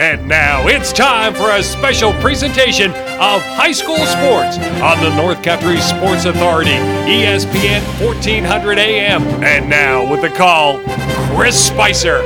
And now it's time for a special presentation of high school sports on the North Country Sports Authority, ESPN 1400 AM. And now with the call, Chris Spicer.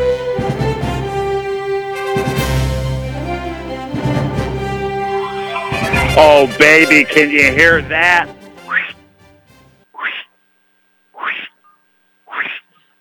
Oh, baby, can you hear that?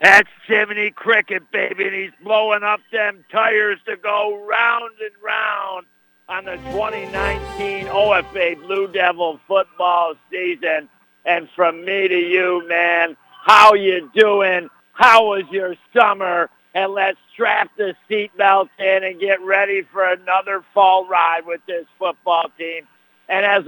That's Jiminy Cricket, baby, and he's blowing up them tires to go round and round on the 2019 OFA Blue Devil football season. And from me to you, man, how you doing? How was your summer? And let's strap the seatbelts in and get ready for another fall ride with this football team. And as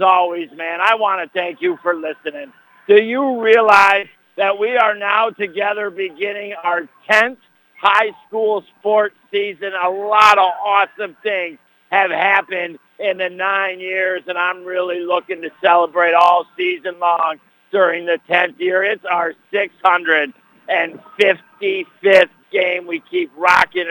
always, man, I want to thank you for listening. Do you realize that we are now together beginning our 10th high school sports season? A lot of awesome things have happened in the nine years, and I'm really looking to celebrate all season long during the 10th year. It's our 655th game. We keep rocking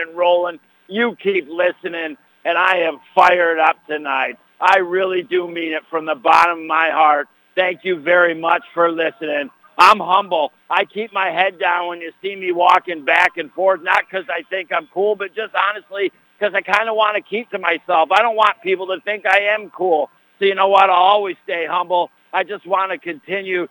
and rolling. You keep listening, and I am fired up tonight. I really do mean it from the bottom of my heart. Thank you very much for listening. I'm humble. I keep my head down when you see me walking back and forth, not because I think I'm cool, but just honestly because I kind of want to keep to myself. I don't want people to think I am cool. So you know what? I'll always stay humble. I just want to continue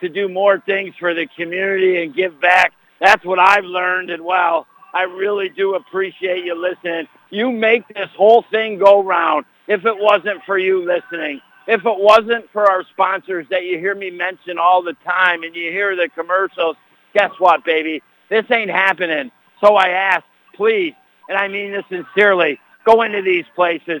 to do more things for the community and give back. That's what I've learned. And well, I really do appreciate you listening. You make this whole thing go round if it wasn't for you listening. If it wasn't for our sponsors that you hear me mention all the time and you hear the commercials, guess what, baby? This ain't happening. So I ask, please, and I mean this sincerely, go into these places,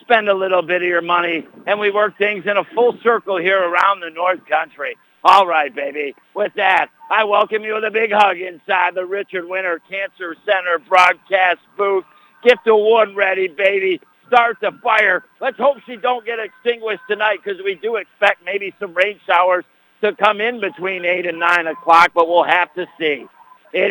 spend a little bit of your money, and we work things in a full circle here around the North Country. All right, baby. With that, I welcome you with a big hug inside the Richard Winter Cancer Center broadcast booth. Get the wood ready, baby. Start the fire. Let's hope she don't get extinguished tonight because we do expect maybe some rain showers to come in between 8 and 9 o'clock, but we'll have to see. It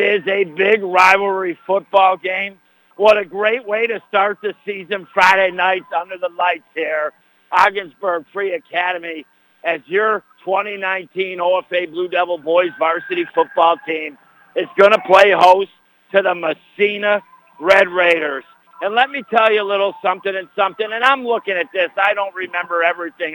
is a big rivalry football game. What a great way to start the season Friday nights under the lights here. Ogdensburg Free Academy as your 2019 OFA Blue Devil boys varsity football team is going to play host to the Massena Red Raiders. And let me tell you a little something and something. And I'm looking at this. I don't remember everything.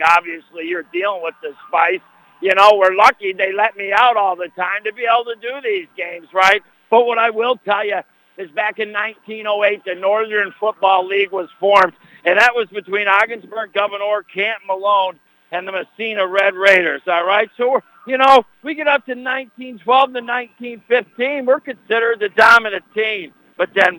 Obviously, you're dealing with the spice. You know, we're lucky they let me out all the time to be able to do these games, right? But what I will tell you is back in 1908, the Northern Football League was formed, and that was between Ogdensburg Gouverneur Camp Malone and the Massena Red Raiders, all right? So, you know, we get up to 1912 to 1915, we're considered the dominant team. But then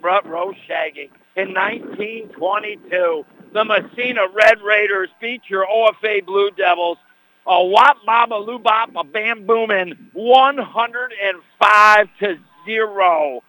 Rose Shaggy in 1922, the Massena Red Raiders beat your OFA Blue Devils. A wop baba loo bop a bam booming 105 to 0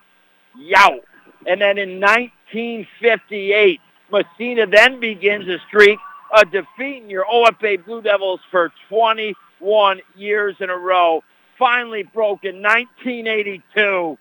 yout and then in 1958 Massena then begins a streak of defeating your OFA Blue Devils for 21 years in a row. Finally broke in 1982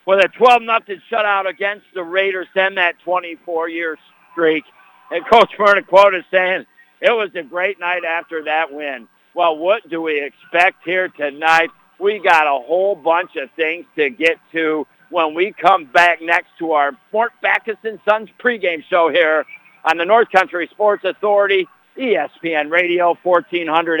with a 12 nothing shutout against the Raiders then that 24 year streak and Coach Verniquote is saying it was a great night after that win. Well, what do we expect here tonight? We got a whole bunch of things to get to when we come back next to our Mort Backus and Sons pregame show here on the North Country Sports Authority, ESPN Radio, 1400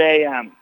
AM.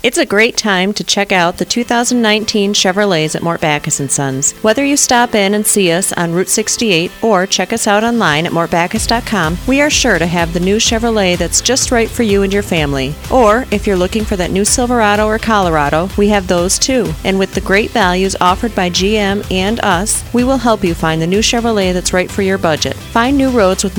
It's a great time to check out the 2019 Chevrolets at Mort Backus & Sons. Whether you stop in and see us on Route 68 or check us out online at mortbackus.com, we are sure to have the new Chevrolet that's just right for you and your family. Or if you're looking for that new Silverado or Colorado, we have those too. And with the great values offered by GM and us, we will help you find the new Chevrolet that's right for your budget. Find new roads with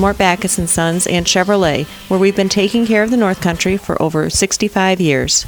Mort Backus & Sons and Chevrolet, where we've been taking care of the North Country for over 65 years.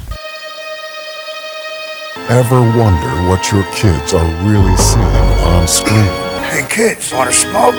Ever wonder what your kids are really seeing on screen? Hey kids, wanna smoke?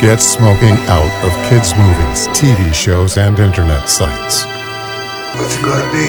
Get smoking out of kids' movies, TV shows, and internet sites. What's it gonna be?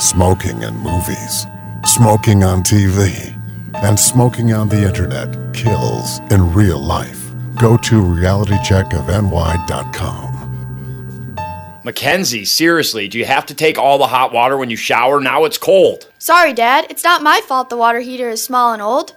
Smoking in movies, smoking on TV, and smoking on the internet kills in real life. Go to realitycheckofny.com. Mackenzie, seriously, do you have to take all the hot water when you shower? Now it's cold. Sorry, Dad. It's not my fault the water heater is small and old.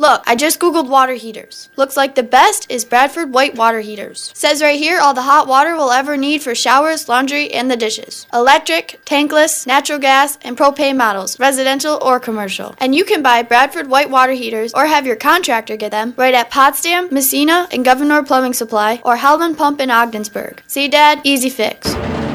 Look, I just googled water heaters. Looks like the best is Bradford White water heaters. Says right here all the hot water we'll ever need for showers, laundry, and the dishes. Electric, tankless, natural gas, and propane models, residential or commercial. And you can buy Bradford White water heaters or have your contractor get them right at Potsdam, Massena, and Gouverneur Plumbing Supply or Hellman Pump in Ogdensburg. See, Dad? Easy fix.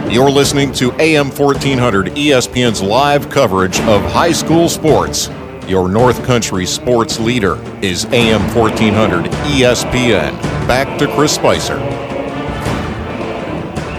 You're listening to AM 1400 ESPN's live coverage of high school sports. Your North Country sports leader is AM 1400 ESPN. Back to Chris Spicer.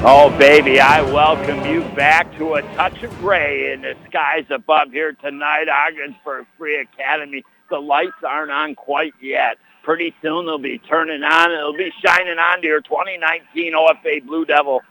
Oh, baby, I welcome you back to a touch of gray in the skies above here tonight, Ogdensburg Free Academy. The lights aren't on quite yet. Pretty soon they'll be turning on. It'll be shining on to your 2019 OFA Blue Devil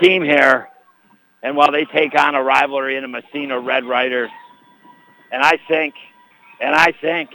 team here. And while they take on a rivalry in the Massena Red Riders, and I think, and I think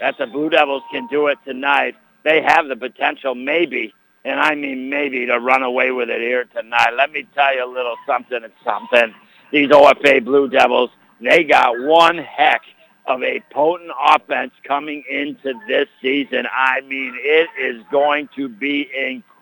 that the Blue Devils can do it tonight. They have the potential, maybe, and I mean maybe, to run away with it here tonight. Let me tell you a little something and something. These OFA Blue Devils, they got one heck of a potent offense coming into this season. I mean, it is going to be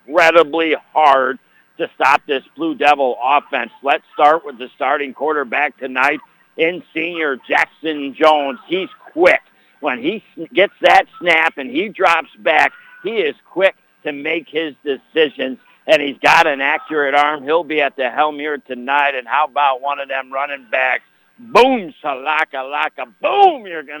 incredibly hard to stop this Blue Devil offense. Let's start with the starting quarterback tonight in senior Jackson Jones. He's quick. When he gets that snap and he drops back, he is quick to make his decisions, and he's got an accurate arm. He'll be at the helm here tonight, and how about one of them running backs? Boom, salaka, laka, boom, you're going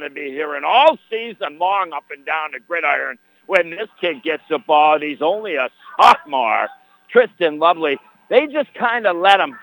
to be hearing all season long up and down the gridiron when this kid gets the ball, and he's only a sophomore. Tristan Lovely, they just kind of let him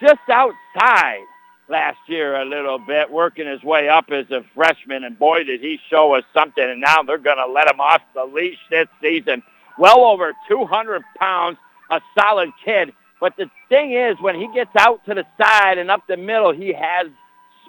just outside last year a little bit, working his way up as a freshman, and boy, did he show us something. And now they're going to let him off the leash this season. Well over 200 pounds, a solid kid. But the thing is, when he gets out to the side and up the middle, he has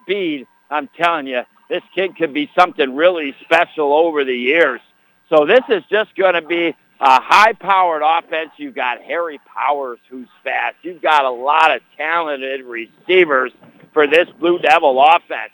speed. I'm telling you, this kid could be something really special over the years. So this is just going to be a high-powered offense. You've got Harry Powers, who's fast. You've got a lot of talented receivers for this Blue Devil offense.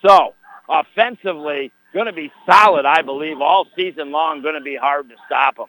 So, offensively, going to be solid, I believe, all season long, going to be hard to stop them.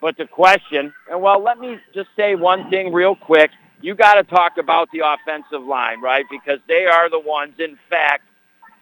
But the question, and well, let me just say one thing real quick. You got to talk about the offensive line, right? Because they are the ones, in fact,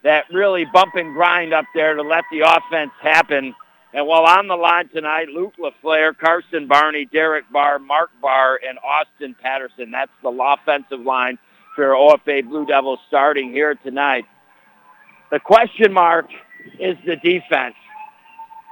that really bump and grind up there to let the offense happen. And while on the line tonight, Luke LaFleur, Carson Barney, Derek Barr, Mark Barr, and Austin Patterson. That's the offensive line for OFA Blue Devils starting here tonight. The question mark is the defense.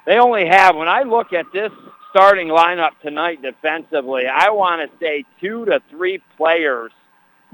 They only have, when I look at this starting lineup tonight defensively, I want to say two to three players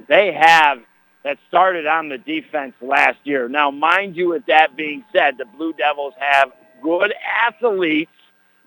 they have that started on the defense last year. Now, mind you, with that being said, the Blue Devils have good athletes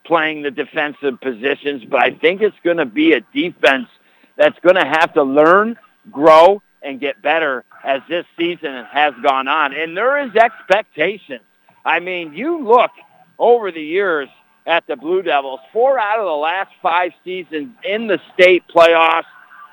playing the defensive positions, but I think it's going to be a defense that's going to have to learn, grow, and get better as this season has gone on. And there is expectation. I mean, you look over the years at the Blue Devils, four out of the last five seasons in the state playoffs.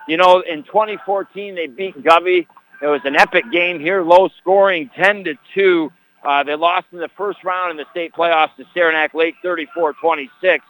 You know, in 2014 they beat Govey. It was an epic game here, low scoring, 10 to 2. Uh, they lost in the first round in the state playoffs to Saranac Lake, 34-26.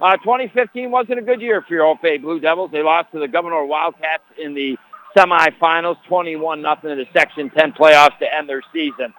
Uh, 2015 wasn't a good year for your OFA Blue Devils. They lost to the Gouverneur Wildcats in the semifinals, 21 nothing in the Section 10 playoffs to end their season.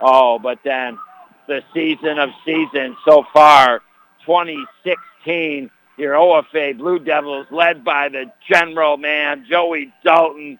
Oh, but then the season of seasons so far, 2016, your OFA Blue Devils led by the general man, Joey Dalton.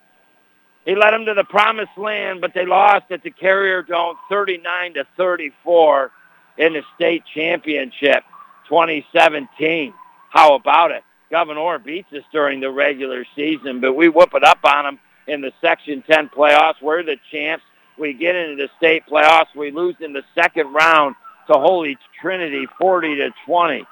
He led them to the promised land, but they lost at the Carrier Dome 39 to 34 in the state championship 2017. How about it? Gouverneur beats us during the regular season, but we whoop it up on them in the Section 10 playoffs. We're the champs. We get into the state playoffs. We lose in the second round to Holy Trinity 40 to 20.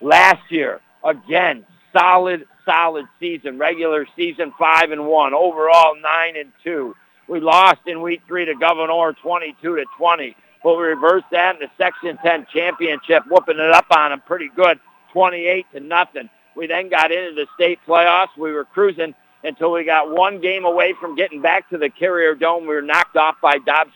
Last year, again, solid, solid season. Regular season 5 and 1. Overall 9 and 2. We lost in week 3 to Gouverneur 22 to 20. but we reversed that in the Section 10 championship, whooping it up on them pretty good, 28 to nothing. We then got into the state playoffs. We were cruising until we got one game away from getting back to the Carrier Dome. We were knocked off by Dobbs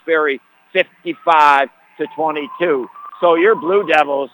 Ferry 55 to 22. So your Blue Devils,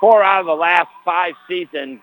four out of the last five seasons,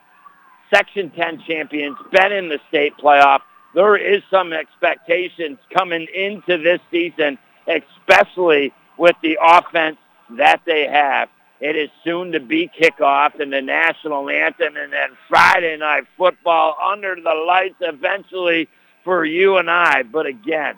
Section 10 champions, been in the state playoff. There is some expectations coming into this season, especially with the offense that they have. It is soon to be kickoff and the national anthem and then Friday night football under the lights eventually for you and I. But again,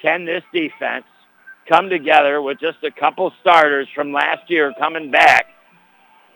can this defense come together with just a couple starters from last year coming back?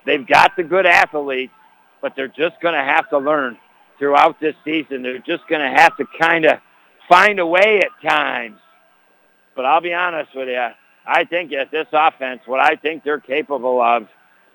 They've got the good athletes, but they're just going to have to learn throughout this season. They're just going to have to kind of find a way at times. But I'll be honest with you, I think at this offense, what I think they're capable of,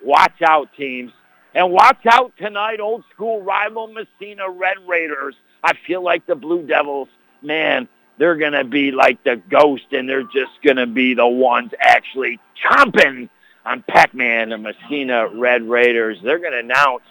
watch out teams. And watch out tonight, old school rival Massena Red Raiders. I feel like the Blue Devils, man, they're going to be like the ghost and they're just going to be the ones actually chomping on Pac-Man and Massena Red Raiders. They're going to announce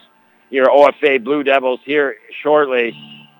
your OFA Blue Devils here shortly.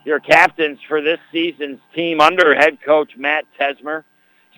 Your captains for this season's team under head coach Matt Tesmer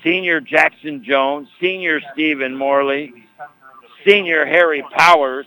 Senior Jackson Jones, Senior Stephen Morley, Senior Harry Powers,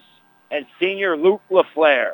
and Senior Luke LaFleur.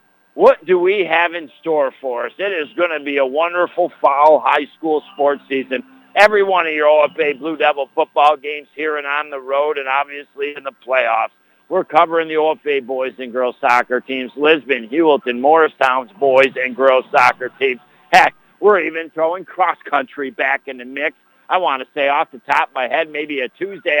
What do we have in store for us? It is going to be a wonderful fall high school sports season. Every one of your OFA Blue Devil football games here and on the road and obviously in the playoffs. We're covering the OFA boys and girls soccer teams, Lisbon, Heuvelton, Morristown's boys and girls soccer teams. Heck, we're even throwing cross country back in the mix I want to say off the top of my head, maybe a Tuesday,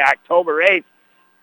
October 8th,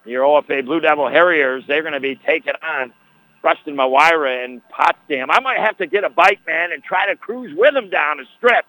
your OFA Blue Devil Harriers, they're going to be taking on Preston Mawira and Potsdam. I might have to get a bike, man, and try to cruise with them down the strip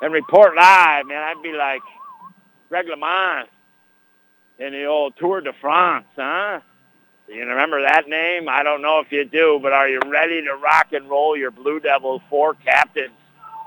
and report live, man. I'd be like Greg LeMond in the old Tour de France, huh? You remember that name? I don't know if you do, but are you ready to rock and roll your Blue Devils four captains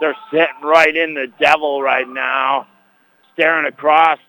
they're sitting right in the devil right now, staring across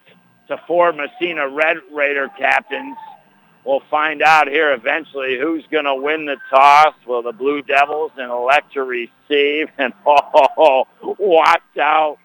to four Massena Red Raider captains. We'll find out here eventually who's going to win the toss. Will the Blue Devils and elect to receive? And oh, watch out.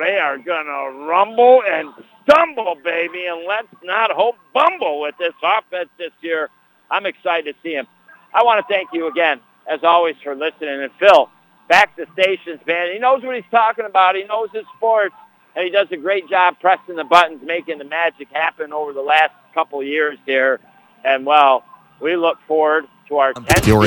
They are going to rumble and stumble, baby. And let's not hope bumble with this offense this year. I'm excited to see him. I want to thank you again, as always, for listening. And Phil, back to stations, man. He knows what he's talking about. He knows his sports, and he does a great job pressing the buttons, making the magic happen over the last couple years here. And, well, we look forward to our 10th Your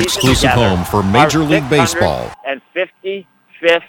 exclusive together, home for Major League Baseball. And 55th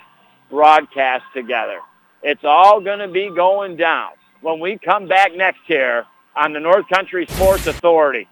broadcast together. It's all going to be going down when we come back next year on the North Country Sports Authority.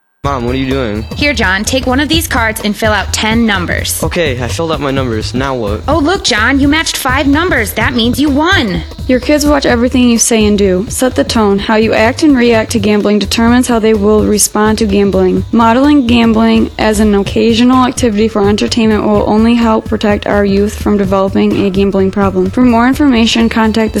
Mom, what are you doing? Here, John, take one of these cards and fill out 10 numbers. Okay, I filled out my numbers. Now what? Oh, look, John, you matched five numbers. That means you won. Your kids watch everything you say and do. Set the tone. How you act and react to gambling determines how they will respond to gambling. Modeling gambling as an occasional activity for entertainment will only help protect our youth from developing a gambling problem. For more information, contact the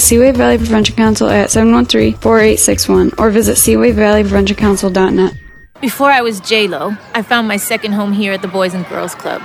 Seaway Valley Prevention Council at 713 4861 or visit SeawayValleyPreventionCouncil.net. Before I was J-Lo, I found my second home here at the Boys and Girls Club.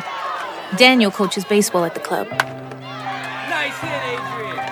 Daniel coaches baseball at the club.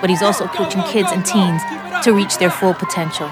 But he's also coaching kids and teens to reach their full potential.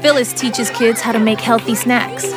Phyllis teaches kids how to make healthy snacks,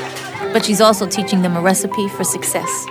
but she's also teaching them a recipe for success.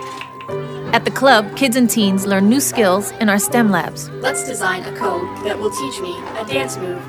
At the club, kids and teens learn new skills in our STEM labs. Let's design a code that will teach me a dance move.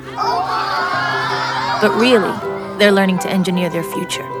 But really, they're learning to engineer their future.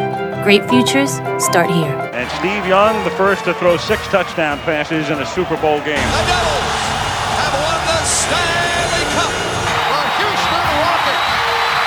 Great futures start here. And Steve Young, the first to throw six touchdown passes in a Super Bowl game. The Devils have won the Stanley Cup. The Houston Rockets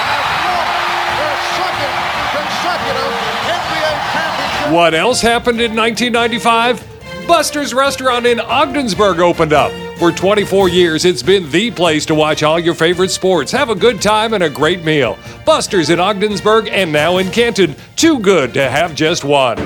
have won their second consecutive NBA championships. What else happened in 1995? Buster's Restaurant in Ogdensburg opened up. For 24 years, it's been the place to watch all your favorite sports, have a good time, and a great meal. Buster's in Ogdensburg and now in Canton. Too good to have just one.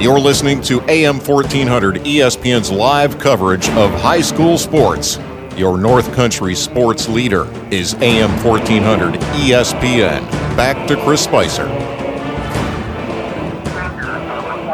You're listening to AM 1400 ESPN's live coverage of high school sports. Your North Country sports leader is AM 1400 ESPN. Back to Chris Spicer.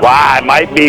Wow, it might be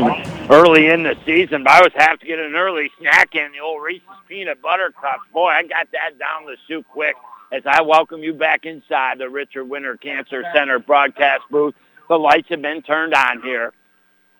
early in the season, but I was happy to get an early snack in the old Reese's peanut butter cups. Boy, I got that down the chute quick as I welcome you back inside the Richard Winter Cancer Center broadcast booth. The lights have been turned on here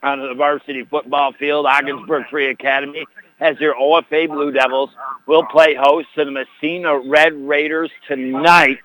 on the varsity football field. Ogdensburg Free Academy as your OFA Blue Devils will play host to the Massena Red Raiders tonight.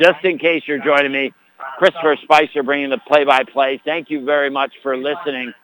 Just in case you're joining me, Christopher Spicer bringing the play-by-play. Thank you very much for listening.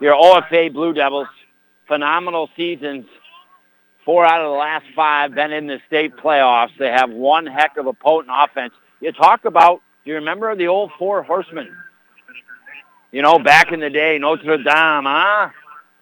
Your OFA Blue Devils, phenomenal seasons. Four out of the last five been in the state playoffs. They have one heck of a potent offense. You talk about, do you remember the old four horsemen? You know, back in the day, Notre Dame, huh?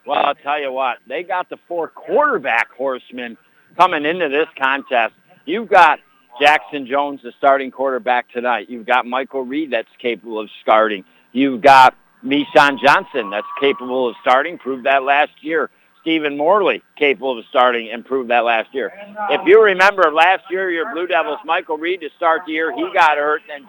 Well, I'll tell you what, they got the four quarterback horsemen coming into this contest. You've got Jackson Jones, the starting quarterback tonight. You've got Michael Reed that's capable of starting. You've got Mishan Johnson that's capable of starting, proved that last year. Stephen Morley capable of starting and proved that last year. If you remember last year, your Blue Devils, Michael Reed to start the year, he got hurt, and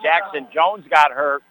Jackson Jones got hurt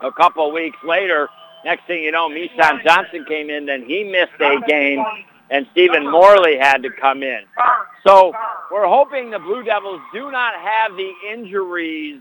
a couple of weeks later. Next thing you know, Mishan Johnson came in, then he missed a game, and Stephen Morley had to come in. So we're hoping the Blue Devils do not have the injuries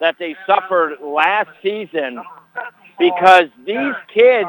that they suffered last season because oh, these kids,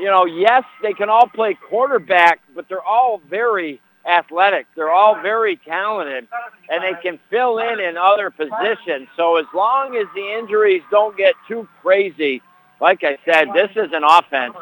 you know, yes, they can all play quarterback, but they're all very athletic. They're all very talented, and they can fill in in other positions. So as long as the injuries don't get too crazy, like I said, this is an offense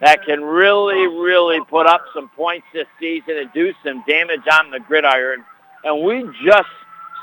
that can really, really put up some points this season and do some damage on the gridiron. And we just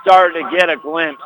started to get a glimpse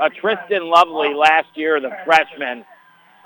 of Tristan Lovely last year, the freshman.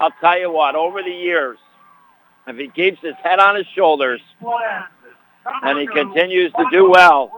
I'll tell you what, over the years, if he keeps his head on his shoulders and he continues to do well,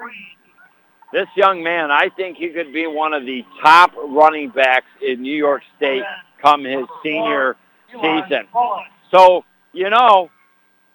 this young man, I think he could be one of the top running backs in New York State come his senior season. So, you know,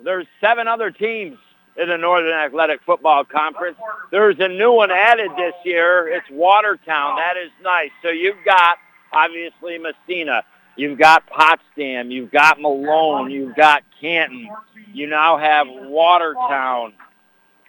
there's seven other teams in the Northern Athletic Football Conference. There's a new one added this year. It's Watertown. That is nice. So you've got, obviously, Massena. You've got Potsdam. You've got Malone. You've got Canton. You now have Watertown.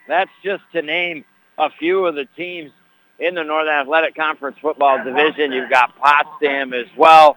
That's just to name a few of the teams in the Northern Athletic Conference football division. You've got Potsdam as well.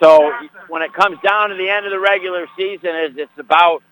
So when it comes down to the end of the regular season, is it's about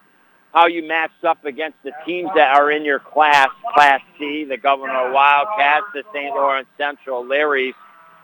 how you match up against the teams that are in your class, Class C, the Gouverneur Wildcats, the St. Lawrence Central Larrys.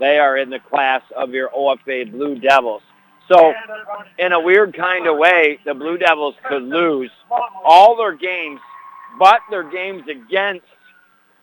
They are in the class of your OFA Blue Devils. So in a weird kind of way, the Blue Devils could lose all their games, but their games against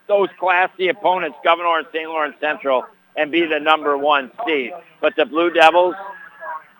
those Class C opponents, Gouverneur and St. Lawrence Central, and be the number one seed. But the Blue Devils,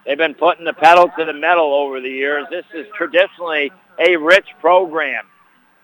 they've been putting the pedal to the metal over the years. This is traditionally a rich program.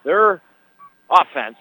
Their offense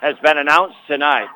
has been announced tonight,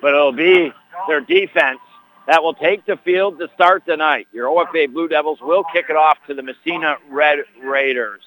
but it'll be their defense that will take the field to start tonight. Your OFA Blue Devils will kick it off to the Massena Red Raiders.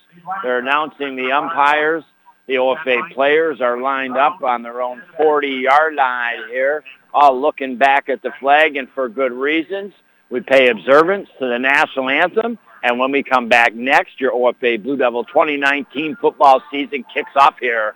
They're announcing the umpires. The OFA players are lined up on their own 40-yard line here, all looking back at the flag and for good reasons. We pay observance to the national anthem. And when we come back next, your OFA Blue Devil 2019 football season kicks off here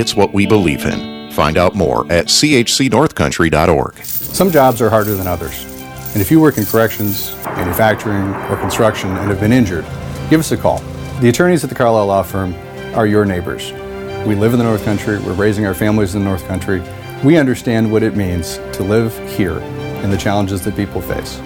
it's what we believe in. Find out more at chcnorthcountry.org. Some jobs are harder than others. And if you work in corrections, manufacturing, or construction and have been injured, give us a call. The attorneys at the Carlisle Law Firm are your neighbors. We live in the North Country, we're raising our families in the North Country. We understand what it means to live here and the challenges that people face.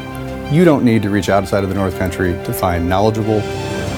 You don't need to reach outside of the North Country to find knowledgeable,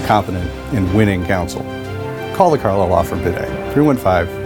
competent, and winning counsel. Call the Carlisle Law Firm today, 315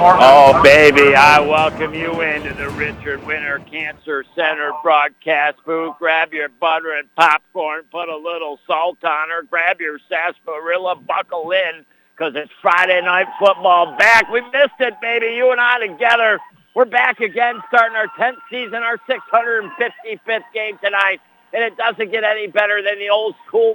Oh, baby, I welcome you into the Richard Winter Cancer Center broadcast booth. Grab your butter and popcorn, put a little salt on her, grab your sarsaparilla, buckle in, because it's Friday night football back. We missed it, baby, you and I together. We're back again, starting our 10th season, our 655th game tonight, and it doesn't get any better than the old school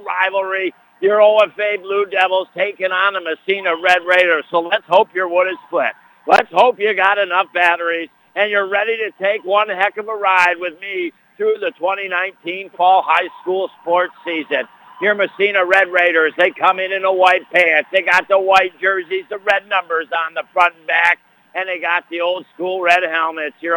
rivalry. Your OFA Blue Devils taking on the Massena Red Raiders. So let's hope your wood is split. Let's hope you got enough batteries and you're ready to take one heck of a ride with me through the 2019 fall high school sports season. Your Massena Red Raiders, they come in in the white pants. They got the white jerseys, the red numbers on the front and back, and they got the old school red helmets, your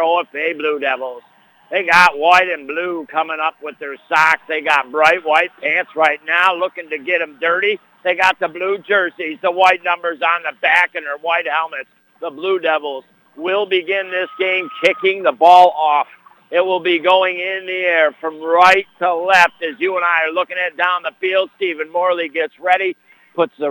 OFA Blue Devils. They got white and blue coming up with their socks. They got bright white pants right now looking to get them dirty. They got the blue jerseys, the white numbers on the back, and their white helmets the Blue Devils will begin this game kicking the ball off. It will be going in the air from right to left as you and I are looking at down the field. Stephen Morley gets ready, puts the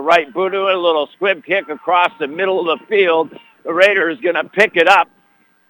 right boot it, a little squib kick across the middle of the field. The Raiders going to pick it up,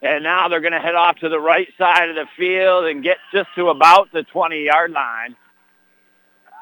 and now they're going to head off to the right side of the field and get just to about the 20-yard line.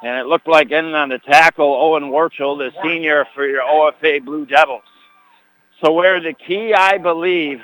And it looked like ending on the tackle, Owen Warchel, the senior for your OFA Blue Devils. So where the key, I believe,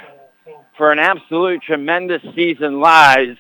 for an absolute tremendous season lies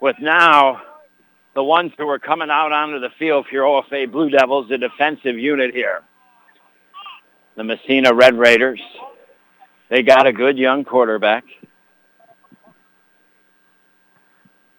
with now the ones who are coming out onto the field for your OFA Blue Devils, the defensive unit here. The Massena Red Raiders. They got a good young quarterback.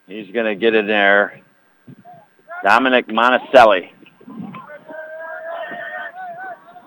He's going to get in there. Dominic Monticelli.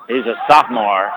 He's a sophomore.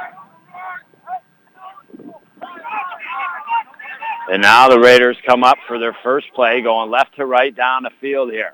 And now the Raiders come up for their first play, going left to right down the field here.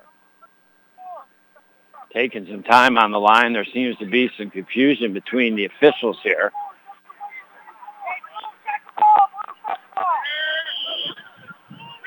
Taking some time on the line. There seems to be some confusion between the officials here.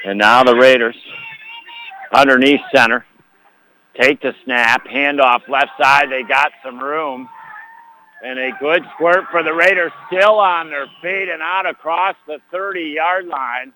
And now the Raiders underneath center. Take the snap, handoff left side. They got some room. And a good squirt for the Raiders, still on their feet and out across the 30-yard line.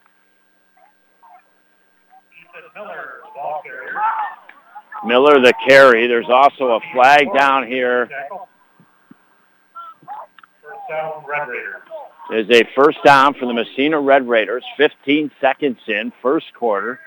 Miller the carry. There's also a flag down here. There's a first down for the Massena Red Raiders. 15 seconds in, first quarter.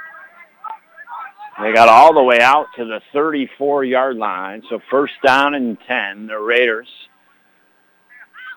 They got all the way out to the 34-yard line. So first down and 10, the Raiders.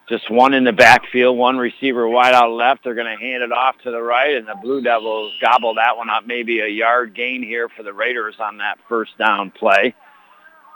Just one in the backfield, one receiver wide out left. They're going to hand it off to the right, and the Blue Devils gobble that one up. Maybe a yard gain here for the Raiders on that first down play.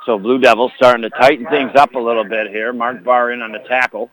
So Blue Devils starting to tighten things up a little bit here. Mark Barr in on the tackle.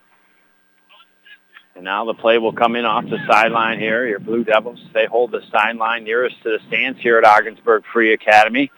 And now the play will come in off the sideline here. Your Blue Devils, they hold the sideline nearest to the stands here at Ogdensburg Free Academy.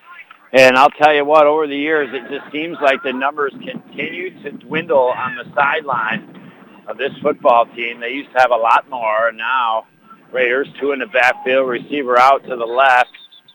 And I'll tell you what, over the years, it just seems like the numbers continue to dwindle on the sideline of this football team. They used to have a lot more, and now Raiders, two in the backfield, receiver out to the left,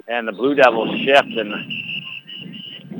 and the Blue Devils shift. And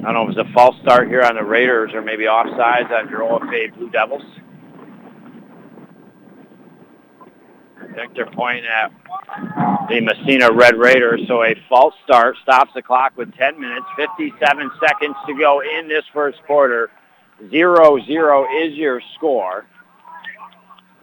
I don't know if it's a false start here on the Raiders or maybe offsides on your OFA Blue Devils. They're pointing at the Massena Red Raiders. So a false start stops the clock with 10 minutes, 57 seconds to go in this first quarter. 0-0 is your score.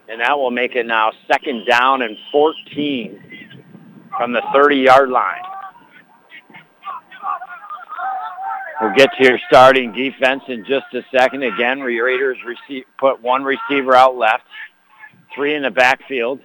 And that will make it now second down and 14 from the 30-yard line. We'll get to your starting defense in just a second. Again, Raiders receive, put one receiver out left, three in the backfield.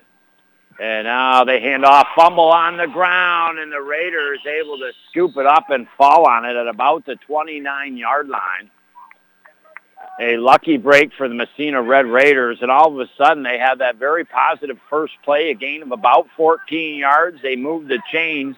And now they hand off, fumble on the ground, and the Raiders able to scoop it up and fall on it at about the 29-yard line. A lucky break for the Massena Red Raiders, and all of a sudden they have that very positive first play, a gain of about 14 yards. They move the chains.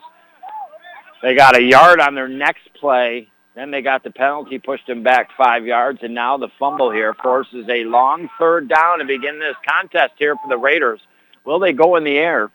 They got a yard on their next play. Then they got the penalty, pushed them back five yards, and now the fumble here forces a long third down to begin this contest here for the Raiders. Will they go in the air?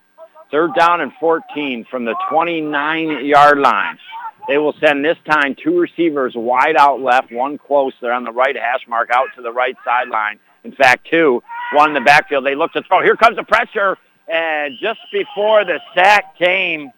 Third down and 14 from the 29-yard line. They will send this time two receivers wide out left, one close. They're on the right hash mark out to the right sideline. In fact, two, one in the backfield. They look to throw. Here comes the pressure. And just before the sack came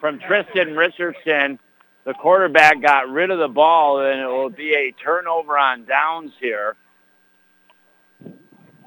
from Tristan Richardson, the quarterback got rid of the ball, and it will be a turnover on downs here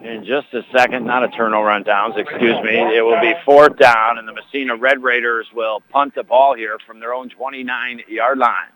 in just a second. Not a turnover on downs, excuse me. It will be fourth down, and the Massena Red Raiders will punt the ball here from their own 29-yard line.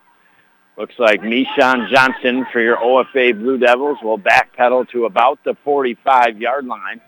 Looks like Mishan Johnson for your OFA Blue Devils will backpedal to about the 45-yard line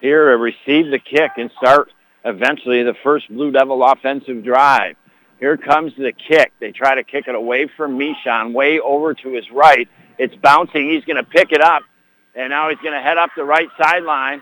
here receive the kick and start eventually the first Blue Devil offensive drive. Here comes the kick. They try to kick it away from Mishan, way over to his right. It's bouncing. He's going to pick it up and now he's going to head up the right sideline.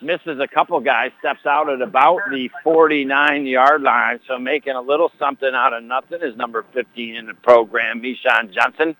Misses a couple guys, steps out at about the 49-yard line. So making a little something out of nothing is number 15 in the program, Mishan Johnson.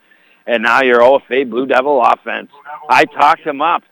And now your OFA Blue Devil offense. I talked him up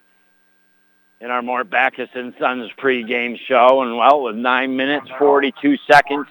in our Mort Backus and Sons pregame show. And, well, with 9 minutes, 42 seconds,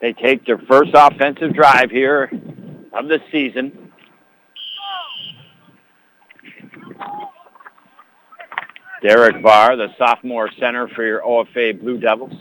they take their first offensive drive here of the season. Derek Barr, the sophomore center for your OFA Blue Devils.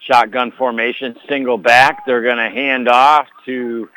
Shotgun formation, single back. They're going to hand off to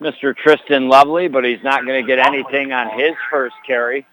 Mr. Tristan Lovely, but he's not going to get anything on his first carry.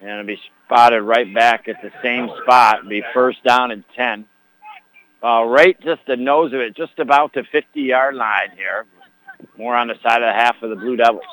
And it'll be spotted right back at the same spot, be first down and 10. Uh, right just the nose of it, just about the 50-yard line here. More on the side of the half of the Blue Devils.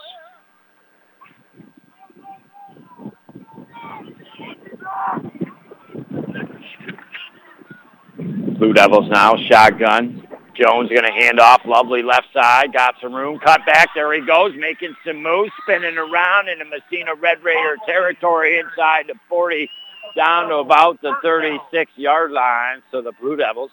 Blue Devils now, shotgun. Jones going to hand off, lovely left side, got some room, cut back, there he goes, making some moves, spinning around in the Massena Red Raider territory inside the 40, down to about the 36-yard line. So the Blue Devils,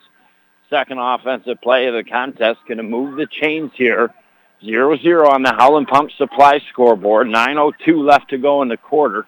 second offensive play of the contest, going to move the chains here. 0-0 on the Howland Pump Supply scoreboard, 9.02 left to go in the quarter.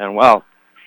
And well,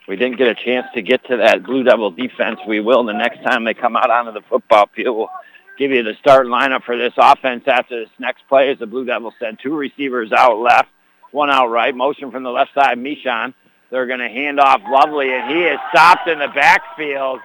we didn't get a chance to get to that Blue Devil defense. We will the next time they come out onto the football field. We'll give you the start lineup for this offense after this next play. As the Blue Devils said, two receivers out left, one out right. Motion from the left side, Mishan. They're going to hand off Lovely, and he is stopped in the backfield.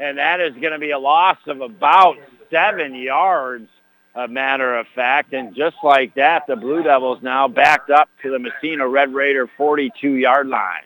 And that is going to be a loss of about seven yards, a matter of fact. And just like that, the Blue Devils now backed up to the Massena Red Raider 42-yard line.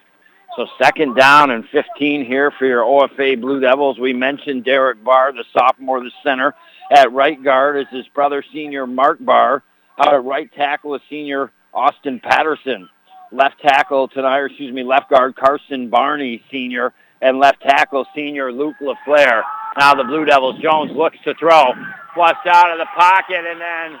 So second down and 15 here for your OFA Blue Devils. We mentioned Derek Barr, the sophomore, the center. At right guard is his brother, senior Mark Barr. Out at right tackle is senior Austin Patterson. Left tackle tonight, or excuse me, left guard Carson Barney, senior. And left tackle, senior Luke LaFleur. Now the Blue Devils, Jones looks to throw. Flushed out of the pocket and then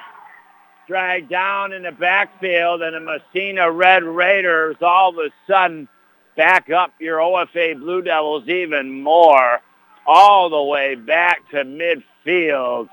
dragged down in the backfield. And the Massena Red Raiders all of a sudden back up your OFA Blue Devils even more, all the way back to midfield.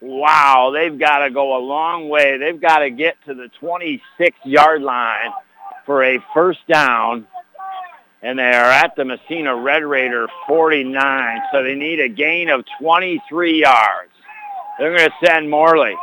Wow, they've got to go a long way. They've got to get to the 26-yard line for a first down. And they are at the Massena Red Raider 49, so they need a gain of 23 yards. They're going to send Morley.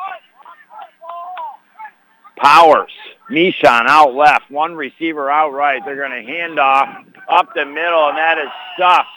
Powers Mishan out left, one receiver out right. They're going to hand off up the middle, and that is stuffed.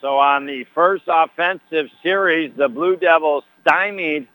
So on the first offensive series, the Blue Devils stymied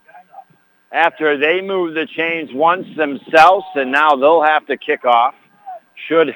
after they moved the chains once themselves, and now they'll have to kick off. Should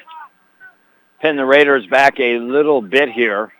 pin the Raiders back a little bit here.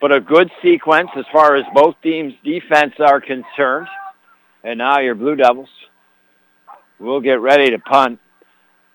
But a good sequence as far as both teams' defense are concerned. And now your Blue Devils We'll get ready to punt.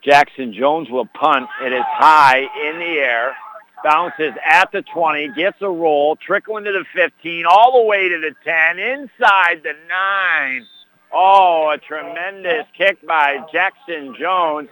Jackson Jones will punt. It is high in the air. Bounces at the 20, gets a roll, trickling to the 15, all the way to the 10, inside the 9. Oh, a tremendous kick by Jackson Jones.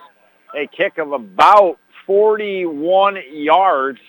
A kick of about 41 yards.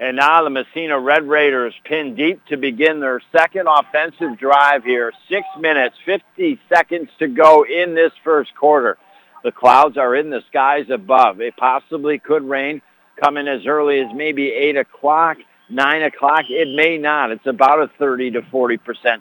And now the Massena Red Raiders pin deep to begin their second offensive drive here. Six minutes, 50 seconds to go in this first quarter. The clouds are in the skies above. It possibly could rain coming as early as maybe 8 o'clock, 9 o'clock. It may not. It's about a 30 to 40%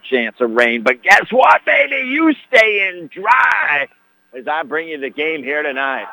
chance of rain. But guess what, baby? You stay in dry as I bring you the game here tonight.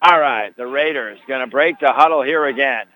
All right, the Raiders going to break the huddle here again.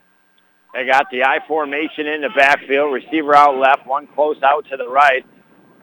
They got the I formation in the backfield, receiver out left, one close out to the right.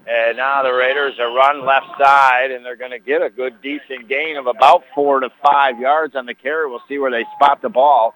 And now the Raiders are run left side, and they're going to get a good, decent gain of about four to five yards on the carry. We'll see where they spot the ball.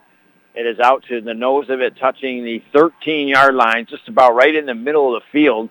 It is out to the nose of it, touching the 13-yard line, just about right in the middle of the field.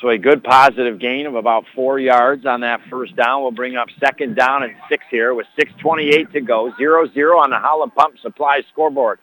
So a good positive gain of about four yards on that first down We'll bring up second down and six here with 6.28 to go. 0-0 on the Holland Pump Supply scoreboard.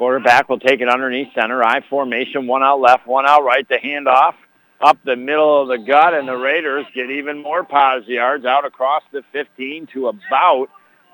Quarterback will take it underneath center. I formation, one out left, one out right. The handoff up the middle of the gut, and the Raiders get even more positive yards out across the 15 to about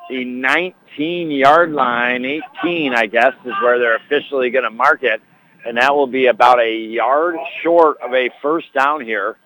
the 19-yard line. 18, I guess, is where they're officially going to mark it, and that will be about a yard short of a first down here.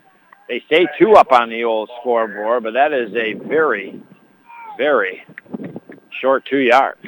They say two up on the old scoreboard, but that is a very, very short two yards.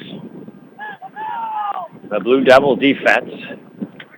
The Blue Devil defense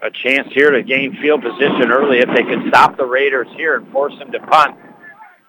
a chance here to gain field position early if they can stop the Raiders here and force them to punt.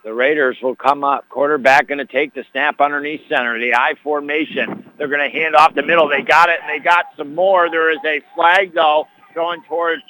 The Raiders will come up. Quarterback going to take the snap underneath center. The I formation. They're going to hand off the middle. They got it, and they got some more. There is a flag, though, going towards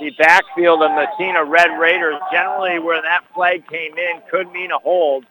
the backfield of Massena Red Raiders. Generally, where that flag came in could mean a hold.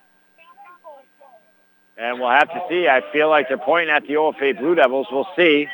And we'll have to see. I feel like they're pointing at the OFA Blue Devils. We'll see.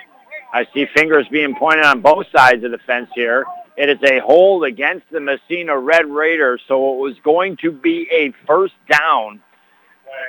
I see fingers being pointed on both sides of the fence here. It is a hold against the Massena Red Raiders, so it was going to be a first down.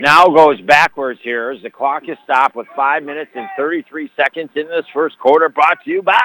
Now goes backwards here as the clock is stopped with 5 minutes and 33 seconds in this first quarter brought to you by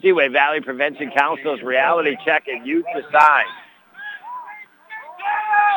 Seaway Valley Prevention Council's Reality Check and Youth Decide.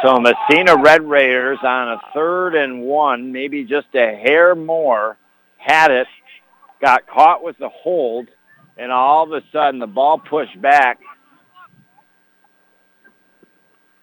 So Massena Red Raiders on a third and one, maybe just a hair more, had it got caught with the hold, and all of a sudden the ball pushed back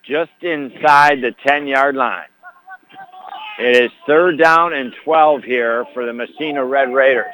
just inside the 10-yard line. It is third down and 12 here for the Massena Red Raiders.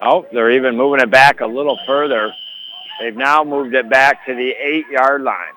Oh, they're even moving it back a little further. They've now moved it back to the eight-yard line.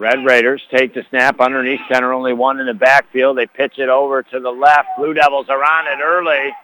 Red Raiders take the snap underneath center, only one in the backfield. They pitch it over to the left. Blue Devils are on it early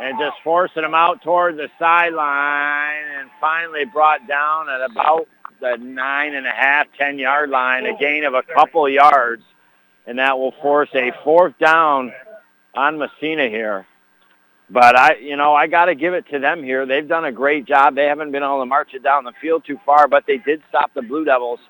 and just forcing them out toward the sideline and finally brought down at about the nine and a half, ten yard line, a gain of a couple yards, and that will force a fourth down on Massena here. But I, you know, I got to give it to them here. They've done a great job. They haven't been able to march it down the field too far, but they did stop the Blue Devils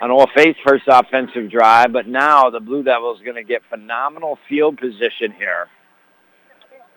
on OFA's first offensive drive, but now the Blue Devils going to get phenomenal field position here.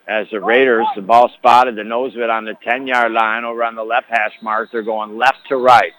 As the Raiders, the ball spotted the nose of it on the 10-yard line over on the left hash mark. They're going left to right.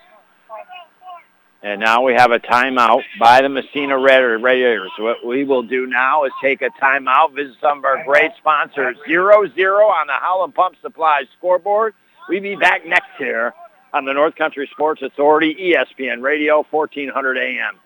And now we have a timeout by the Massena Raiders. What we will do now is take a timeout, visit some of our great sponsors. 0-0 on the Holland Pump Supply scoreboard. We'll be back next here on the North Country Sports Authority, ESPN Radio, 1400 AM.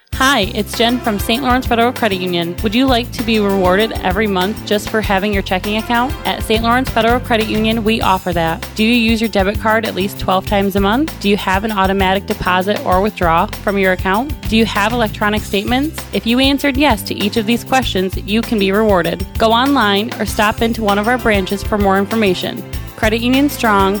Hi, it's Jen from St. Lawrence Federal Credit Union. Would you like to be rewarded every month just for having your checking account? At St. Lawrence Federal Credit Union, we offer that. Do you use your debit card at least 12 times a month? Do you have an automatic deposit or withdraw from your account? Do you have electronic statements? If you answered yes to each of these questions, you can be rewarded. Go online or stop into one of our branches for more information. Credit Union Strong,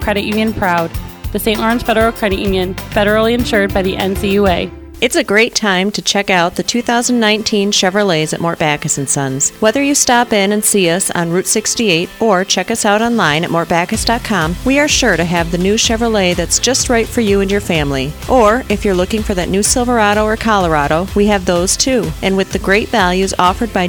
Credit Union Proud the St. Lawrence Federal Credit Union, federally insured by the NCUA. It's a great time to check out the 2019 Chevrolets at Mort Backus & Sons. Whether you stop in and see us on Route 68 or check us out online at mortbackus.com, we are sure to have the new Chevrolet that's just right for you and your family. Or if you're looking for that new Silverado or Colorado, we have those too. And with the great values offered by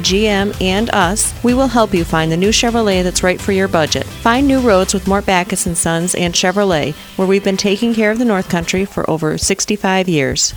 GM and us, we will help you find the new Chevrolet that's right for your budget. Find new roads with Mort Backus & Sons and Chevrolet, where we've been taking care of the North Country for over 65 years.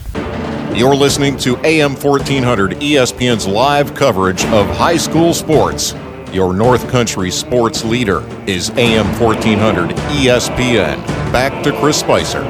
You're listening to AM 1400 ESPN's live coverage of high school sports. Your North Country sports leader is AM 1400 ESPN. Back to Chris Spicer.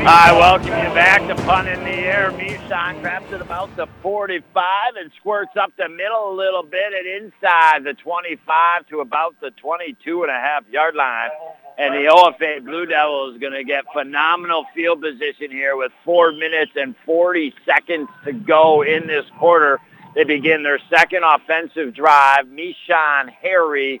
I welcome you back to Punt in the Air. Mishon grabs it about the 45 and squirts up the middle a little bit and inside the 25 to about the 22 and a half yard line. And the OFA Blue Devils is going to get phenomenal field position here with four minutes and 40 seconds to go in this quarter. They begin their second offensive drive. Mishon Harry,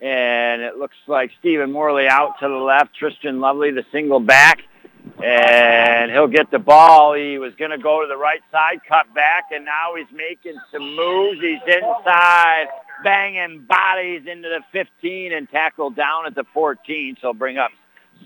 and it looks like Stephen Morley out to the left. Tristan Lovely, the single back. And he'll get the ball. He was going to go to the right side, cut back, and now he's making some moves. He's inside banging bodies into the 15 and tackled down at the 14. So bring up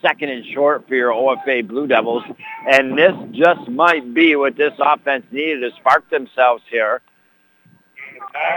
second and short for your OFA Blue Devils. And this just might be what this offense needed to spark themselves here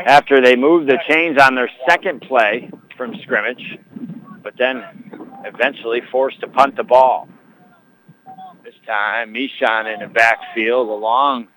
after they moved the chains on their second play from scrimmage, but then eventually forced to punt the ball. This time, Mishon in the backfield along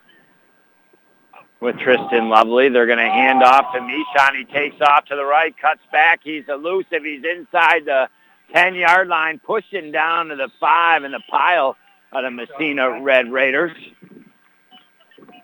with Tristan Lovely. They're going to hand off to Mishon. He takes off to the right, cuts back. He's elusive. He's inside the 10-yard line, pushing down to the 5 in the pile of the Massena Red Raiders.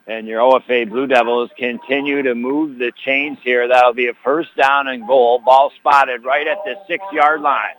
And your OFA Blue Devils continue to move the chains here. That'll be a first down and goal. Ball spotted right at the six-yard line.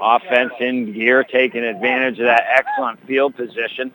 Offense in gear, taking advantage of that excellent field position.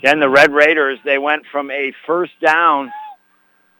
Again, the Red Raiders, they went from a first down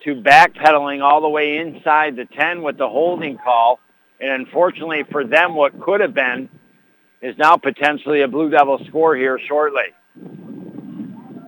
to backpedaling all the way inside the 10 with the holding call. And unfortunately for them, what could have been is now potentially a Blue Devil score here shortly.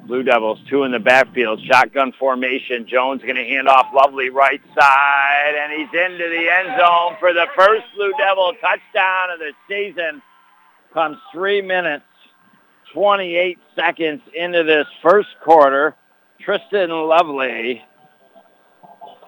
Blue Devils, two in the backfield, shotgun formation. Jones going to hand off lovely right side, and he's into the end zone for the first Blue Devil touchdown of the season. Comes three minutes, 28 seconds into this first quarter. Tristan Lovely,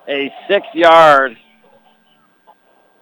a six-yard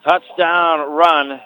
touchdown run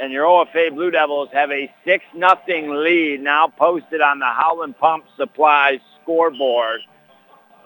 and your OFA Blue Devils have a 6 nothing lead now posted on the Howland Pump Supply scoreboard.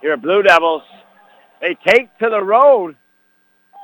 Your Blue Devils, they take to the road,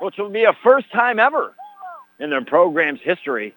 which will be a first time ever in their program's history.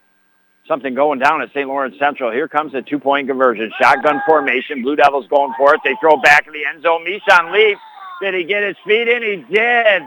Something going down at St. Lawrence Central. Here comes a two-point conversion. Shotgun formation. Blue Devils going for it. They throw back in the end zone. Mishon leaps. Did he get his feet in? He did.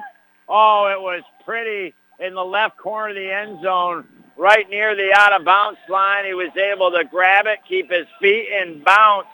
Oh, it was pretty in the left corner of the end zone right near the out-of-bounds line. He was able to grab it, keep his feet in bounce,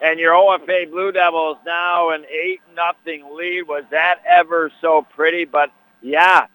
and your OFA Blue Devils now an 8 nothing lead. Was that ever so pretty? But, yeah,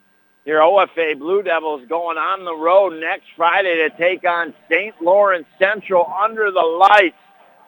your OFA Blue Devils going on the road next Friday to take on St. Lawrence Central under the lights.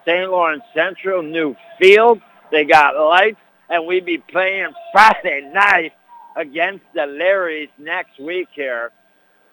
St. Lawrence Central, new field. They got lights, and we'd be playing Friday night against the Larrys next week here.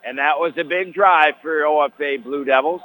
And that was a big drive for OFA Blue Devils.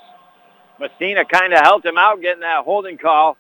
Massena kind of helped him out getting that holding call.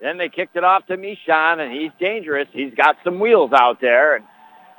Then they kicked it off to Mishon, and he's dangerous. He's got some wheels out there, and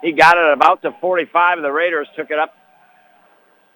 he got it about to 45. The Raiders took it up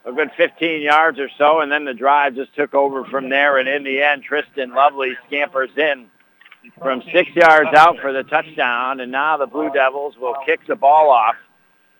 a good 15 yards or so, and then the drive just took over from there. And in the end, Tristan Lovely scampers in from six yards out for the touchdown, and now the Blue Devils will kick the ball off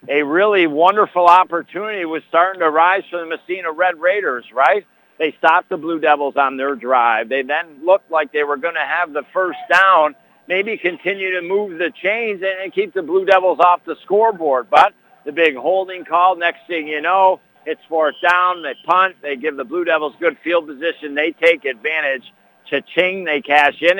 a really wonderful opportunity was starting to rise for the Massena Red Raiders, right? They stopped the Blue Devils on their drive. They then looked like they were going to have the first down, maybe continue to move the chains and, and keep the Blue Devils off the scoreboard. But the big holding call, next thing you know, it's fourth down. They punt. They give the Blue Devils good field position. They take advantage Cha-ching, they cash in,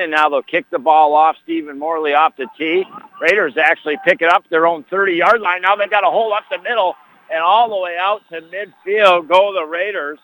and now they'll kick the ball off. Stephen Morley off the tee. Raiders actually pick it up their own 30-yard line. Now they've got a hole up the middle, and all the way out to midfield go the Raiders.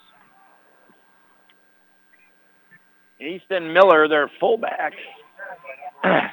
Easton Miller, their fullback.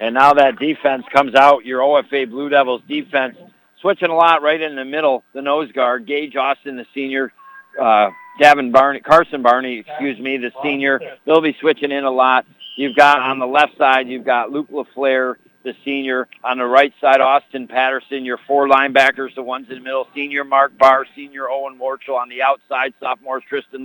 and now that defense comes out, your OFA Blue Devils defense, switching a lot right in the middle, the nose guard, Gage Austin, the senior, uh, Gavin Barney, Carson Barney, excuse me, the senior. They'll be switching in a lot. You've got on the left side, you've got Luke LaFleur, the senior. On the right side, Austin Patterson, your four linebackers, the ones in the middle, senior Mark Barr, senior Owen Warchel. On the outside, sophomores Tristan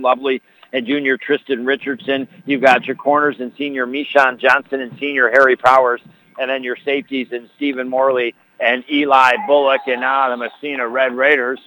Lovely and junior Tristan Richardson. You've got your corners and senior Mishan Johnson and senior Harry Powers. And then your safeties and Stephen Morley and Eli Bullock. And now the Massena Red Raiders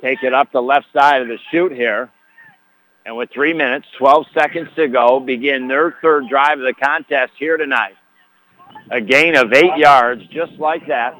take it up the left side of the chute here. And with three minutes, 12 seconds to go, begin their third drive of the contest here tonight. A gain of eight yards, just like that.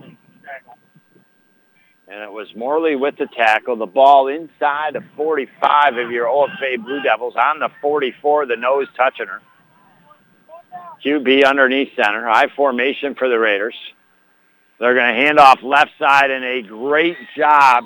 And it was Morley with the tackle. The ball inside the 45 of your OFA Blue Devils on the 44, the nose touching her. QB underneath center. High formation for the Raiders. They're going to hand off left side and a great job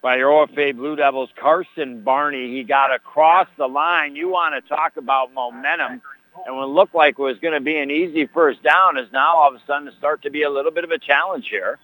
by your OFA Blue Devils, Carson Barney. He got across the line. You want to talk about momentum. And what looked like was going to be an easy first down is now all of a sudden to start to be a little bit of a challenge here.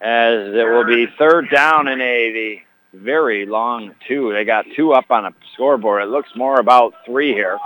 As it will be third down in a the very long two. They got two up on a scoreboard. It looks more about three here.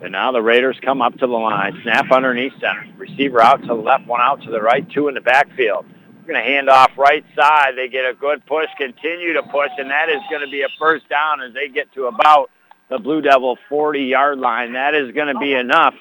And now the Raiders come up to the line. Snap underneath center. Receiver out to the left, one out to the right, two in the backfield. We're going to hand off right side. They get a good push, continue to push, and that is going to be a first down as they get to about the Blue Devil 40-yard line. That is going to be enough.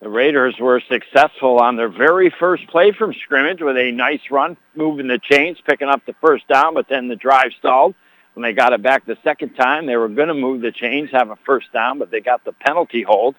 The Raiders were successful on their very first play from scrimmage with a nice run, moving the chains, picking up the first down, but then the drive stalled. When they got it back the second time, they were going to move the chains, have a first down, but they got the penalty hold.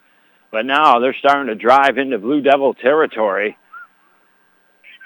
But now they're starting to drive into Blue Devil territory.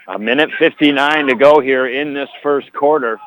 A minute 59 to go here in this first quarter.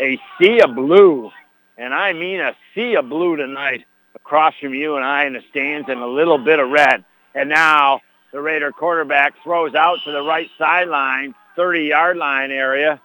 A sea of blue, and I mean a sea of blue tonight across from you and I in the stands and a little bit of red. And now the Raider quarterback throws out to the right sideline, 30-yard line area,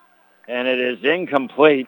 and it is incomplete.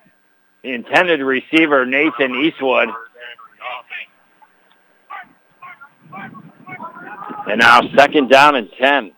The intended receiver, Nathan Eastwood. And now second down and 10.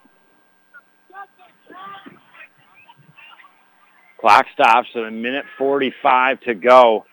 Clock stops at a minute 45 to go.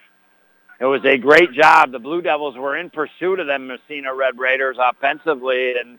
It was a great job. The Blue Devils were in pursuit of them Massena Red Raiders offensively, and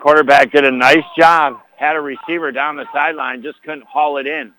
quarterback did a nice job. Had a receiver down the sideline, just couldn't haul it in.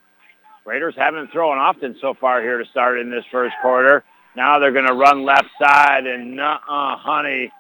Raiders haven't thrown often so far here to start in this first quarter. Now they're going to run left side, and uh honey,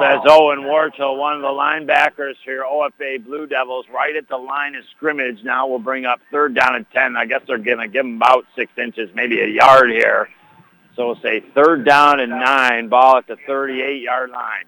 says Owen Warchel, one of the linebackers here, OFA Blue Devils, right at the line of scrimmage. Now we'll bring up third down and 10. I guess they're going to give them about six inches, maybe a yard here. So we'll say third down and nine, ball at the 38-yard line.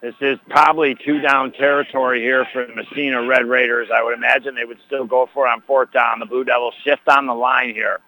This is probably two down territory here for the Massena Red Raiders. I would imagine they would still go for it on fourth down. The Blue Devils shift on the line here.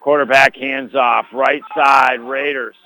Quarterback hands off, right side, Raiders.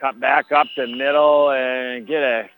Cut back up the middle and get a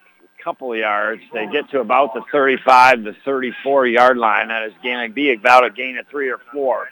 couple yards. They get to about the 35 to 34 yard line. That is going to be about a gain of three or four.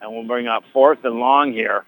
And we'll bring up fourth and long here.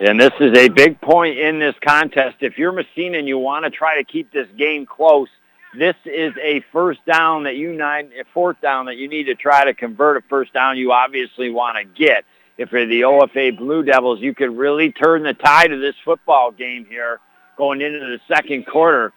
And this is a big point in this contest. If you're Massena and you want to try to keep this game close, this is a first down that you need, a fourth down that you need to try to convert a first down you obviously want to get. If you're the OFA Blue Devils, you could really turn the tide of this football game here going into the second quarter.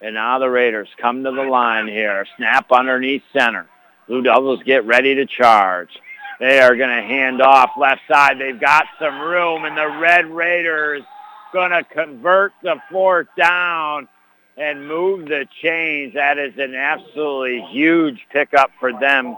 And now the Raiders come to the line here. Snap underneath center. Blue Devils get ready to charge. They are going to hand off left side. They've got some room, and the Red Raiders going to convert the fourth down and move the chains. That is an absolutely huge pickup for them.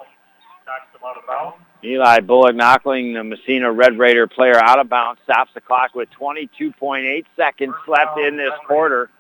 Eli Bullock knocking the Massena Red Raider player out of bounds, stops the clock with 22.8 seconds left in this quarter.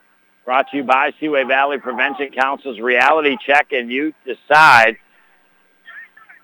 Brought to you by Seaway Valley Prevention Council's Reality Check, and you decide.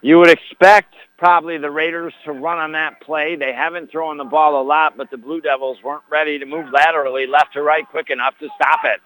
You would expect probably the Raiders to run on that play. They haven't thrown the ball a lot, but the Blue Devils weren't ready to move laterally left to right quick enough to stop it.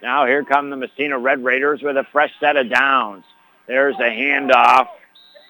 Now here come the Massena Red Raiders with a fresh set of downs. There's a handoff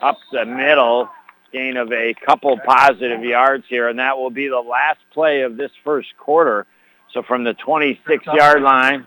up the middle, gain of a couple positive yards here, and that will be the last play of this first quarter. So from the 26-yard line,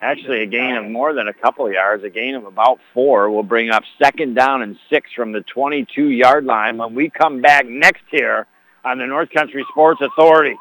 actually a gain of more than a couple yards, a gain of about four, will bring up second down and six from the 22-yard line when we come back next here on the North Country Sports Authority.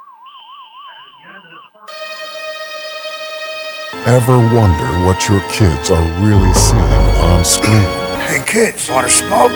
Ever wonder what your kids are really seeing on screen? Hey kids, wanna smoke?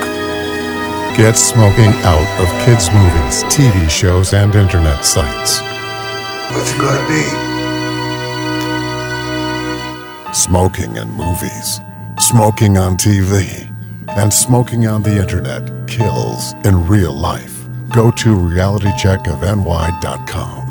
Get smoking out of kids' movies, TV shows, and internet sites. What's it gonna be? Smoking in movies, smoking on TV, and smoking on the internet kills in real life. Go to realitycheckofny.com.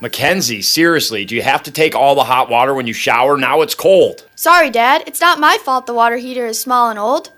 Mackenzie, seriously, do you have to take all the hot water when you shower? Now it's cold. Sorry, Dad. It's not my fault the water heater is small and old.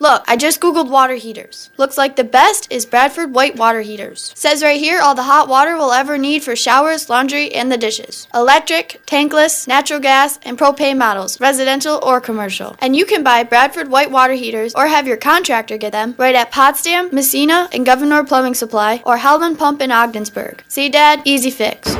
Look, I just googled water heaters. Looks like the best is Bradford White Water Heaters. Says right here all the hot water we'll ever need for showers, laundry, and the dishes. Electric, tankless, natural gas, and propane models, residential or commercial. And you can buy Bradford White Water Heaters or have your contractor get them right at Potsdam, Massena, and Gouverneur Plumbing Supply or Hellman Pump in Ogdensburg. See, Dad? Easy fix.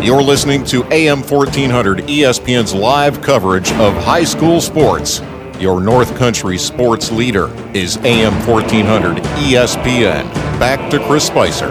You're listening to AM 1400 ESPN's live coverage of high school sports. Your North Country sports leader is AM 1400 ESPN. Back to Chris Spicer.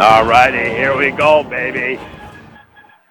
All righty, here we go, baby.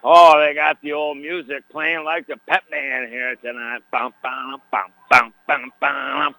Oh, they got the old music playing like the pep band here tonight. Bum, bum, bum, bum, bum, bum, bum,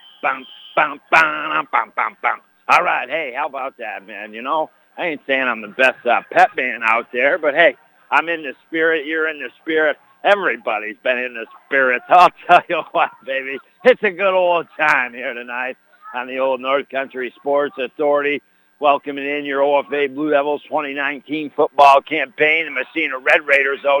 bum, bum, bum, bum, bum. All right, hey, how about that, man? You know, I ain't saying I'm the best uh, pep band out there, but hey, I'm in the spirit. You're in the spirit. Everybody's been in the spirits. I'll tell you what, baby. It's a good old time here tonight on the old North Country Sports Authority. Welcoming in your OFA Blue Devils 2019 football campaign. The Massena Red Raiders, though,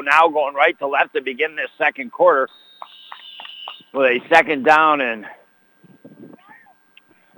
now going right to left to begin this second quarter with a second down and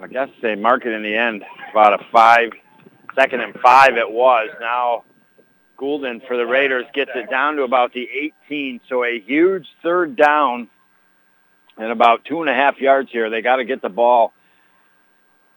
I guess they mark it in the end about a five, second and five it was. Now Goulden for the Raiders gets it down to about the 18, so a huge third down and about two and a half yards here. They got to get the ball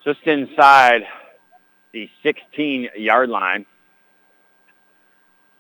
just inside the 16-yard line.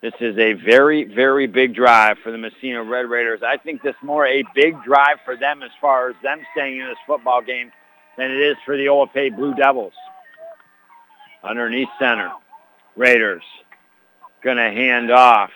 This is a very, very big drive for the Massena Red Raiders. I think this more a big drive for them as far as them staying in this football game than it is for the OFA Blue Devils. Underneath center, Raiders going to hand off.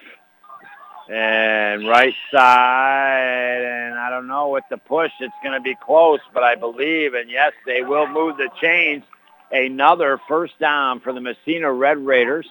And right side, and I don't know with the push, it's going to be close, but I believe, and yes, they will move the chains. Another first down for the Massena Red Raiders.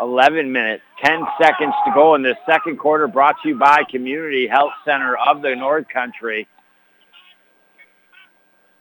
11 minutes, 10 seconds to go in this second quarter brought to you by Community Health Center of the North Country.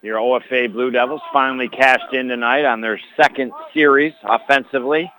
Your OFA Blue Devils finally cashed in tonight on their second series offensively.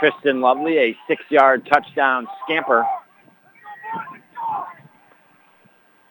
Tristan Lovely, a six-yard touchdown scamper.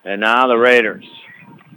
And now the Raiders.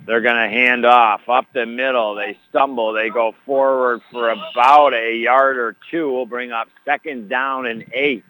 They're going to hand off up the middle. They stumble. They go forward for about a yard or two. We'll bring up second down and eight.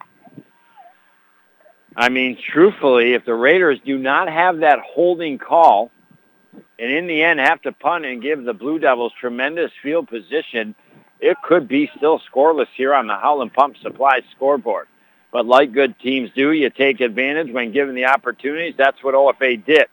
I mean, truthfully, if the Raiders do not have that holding call and in the end have to punt and give the Blue Devils tremendous field position, it could be still scoreless here on the Howland Pump Supply scoreboard. But like good teams do, you take advantage when given the opportunities. That's what OFA did.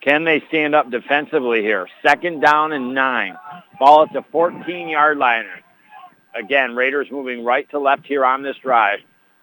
Can they stand up defensively here? Second down and nine. Ball at the 14-yard line. Again, Raiders moving right to left here on this drive.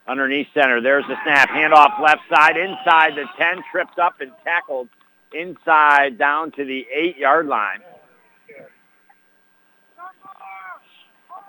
Underneath center, there's the snap. Handoff left side, inside the 10, tripped up and tackled inside down to the 8-yard line.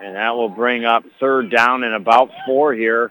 And that will bring up third down and about four here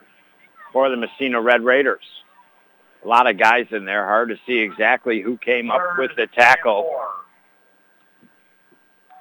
for the Massena Red Raiders. A lot of guys in there. Hard to see exactly who came up with the tackle.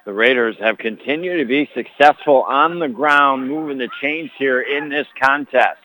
The Raiders have continued to be successful on the ground, moving the chains here in this contest.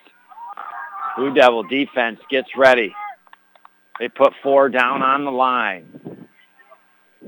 Blue Devil defense gets ready. They put four down on the line.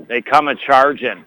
They come a charging.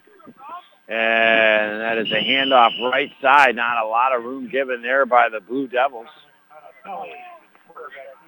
And that is a handoff right side. Not a lot of room given there by the Blue Devils.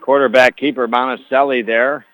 Quarterback keeper Monticelli there.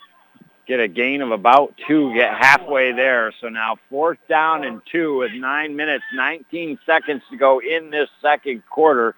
Get a gain of about two, get halfway there. So now fourth down and two with nine minutes, 19 seconds to go in this second quarter.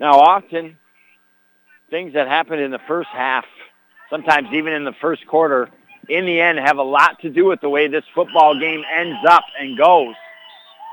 Now often things that happen in the first half, sometimes even in the first quarter, in the end have a lot to do with the way this football game ends up and goes.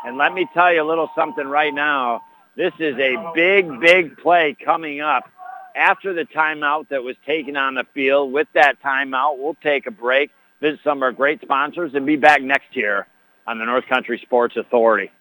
And let me tell you a little something right now. This is a big, big play coming up after the timeout that was taken on the field. With that timeout, we'll take a break, visit some of our great sponsors, and be back next year on the North Country Sports Authority.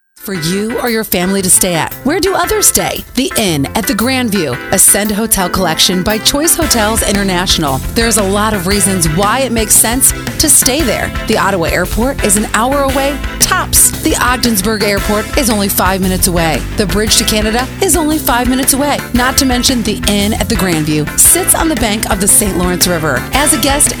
For you or your family to stay at. Where do others stay? The Inn at the Grandview, Ascend Hotel Collection by Choice Hotels International. There's a lot of reasons why it makes sense to stay there. The Ottawa Airport is an hour away, tops. The Ogdensburg Airport is only five minutes away. The bridge to Canada is only five minutes away. Not to mention the Inn at the Grandview sits on the bank of the St. Lawrence River. As a guest,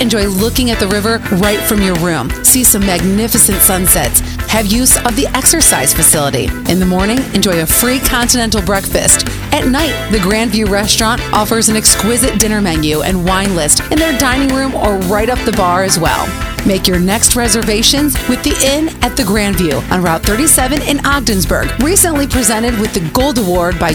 enjoy looking at the river right from your room. See some magnificent sunsets. Have use of the exercise facility facility. In the morning, enjoy a free continental breakfast. At night, the Grandview restaurant offers an exquisite dinner menu and wine list in their dining room or right up the bar as well. Make your next reservations with the Inn at the Grandview on Route 37 in Ogdensburg. Recently presented with the Gold Award by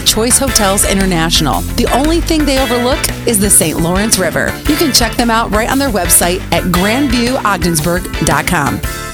Choice Hotels International. The only thing they overlook is the St. Lawrence River. You can check them out right on their website at grandviewogdensburg.com.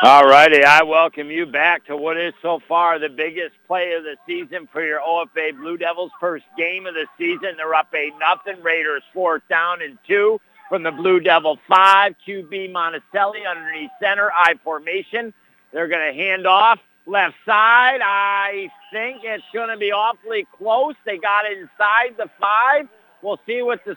All righty, I welcome you back to what is so far the biggest play of the season for your OFA Blue Devils. First game of the season. They're up 8 nothing. Raiders fourth down and two from the Blue Devil five. QB Monticelli underneath center, I formation. They're going to hand off left side. I think it's going to be awfully close. They got inside the five. We'll see what's the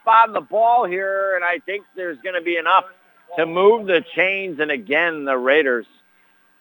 spot of the ball here, and I think there's going to be enough to move the chains. And again, the Raiders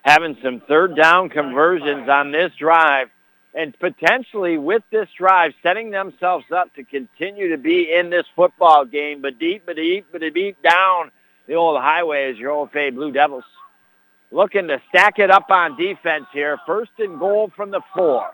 having some third down conversions on this drive and potentially with this drive setting themselves up to continue to be in this football game, but deep, but deep, but deep down the old highway as your OFA Blue Devils. Looking to stack it up on defense here. First and goal from the four.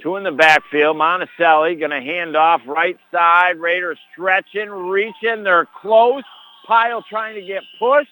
Two in the backfield. Monticelli going to hand off right side. Raiders stretching, reaching. They're close. Pile trying to get pushed.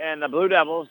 And the Blue Devils,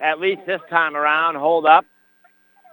at least this time around, hold up.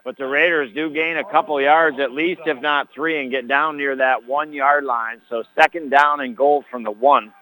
But the Raiders do gain a couple yards, at least if not three, and get down near that one-yard line. So second down and goal from the one.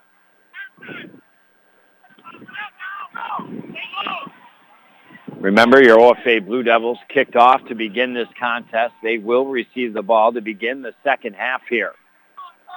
Remember, your OFA Blue Devils kicked off to begin this contest. They will receive the ball to begin the second half here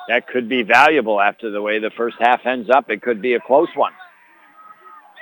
that could be valuable after the way the first half ends up. It could be a close one.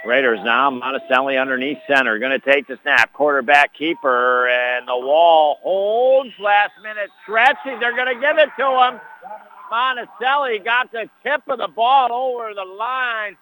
Raiders now, Monticelli underneath center, going to take the snap. Quarterback keeper, and the wall holds. Last minute stretch. They're going to give it to him. Monticelli got the tip of the ball over the line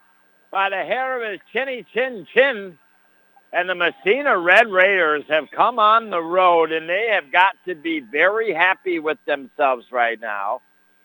by the hair of his chinny chin chin. And the Massena Red Raiders have come on the road, and they have got to be very happy with themselves right now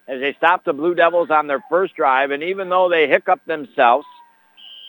as they stopped the Blue Devils on their first drive. And even though they hiccuped themselves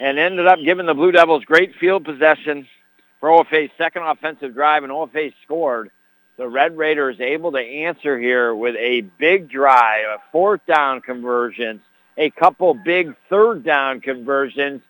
and ended up giving the Blue Devils great field possession for OFA's second offensive drive and OFA scored, the Red Raiders able to answer here with a big drive, a fourth down conversions, a couple big third down conversions,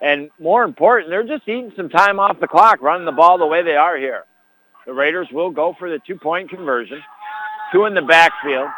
and more important, they're just eating some time off the clock, running the ball the way they are here. The Raiders will go for the two-point conversion. Two in the backfield.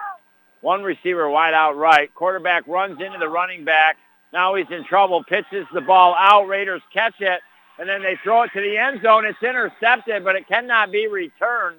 One receiver wide out right. Quarterback runs into the running back. Now he's in trouble. Pitches the ball out. Raiders catch it. And then they throw it to the end zone. It's intercepted, but it cannot be returned.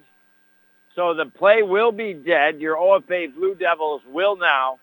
So the play will be dead. Your OFA Blue Devils will now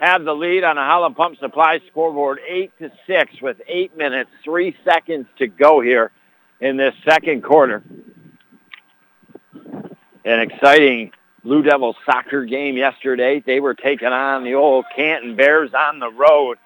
have the lead on a Holland Pump Supply scoreboard 8 to 6 with 8 minutes, 3 seconds to go here in this second quarter. An exciting Blue Devils soccer game yesterday. They were taking on the old Canton Bears on the road.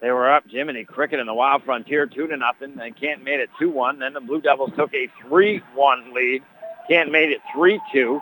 They were up Jiminy Cricket and the Wild Frontier 2 to nothing. Then Canton made it 2-1. Then the Blue Devils took a 3-1 lead. Canton made it 3-2.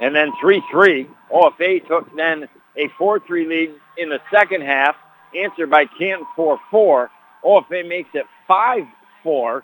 And then 3-3. OFA took then a 4-3 lead in the second half, answered by Canton 4-4. OFA makes it 5-4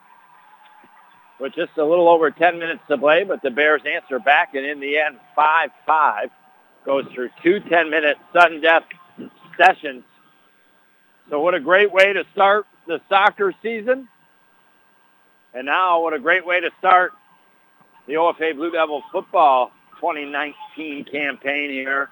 with just a little over 10 minutes to play, but the Bears answer back, and in the end, 5-5 goes through two 10-minute sudden death sessions. So what a great way to start the soccer season. And now what a great way to start the OFA Blue Devil football 2019 campaign here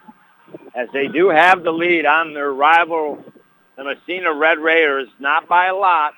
as they do have the lead on their rival, the Massena Red Raiders, not by a lot,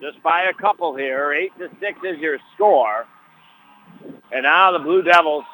just by a couple here. Eight to six is your score. And now the Blue Devils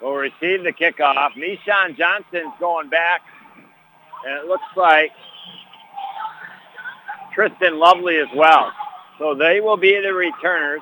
will receive the kickoff. Mishon Johnson's going back, and it looks like Tristan Lovely as well. So they will be the returners.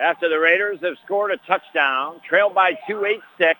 After the Raiders have scored a touchdown, trailed by 2-8-6,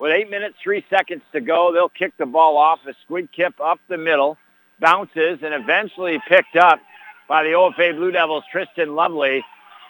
with 8 minutes, 3 seconds to go, they'll kick the ball off a squid kip up the middle, bounces, and eventually picked up by the OFA Blue Devils, Tristan Lovely.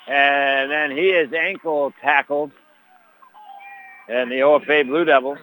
And then he is ankle tackled. And the OFA Blue Devils,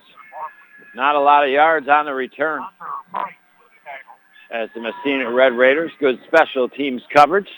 not a lot of yards on the return. As the Massena Red Raiders, good special teams coverage.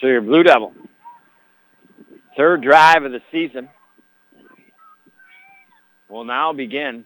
So your Blue Devil third drive of the season will now begin.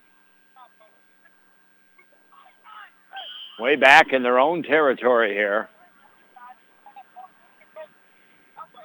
Way back in their own territory here.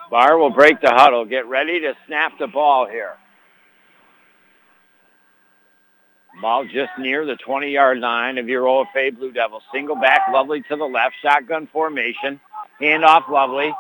Barr will break the huddle. Get ready to snap the ball here. Ball just near the 20-yard line of your OFA Blue Devils. Single back, Lovely to the left. Shotgun formation. Handoff, Lovely.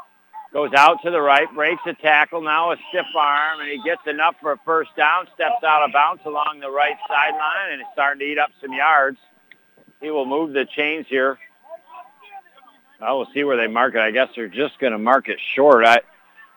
Goes out to the right, breaks a tackle, now a stiff arm, and he gets enough for a first down, steps out of bounds along the right sideline, and is starting to eat up some yards. He will move the chains here. I will see where they mark it. I guess they're just going to mark it short. I,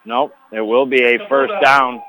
nope, it will be a first down.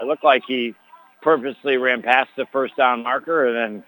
It looked like he purposely ran past the first down marker and then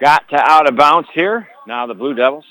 got to out of bounds here. Now the Blue Devils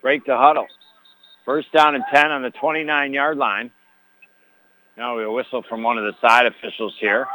break the huddle. First down and 10 on the 29-yard line. Now we'll whistle from one of the side officials here.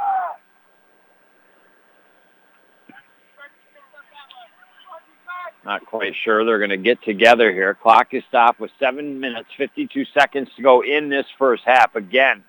Not quite sure they're going to get together here. Clock is stopped with 7 minutes, 52 seconds to go in this first half. Again,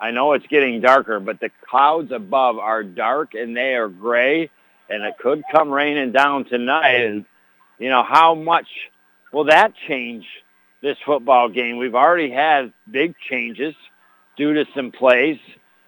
I know it's getting darker, but the clouds above are dark and they are gray, and it could come raining down tonight. And, you know, how much will that change this football game. We've already had big changes due to some plays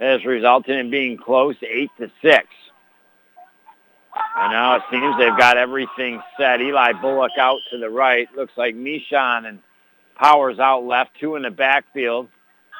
as resulted in being close, eight to six. And now it seems they've got everything set. Eli Bullock out to the right. Looks like Mishon and Powers out left, two in the backfield.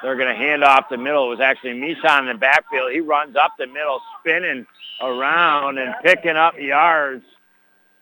They're going to hand off the middle. It was actually Mishon in the backfield. He runs up the middle, spinning around and picking up yards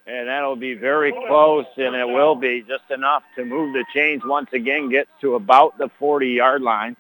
and that'll be very close, and it will be just enough to move the chains once again, gets to about the 40-yard line.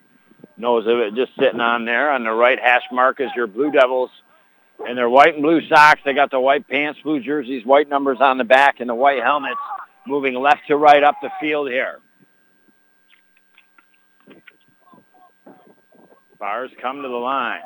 Knows of it just sitting on there. On the right hash mark is your Blue Devils and their white and blue socks. They got the white pants, blue jerseys, white numbers on the back, and the white helmets moving left to right up the field here. Bars come to the line.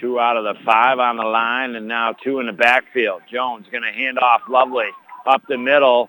Two out of the five on the line, and now two in the backfield. Jones going to hand off Lovely up the middle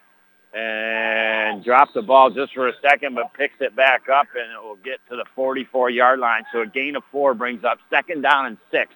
and drop the ball just for a second, but picks it back up, and it will get to the 44-yard line. So a gain of four brings up second down and six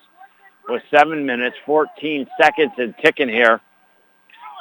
with seven minutes, 14 seconds and ticking here.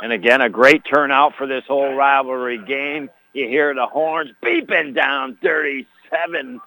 And again, a great turnout for this whole rivalry game. You hear the horns beeping down 37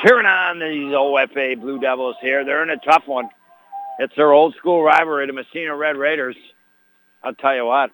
cheering on these OFA Blue Devils here. They're in a tough one. It's their old school rivalry, the Massena Red Raiders. I'll tell you what,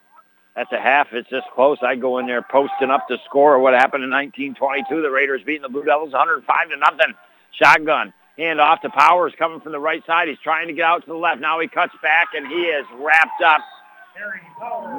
at the half, it's this close. I go in there posting up the score of what happened in 1922. The Raiders beating the Blue Devils 105 to nothing. Shotgun. Hand off to Powers coming from the right side. He's trying to get out to the left. Now he cuts back, and he is wrapped up.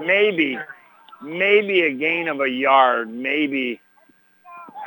Maybe, maybe a gain of a yard, maybe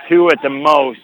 two at the most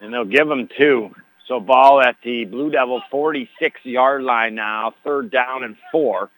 and they'll give them two. So ball at the Blue Devil 46-yard line now, third down and four.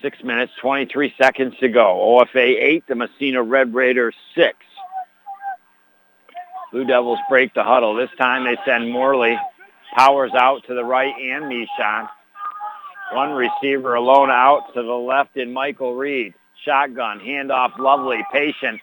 Six minutes, 23 seconds to go. OFA 8, the Massena Red Raiders 6. Blue Devils break the huddle. This time they send Morley. Powers out to the right and Mishon. One receiver alone out to the left in Michael Reed. Shotgun, handoff, lovely, patient.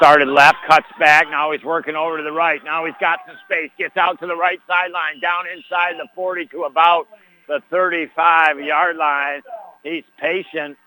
Started left, cuts back. Now he's working over to the right. Now he's got some space. Gets out to the right sideline, down inside the 40 to about the 35-yard line. He's patient.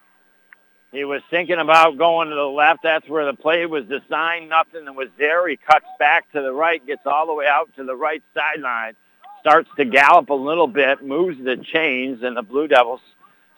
He was thinking about going to the left. That's where the play was designed. Nothing was there. He cuts back to the right, gets all the way out to the right sideline starts to gallop a little bit, moves the chains, and the Blue Devils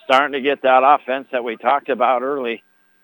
starting to get that offense that we talked about early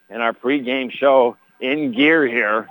in our pregame show in gear here.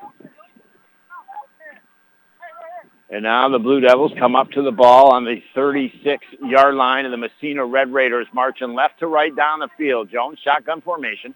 And now the Blue Devils come up to the ball on the 36-yard line of the Massena Red Raiders, marching left to right down the field. Jones, shotgun formation.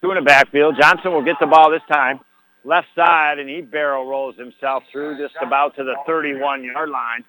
Two in the backfield. Johnson will get the ball this time. Left side, and he barrel rolls himself through just about to the 31-yard line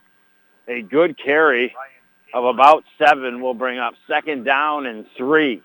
a good carry of about seven will bring up second down and three.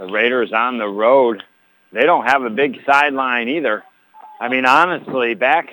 The Raiders on the road. They don't have a big sideline either. I mean, honestly, back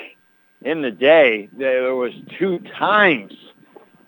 in the day, there was two times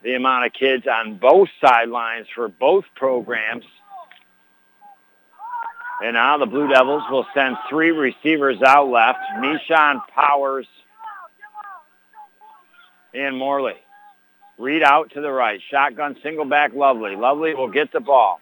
the amount of kids on both sidelines for both programs. And now the Blue Devils will send three receivers out left. Mishon Powers and Morley. Reed out to the right. Shotgun single back Lovely. Lovely will get the ball.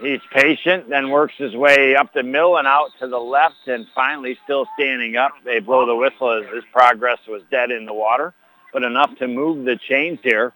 He's patient, then works his way up the middle and out to the left, and finally still standing up. They blow the whistle as his progress was dead in the water, but enough to move the chains here.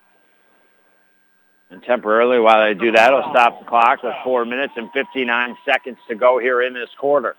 And temporarily, while they do that, it'll stop the clock with 4 minutes and 59 seconds to go here in this quarter.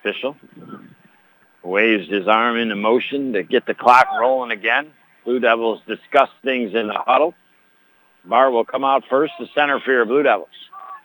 official. Waves his arm into motion to get the clock rolling again. Blue Devils discuss things in the huddle. Barr will come out first, the center for your Blue Devils.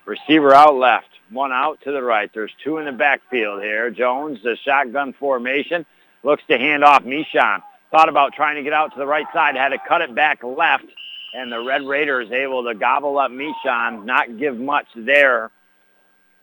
Receiver out left, one out to the right. There's two in the backfield here. Jones, the shotgun formation, looks to hand off Mishon. Thought about trying to get out to the right side, had to cut it back left, and the Red Raiders able to gobble up Mishon, not give much there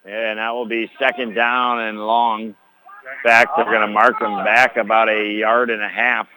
and that will be second down and long. In fact, they're going to mark them back about a yard and a half.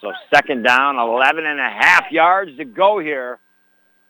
So second down, 11 and a half yards to go here.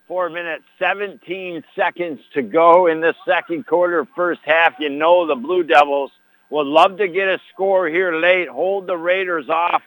Four minutes, 17 seconds to go in the second quarter, first half. You know the Blue Devils would love to get a score here late, hold the Raiders off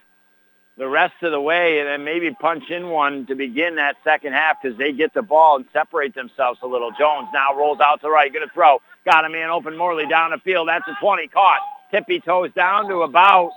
the rest of the way and then maybe punch in one to begin that second half because they get the ball and separate themselves a little. Jones now rolls out to right, going to throw. Got a man open Morley down the field. That's a 20 caught. Tippy toes down to about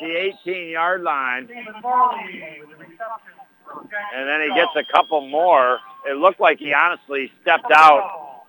the 18-yard line. And then he gets a couple more. It looked like he honestly stepped out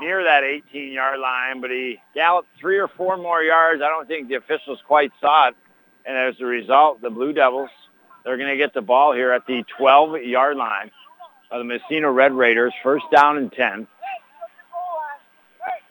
near that 18-yard line, but he galloped three or four more yards. I don't think the officials quite saw it. And as a result, the Blue Devils, they're going to get the ball here at the 12-yard line of the Massena Red Raiders. First down and 10.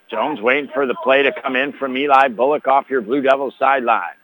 Jones waiting for the play to come in from Eli Bullock off your Blue Devils sideline.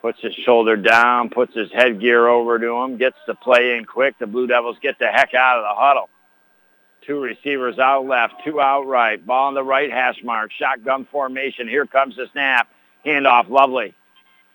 Puts his shoulder down, puts his headgear over to him, gets the play in quick. The Blue Devils get the heck out of the huddle. Two receivers out left, two out right. Ball on the right hash mark. Shotgun formation. Here comes the snap. Handoff, lovely.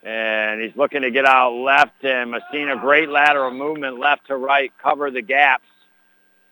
And he's looking to get out left, and Massena, great lateral movement left to right, cover the gaps,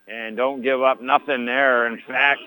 and don't give up nothing there. In fact,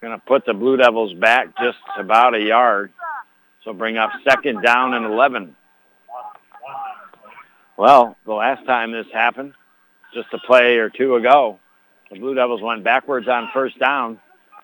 going to put the Blue Devils back just about a yard. So bring up second down and 11. Well, the last time this happened, just a play or two ago, the Blue Devils went backwards on first down,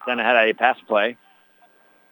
then had a pass play,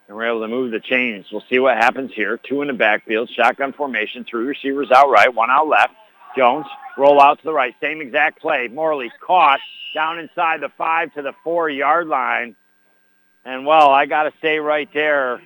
and we're able to move the chains. We'll see what happens here. Two in the backfield, shotgun formation, three receivers out right, one out left. Jones, roll out to the right, same exact play. Morley caught down inside the five to the four-yard line. And, well, I got to say right there,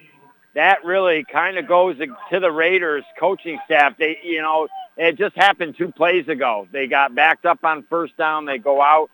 that really kind of goes to the Raiders coaching staff. They, you know, it just happened two plays ago. They got backed up on first down. They go out,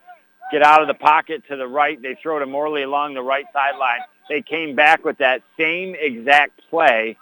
get out of the pocket to the right. They throw to Morley along the right sideline. They came back with that same exact play,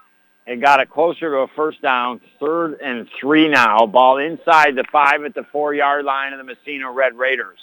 and got it closer to a first down, third and three now. Ball inside the five at the four-yard line of the Massena Red Raiders.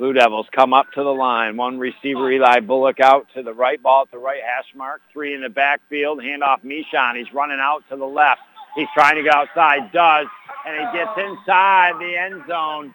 Blue Devils come up to the line. One receiver, Eli Bullock, out to the right, ball at the right hash mark. Three in the backfield. Hand off Mishon. He's running out to the left. He's trying to get outside. Does. And he gets inside the end zone.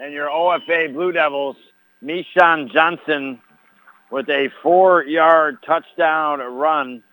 And your OFA Blue Devils, Mishon Johnson with a four-yard touchdown run.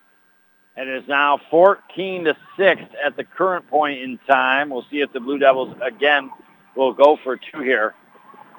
And is now 14 to 6 at the current point in time. We'll see if the Blue Devils again will go for two here.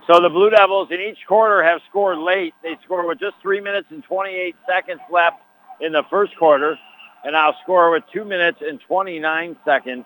So the Blue Devils in each quarter have scored late. They scored with just 3 minutes and 28 seconds left in the first quarter, and now score with 2 minutes and 29 seconds.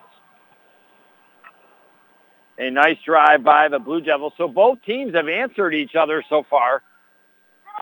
A nice drive by the Blue Devils. So both teams have answered each other so far.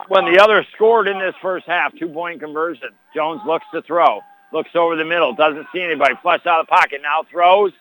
When the other scored in this first half, two-point conversion. Jones looks to throw. Looks over the middle. Doesn't see anybody. Flush out of the pocket. Now throws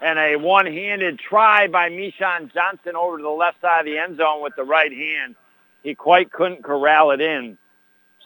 and a one-handed try by Mishon Johnson over to the left side of the end zone with the right hand. He quite couldn't corral it in.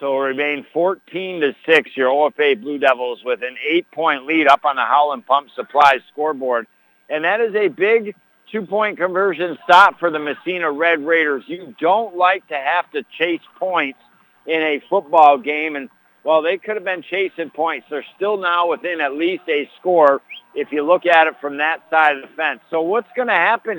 So it remained 14 to 6, your OFA Blue Devils with an eight-point lead up on the Howland Pump Supply scoreboard. And that is a big two-point conversion stop for the Massena Red Raiders. You don't like to have to chase points in a football game. And while they could have been chasing points, they're still now within at least a score if you look at it from that side of the fence. So what's going to happen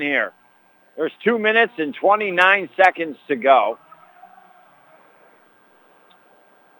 here? There's two minutes and 29 seconds to go.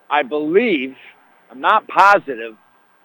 I believe, I'm not positive,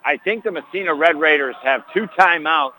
I think the Massena Red Raiders have two timeouts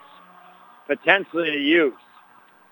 potentially to use.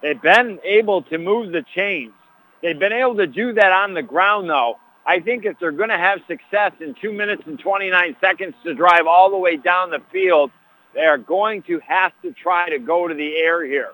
They've been able to move the chains. They've been able to do that on the ground, though. I think if they're going to have success in 2 minutes and 29 seconds to drive all the way down the field, they are going to have to try to go to the air here.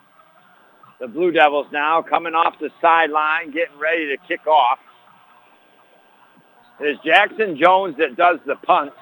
The Blue Devils now coming off the sideline, getting ready to kick off. It is Jackson Jones that does the punts.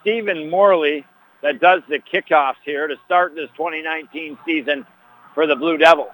Stephen Morley that does the kickoffs here to start this 2019 season for the Blue Devils.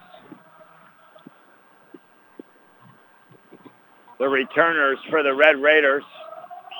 The returners for the Red Raiders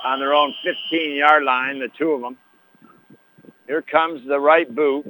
on their own 15-yard line, the two of them. Here comes the right boot.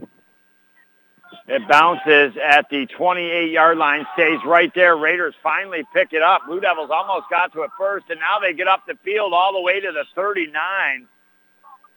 It bounces at the 28-yard line, stays right there. Raiders finally pick it up. Blue Devils almost got to it first, and now they get up the field all the way to the 39.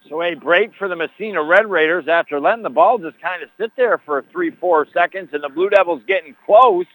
So a break for the Massena Red Raiders after letting the ball just kind of sit there for three, four seconds, and the Blue Devils getting close.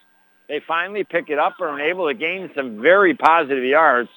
They finally pick it up and are able to gain some very positive yards.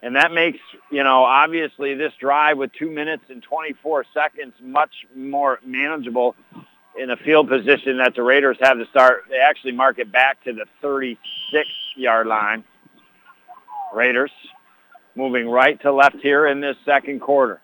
And that makes, you know, obviously this drive with two minutes and 24 seconds much more manageable in a field position that the Raiders have to start. They actually mark it back to the 36-yard line. Raiders moving right to left here in this second quarter.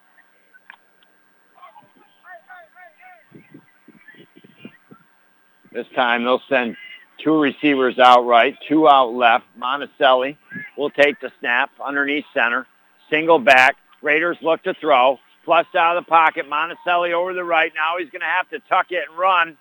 This time they'll send two receivers out right, two out left. Monticelli will take the snap underneath center. Single back. Raiders look to throw. Flushed out of the pocket. Monticelli over the right. Now he's going to have to tuck it and run.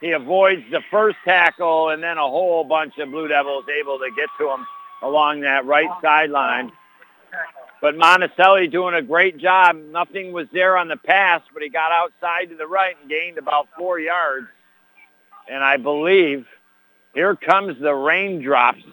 He avoids the first tackle, and then a whole bunch of Blue Devils able to get to him along that right sideline. But Monticelli doing a great job. Nothing was there on the pass, but he got outside to the right and gained about four yards. And I believe here comes the raindrops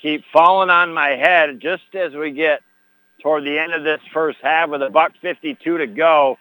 keep falling on my head just as we get toward the end of this first half with a buck 52 to go.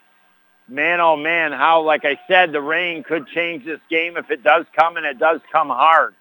Man, oh man, how, like I said, the rain could change this game if it does come, and it does come hard.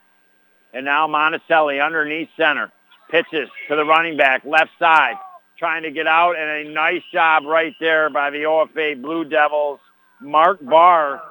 And now Monticelli underneath center. Pitches to the running back, left side, trying to get out, and a nice job right there by the OFA Blue Devils. Mark Barr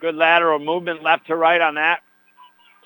Good lateral movement left to right on that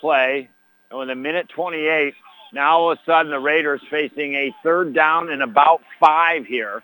play. And with a minute 28, now all of a sudden the Raiders facing a third down and about five here.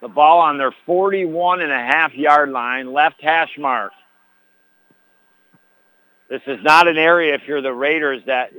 The ball on their 41 and a half yard line, left hash mark. This is not an area if you're the Raiders that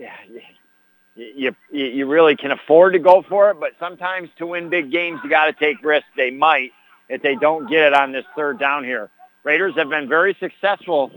you, you, you really can afford to go for it, but sometimes to win big games you got to take risks. They might if they don't get it on this third down here. Raiders have been very successful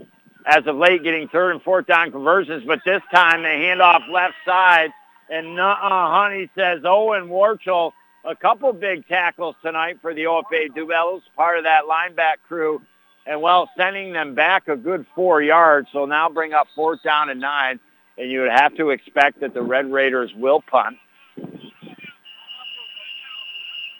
as of late getting third and fourth down conversions, but this time they hand off left side, and uh Honey says Owen Warchel a couple big tackles tonight for the OFA Blue part of that lineback crew, and well, sending them back a good four yards. So now bring up fourth down and nine, and you would have to expect that the Red Raiders will punt.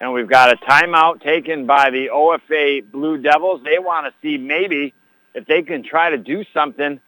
And we've got a timeout taken by the OFA Blue Devils. They want to see maybe if they can try to do something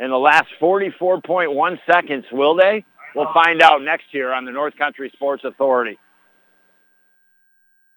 in the last 44.1 seconds. Will they? We'll find out next year on the North Country Sports Authority.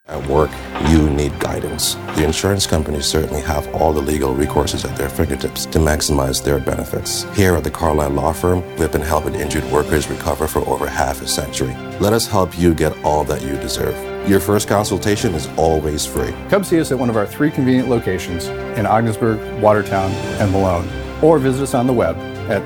At work, you need guidance. The insurance companies certainly have all the legal recourses at their fingertips to maximize their benefits. Here at the Carlisle Law Firm, we've been helping injured workers recover for over half a century. Let us help you get all that you deserve. Your first consultation is always free. Come see us at one of our three convenient locations in Ogdensburg, Watertown, and Malone, or visit us on the web at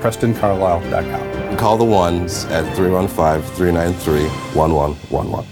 PrestonCarlisle.com. Call the ones at 315 393 1111.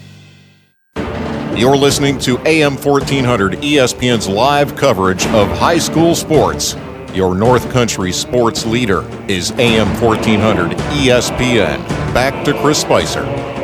You're listening to AM 1400 ESPN's live coverage of high school sports. Your North Country sports leader is AM 1400 ESPN. Back to Chris Spicer.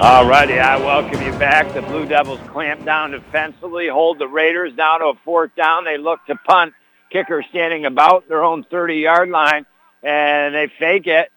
All righty, I welcome you back. The Blue Devils clamp down defensively, hold the Raiders down to a fourth down. They look to punt. Kicker standing about their own 30-yard line, and they fake it.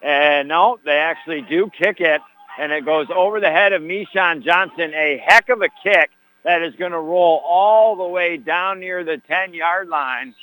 And no, they actually do kick it and it goes over the head of Mishan Johnson. A heck of a kick that is going to roll all the way down near the 10-yard line.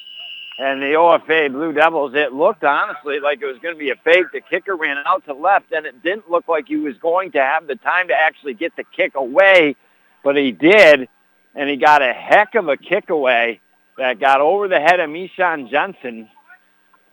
And the OFA Blue Devils, it looked honestly like it was going to be a fake. The kicker ran out to left, and it didn't look like he was going to have the time to actually get the kick away, but he did, and he got a heck of a kick away that got over the head of Mishan Johnson.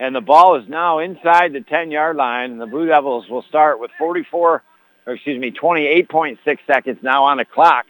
And the ball is now inside the 10-yard line, and the Blue Devils will start with 44 or excuse me, 28.6 seconds now on the clock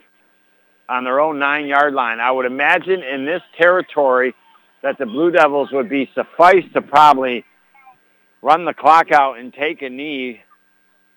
on their own nine-yard line. I would imagine in this territory that the Blue Devils would be suffice to probably run the clock out and take a knee,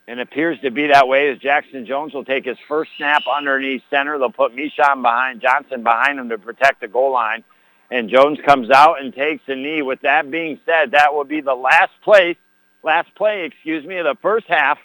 and appears to be that way as Jackson Jones will take his first snap underneath center. They'll put Mishon behind, Johnson behind him to protect the goal line, and Jones comes out and takes a knee. With that being said, that will be the last place, last play, excuse me, of the first half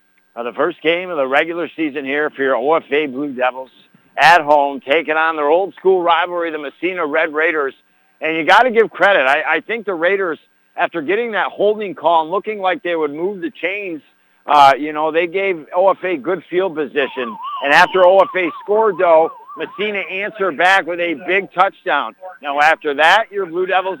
of the first game of the regular season here for your OFA Blue Devils at home, taking on their old school rivalry, the Massena Red Raiders. And you got to give credit. I, I think the Raiders, after getting that holding call and looking like they would move the chains, uh, you know, they gave OFA good field position. And after OFA scored, though, Massena answered back with a big touchdown. Now, after that, your Blue Devils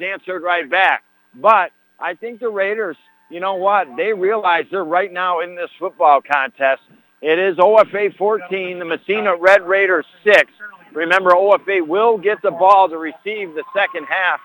answered right back. But I think the Raiders you know what? They realize they're right now in this football contest. It is OFA 14, the Massena Red Raiders 6. Remember, OFA will get the ball to receive the second half.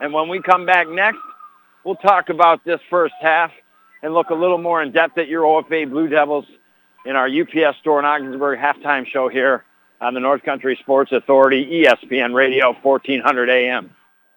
And when we come back next, we'll talk about this first half and look a little more in depth at your OFA Blue Devils in our UPS store in Ogdensburg halftime show here on the North Country Sports Authority, ESPN Radio, 1400 AM.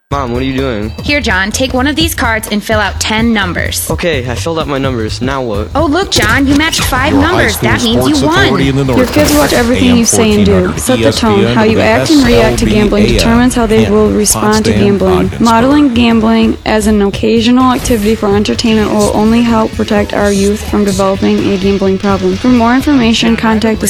Mom, what are you doing? Here, John, take one of these cards and fill out 10 numbers. Okay, I filled out my numbers. Now what? Oh, look, John, you matched five Your numbers. That means you won. authority in the North Your kids watch everything AM you say and do. Set the tone. ESPN How you with act and react to gambling SLBAM. determines how they will respond to gambling. Ogdensburg. Modeling gambling as an occasional activity for entertainment will only help protect our youth from developing a gambling problem. For more information, contact the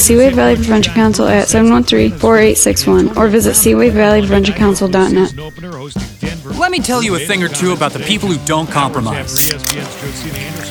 Seaway Valley Prevention Council at 713-4861 or visit seawayvalleypreventioncouncil.net. Let me tell you a thing or two about the people who don't compromise.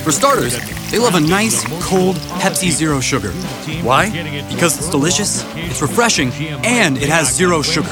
For starters, they love a nice, cold Pepsi Zero Sugar. Why? Because it's delicious, it's refreshing, and it has zero sugar.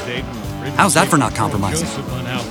How's that for not compromising?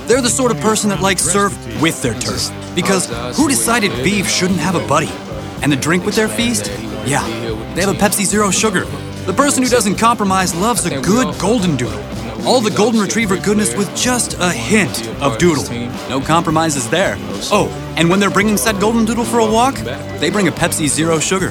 They're the sort of person that likes surf with their turf. Because who decided beef shouldn't have a buddy? And the drink with their feast? Yeah, they have a Pepsi Zero Sugar. The person who doesn't compromise loves a good golden doodle. All the golden retriever goodness with just a hint of doodle. No compromises there. Oh, and when they're bringing said golden doodle for a walk, they bring a Pepsi Zero Sugar.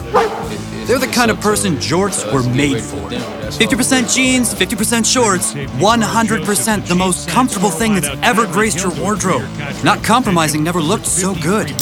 They're the kind of person jorts were made for. 50% jeans, 50% shorts, 100% the most comfortable thing that's ever graced your wardrobe. Not compromising never looked so good.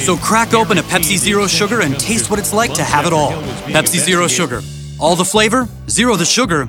So crack open a Pepsi Zero Sugar and taste what it's like to have it all. Pepsi Zero Sugar. All the flavor, zero the sugar,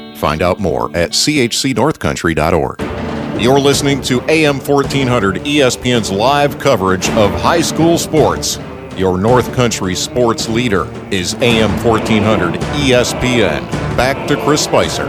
Find out more at chcnorthcountry.org. You're listening to AM 1400 ESPN's live coverage of high school sports. Your North Country sports leader is AM 1400 ESPN. Back to Chris Spicer.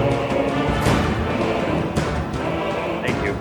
Thank you.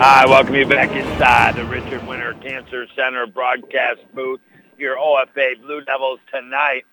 I welcome you back inside the Richard Winter Cancer Center broadcast booth. Your OFA Blue Devils tonight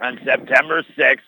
on September 6th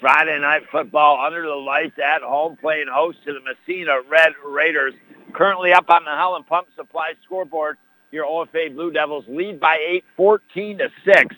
Friday night football under the lights at home, playing host to the Massena Red Raiders. Currently up on the Howland Pump Supply scoreboard, your OFA Blue Devils lead by 8, 14 to 6.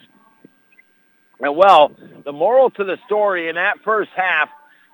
And well, the moral to the story in that first half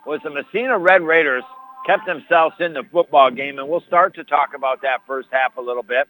was the Massena Red Raiders kept themselves in the football game, and we'll start to talk about that first half a little bit.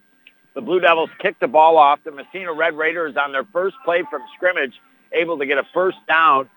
The Blue Devils kicked the ball off. The Massena Red Raiders on their first play from scrimmage able to get a first down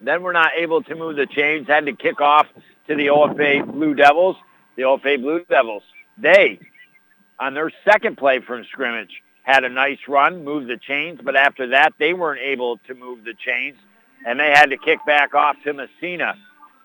then we're not able to move the chains. Had to kick off to the OFA Blue Devils. The OFA Blue Devils, they, on their second play from scrimmage, had a nice run, moved the chains, but after that, they weren't able to move the chains, and they had to kick back off to Massena.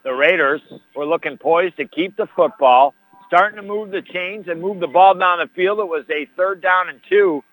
The Raiders were looking poised to keep the football, starting to move the chains and move the ball down the field. It was a third down and two.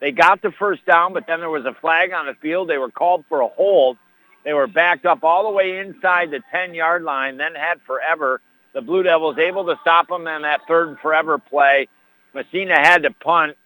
They got the first down, but then there was a flag on the field. They were called for a hold, they were backed up all the way inside the 10-yard line, then had forever. The Blue Devils able to stop them on that third and forever play. Massena had to punt.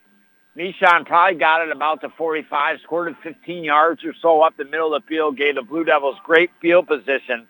Nishan probably got it about the 45, scored it 15 yards or so up the middle of the field, gave the Blue Devils great field position.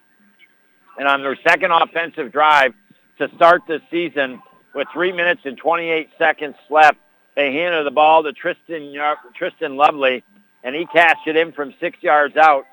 And on their second offensive drive to start the season with 3 minutes and 28 seconds left, they handed the ball to Tristan, Tristan Lovely, and he cashed it in from six yards out.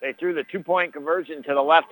They threw the two-point conversion to the left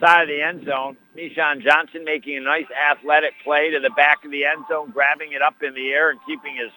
side of the end zone. Nishan Johnson making a nice athletic play to the back of the end zone, grabbing it up in the air and keeping his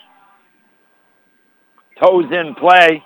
toes in play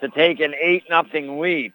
to take an 8 nothing lead.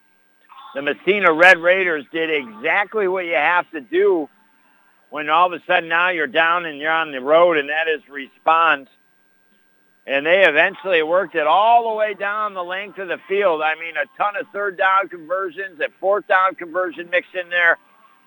The Massena Red Raiders did exactly what you have to do when all of a sudden now you're down and you're on the road, and that is respond and they eventually worked it all the way down the length of the field. I mean, a ton of third down conversions, a fourth down conversion mixed in there.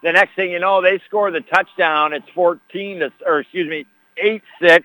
The next thing you know, they score the touchdown. It's 14 to, or excuse me, 8-6.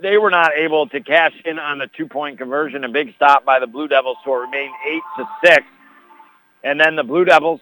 They were not able to cash in on the two-point conversion. A big stop by the Blue Devils, so it remained 8 to 6. And then the Blue Devils,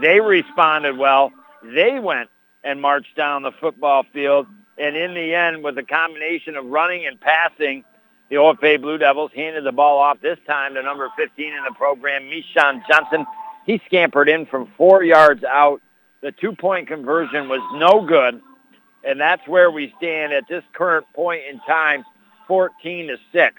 they responded well. They went and marched down the football field and in the end, with a combination of running and passing, the OFA Blue Devils handed the ball off this time to number 15 in the program, Mishan Johnson. He scampered in from four yards out. The two-point conversion was no good, and that's where we stand at this current point in time, 14 to 6.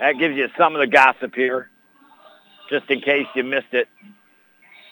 That gives you some of the gossip here, just in case you missed it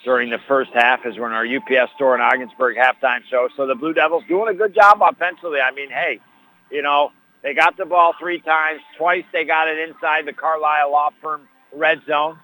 during the first half is we're in our UPS store in Ogdensburg halftime show. So the Blue Devils doing a good job offensively. I mean, hey, you know, they got the ball three times. Twice they got it inside the Carlisle Law Firm red zone.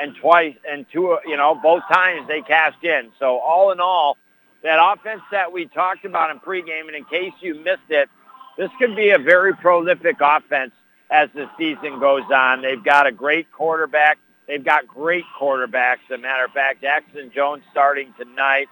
And twice, and two, you know, both times they cashed in. So all in all, that offense that we talked about in pregame, and in case you missed it, this could be a very prolific offense as the season goes on. They've got a great quarterback They've got great quarterbacks. As a matter of fact, Jackson Jones starting tonight.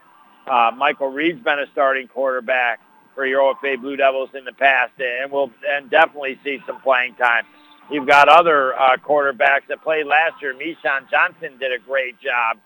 Uh, Michael Reed's been a starting quarterback for your OFA Blue Devils in the past, and we'll and definitely see some playing time. You've got other uh, quarterbacks that played last year. Mishan Johnson did a great job.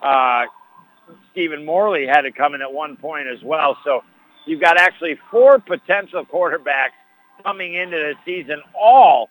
Uh, Stephen Morley had to come in at one point as well. So you've got actually four potential quarterbacks coming into the season, all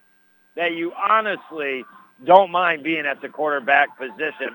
that you honestly don't mind being at the quarterback position.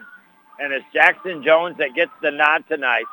And it's Jackson Jones that gets the nod tonight.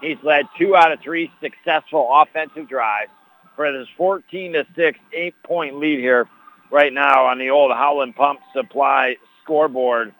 He's led two out of three successful offensive drives for this 14 to 6 eight point lead here right now on the old Howland Pump Supply scoreboard.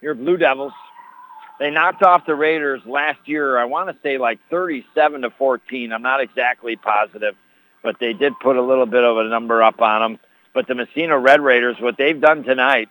Your Blue Devils they knocked off the Raiders last year. I want to say like 37 to 14. I'm not exactly positive, but they did put a little bit of a number up on them. But the Massena Red Raiders, what they've done tonight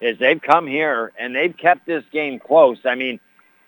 is they've come here and they've kept this game close. I mean,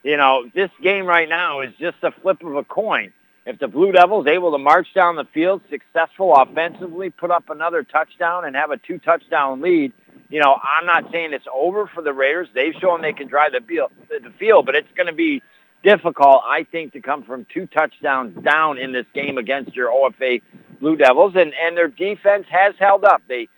you know, this game right now is just a flip of a coin. If the Blue Devils able to march down the field successful offensively, put up another touchdown and have a two touchdown lead, you know, I'm not saying it's over for the Raiders. They've shown they can drive the field, the field but it's going to be difficult, I think, to come from two touchdowns down in this game against your OFA Blue Devils. And, and their defense has held up. The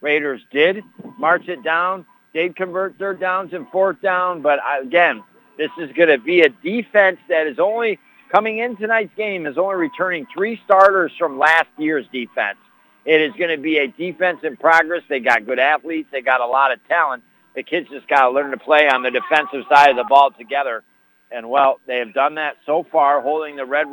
Raiders did march it down, did convert third downs and fourth down. But uh, again, this is going to be a defense that is only coming in tonight's game is only returning three starters from last year's defense. It is going to be a defense in progress. They got good athletes. They got a lot of talent. The kids just got to learn to play on the defensive side of the ball together. And, well, they have done that so far, holding the Red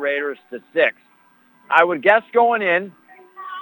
Raiders to six. I would guess going in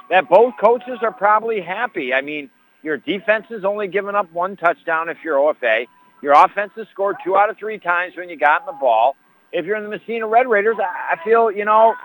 that both coaches are probably happy. I mean, your defense has only given up one touchdown if you're OFA. Your offense has scored two out of three times when you got in the ball. If you're in the Massena Red Raiders, I feel, you know,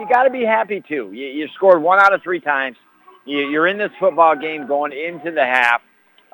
you got to be happy too. You, you scored one out of three times. You, you're in this football game going into the half.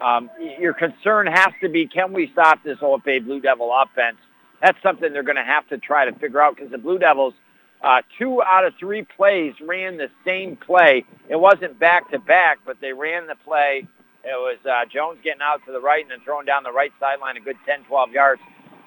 Um, your concern has to be, can we stop this OFA Blue Devil offense? That's something they're going to have to try to figure out because the Blue Devils, uh, two out of three plays ran the same play. It wasn't back-to-back, but they ran the play. It was uh, Jones getting out to the right and then throwing down the right sideline a good 10, 12 yards.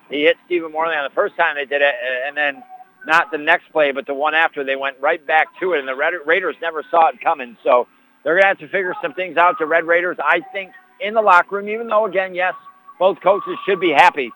He hit Stephen Morley on the first time they did it, and then not the next play, but the one after, they went right back to it, and the Red Raiders never saw it coming. So they're going to have to figure some things out. The Red Raiders, I think, in the locker room, even though, again, yes, both coaches should be happy,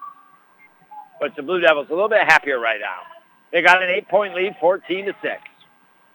but the Blue Devils a little bit happier right now. They got an eight-point lead, 14 to 6.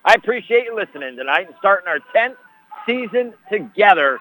I appreciate you listening tonight and starting our 10th season together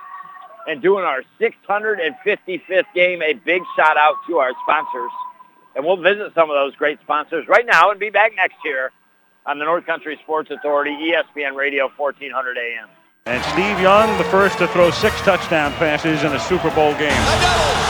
and doing our 655th game. A big shout out to our sponsors. And we'll visit some of those great sponsors right now and be back next year on the North Country Sports Authority, ESPN Radio, 1400 AM. And Steve Young, the first to throw six touchdown passes in a Super Bowl game. The Devils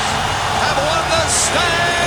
have won the Stanley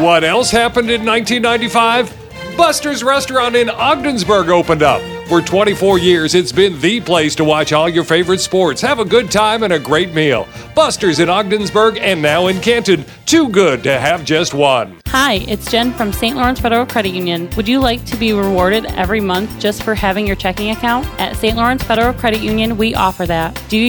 What else happened in 1995? Buster's Restaurant in Ogdensburg opened up. For 24 years, it's been the place to watch all your favorite sports, have a good time, and a great meal. Buster's in Ogdensburg and now in Canton. Too good to have just one. Hi, it's Jen from St. Lawrence Federal Credit Union. Would you like to be rewarded every month just for having your checking account? At St. Lawrence Federal Credit Union, we offer that. Do you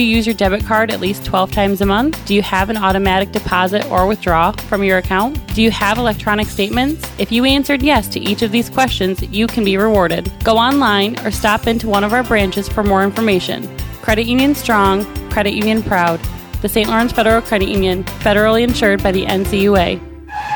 use your debit card at least 12 times a month? Do you have an automatic deposit or withdraw from your account? Do you have electronic statements? If you answered yes to each of these questions, you can be rewarded. Go online or stop into one of our branches for more information. Credit Union Strong, Credit Union Proud. The St. Lawrence Federal Credit Union, federally insured by the NCUA.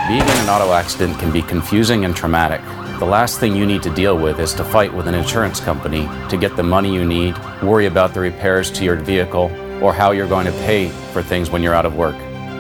Being in an auto accident can be confusing and traumatic. The last thing you need to deal with is to fight with an insurance company to get the money you need, worry about the repairs to your vehicle, or how you're going to pay for things when you're out of work.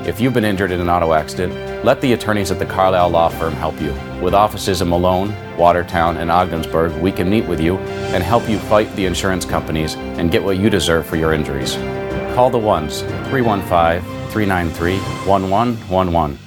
If you've been injured in an auto accident, let the attorneys at the Carlisle Law Firm help you. With offices in Malone, Watertown, and Ogdensburg, we can meet with you and help you fight the insurance companies and get what you deserve for your injuries. Call the ones 315 393 1111.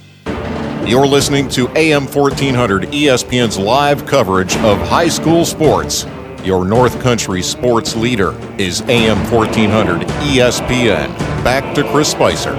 You're listening to AM 1400 ESPN's live coverage of high school sports. Your North Country sports leader is AM 1400 ESPN. Back to Chris Spicer.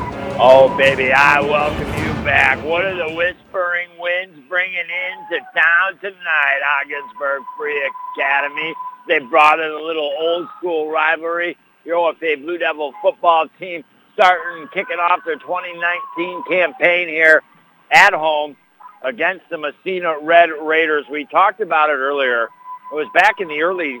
Oh, baby, I welcome you back. What are the whispering winds bringing into town tonight, Ogdensburg Free Academy? They brought in a little old school rivalry. Your OFA Blue Devil football team starting, kicking off their 2019 campaign here at home against the Massena Red Raiders. We talked about it earlier. It was back in the early,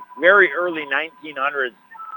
very early 1900s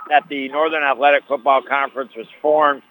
that the Northern Athletic Football Conference was formed.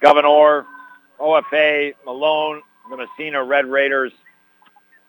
Gouverneur, OFA, Malone, the Massena Red Raiders.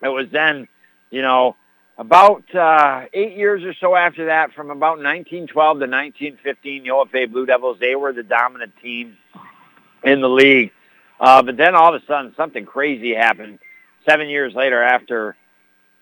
It was then, you know, about uh, eight years or so after that, from about 1912 to 1915, the OFA Blue Devils, they were the dominant team in the league. Uh, but then all of a sudden, something crazy happened. Seven years later, after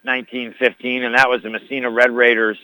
1915, and that was the Massena Red Raiders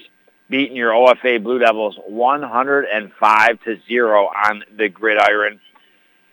beating your OFA Blue Devils 105 to 0 on the gridiron.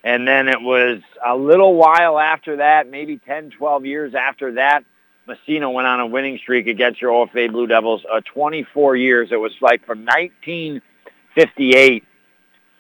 And then it was a little while after that, maybe 10, 12 years after that, Massena went on a winning streak against your OFA Blue Devils. Uh, 24 years. It was like from 1958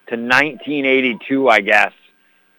to 1982, I guess,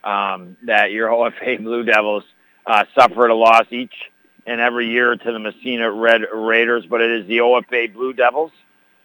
um, that your OFA Blue Devils uh, suffered a loss each and every year to the Massena Red Raiders. But it is the OFA Blue Devils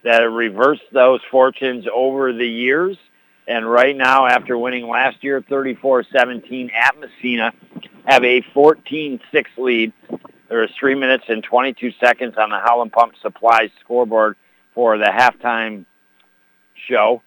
that have reversed those fortunes over the years. And right now, after winning last year 34-17 at Massena, have a 14-6 lead. There is 3 minutes and 22 seconds on the Howland Pump Supplies scoreboard for the halftime show,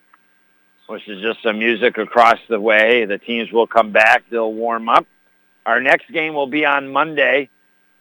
which is just some music across the way. The teams will come back. They'll warm up. Our next game will be on Monday.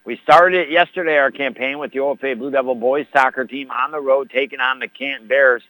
We started it yesterday, our campaign, with the OFA Blue Devil boys soccer team on the road taking on the Canton Bears.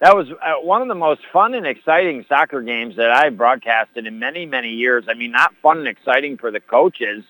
That was uh, one of the most fun and exciting soccer games that I've broadcasted in many, many years. I mean, not fun and exciting for the coaches,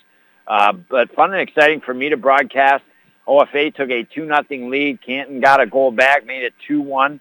uh, but fun and exciting for me to broadcast. OFA took a 2 nothing lead. Canton got a goal back, made it 2-1.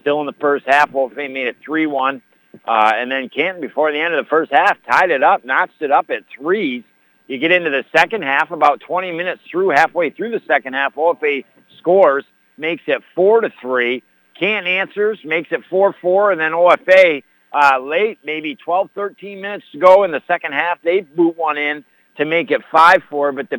Still in the first half, OFA made it 3-1. Uh, and then Canton, before the end of the first half, tied it up, notched it up at threes. You get into the second half, about 20 minutes through, halfway through the second half, OFA scores, makes it 4 to 3. Canton answers, makes it 4-4, and then OFA uh, late, maybe 12, 13 minutes to go in the second half, they boot one in to make it 5-4, but the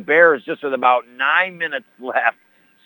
Bears, just with about nine minutes left,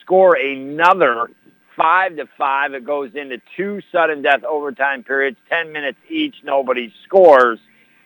score another 5 to 5. It goes into two sudden death overtime periods, 10 minutes each, nobody scores.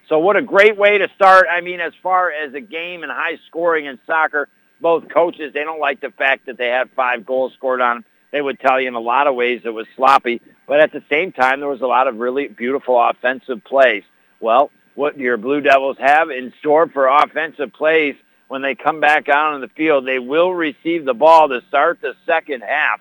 So what a great way to start. I mean, as far as a game and high scoring in soccer, both coaches, they don't like the fact that they had five goals scored on them. They would tell you in a lot of ways it was sloppy, but at the same time, there was a lot of really beautiful offensive plays. Well, what your Blue Devils have in store for offensive plays when they come back out on the field? They will receive the ball to start the second half.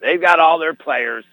They've got all their players.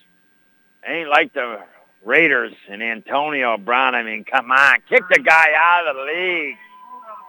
They ain't like the Raiders and Antonio Brown. I mean, come on, kick the guy out of the league.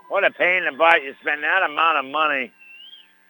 What a pain in the butt. You spend that amount of money.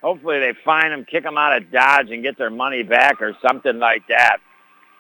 Hopefully they find him, kick him out of Dodge and get their money back or something like that.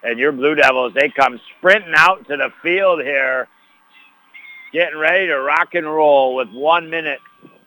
And your Blue Devils, they come sprinting out to the field here, getting ready to rock and roll with one minute,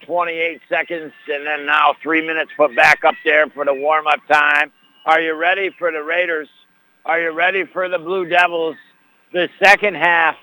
28 seconds, and then now three minutes put back up there for the warm-up time. Are you ready for the Raiders? Are you ready for the Blue Devils? The second half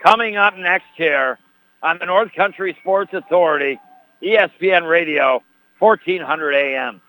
coming up next here on the North Country Sports Authority, ESPN Radio, 1400 AM.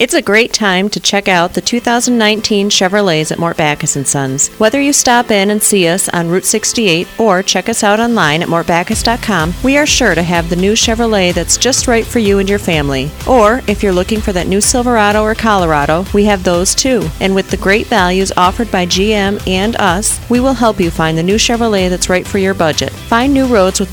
It's a great time to check out the 2019 Chevrolets at Mort Backus & Sons. Whether you stop in and see us on Route 68 or check us out online at mortbackus.com, we are sure to have the new Chevrolet that's just right for you and your family. Or if you're looking for that new Silverado or Colorado, we have those too. And with the great values offered by GM and us, we will help you find the new Chevrolet that's right for your budget. Find new roads with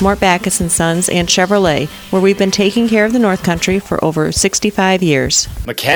Mort Backus & Sons and Chevrolet, where we've been taking care of the North Country for over 65 years.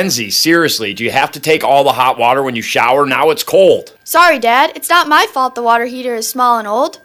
Mackenzie, seriously, do you have to take all the hot water when you shower? Now it's cold. Sorry, Dad. It's not my fault the water heater is small and old.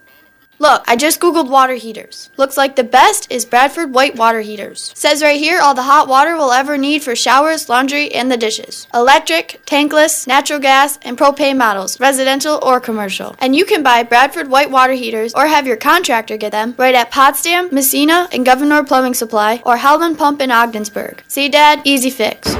Look, I just googled water heaters. Looks like the best is Bradford White water heaters. Says right here all the hot water we'll ever need for showers, laundry, and the dishes. Electric, tankless, natural gas, and propane models, residential or commercial. And you can buy Bradford White water heaters or have your contractor get them right at Potsdam, Massena, and Gouverneur Plumbing Supply or Howland Pump in Ogdensburg. See, Dad? Easy fix.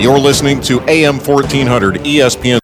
You're listening to AM 1400 ESPN.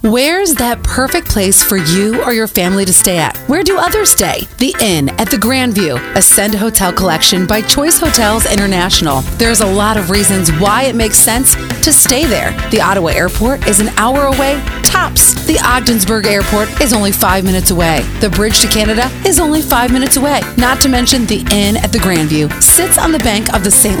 Where's that perfect place for you or your family to stay at? Where do others stay? The Inn at the Grandview, Ascend Hotel Collection by Choice Hotels International. There's a lot of reasons why it makes sense to stay there. The Ottawa Airport is an hour away, tops. The Ogdensburg Airport is only five minutes away. The bridge to Canada is only five minutes away. Not to mention the Inn at the Grandview sits on the bank of the St.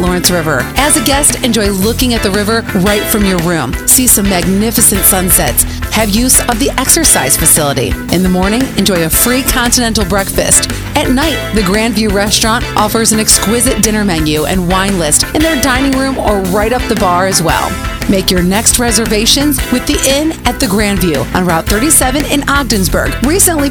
Lawrence River. As a guest, enjoy looking at the river right from your room. See some magnificent sunsets have use of the exercise facility. In the morning, enjoy a free continental breakfast. At night, the Grandview Restaurant offers an exquisite dinner menu and wine list in their dining room or right up the bar as well. Make your next reservations with the Inn at the Grandview on Route 37 in Ogdensburg. Recently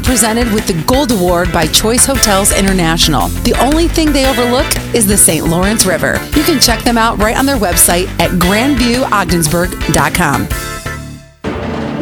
presented with the Gold Award by Choice Hotels International. The only thing they overlook is the St. Lawrence River. You can check them out right on their website at grandviewogdensburg.com.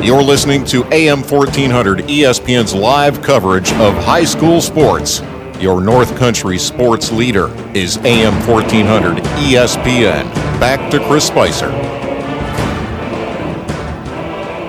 You're listening to AM 1400 ESPN's live coverage of high school sports. Your North Country sports leader is AM 1400 ESPN. Back to Chris Spicer.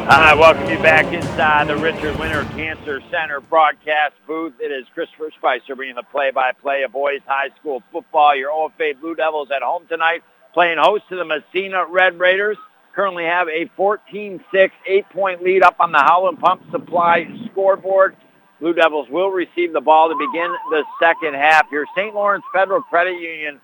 I welcome you back inside the Richard Winter Cancer Center broadcast booth. It is Christopher Spicer bringing the play-by-play of boys high school football. Your OFA Blue Devils at home tonight, playing host to the Massena Red Raiders. Currently have a 14-6, eight-point lead up on the Howland Pump Supply scoreboard. Blue Devils will receive the ball to begin the second half. Your St. Lawrence Federal Credit Union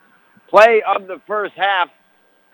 play of the first half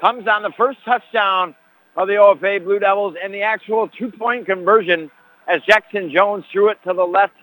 comes on the first touchdown of the OFA Blue Devils and the actual two-point conversion as Jackson Jones threw it to the left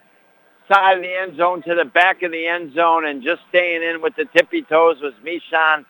side of the end zone to the back of the end zone and just staying in with the tippy toes was Mishan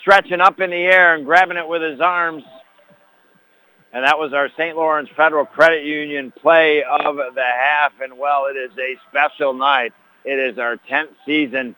stretching up in the air and grabbing it with his arms. And that was our St. Lawrence Federal Credit Union play of the half. And well, it is a special night. It is our 10th season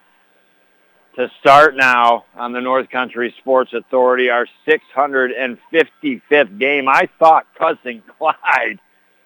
to start now on the North Country Sports Authority, our 655th game. I thought Cousin Clyde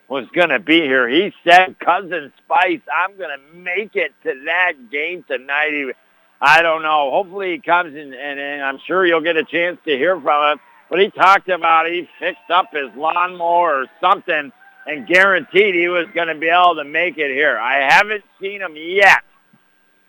was going to be here. He said, Cousin Spice, I'm going to make it to that game tonight. I don't know. Hopefully he comes and, and, and I'm sure you'll get a chance to hear from him. But he talked about he fixed up his lawnmower or something and guaranteed he was going to be able to make it here. I haven't seen him yet.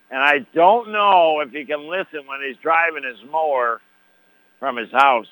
And I don't know if he can listen when he's driving his mower from his house.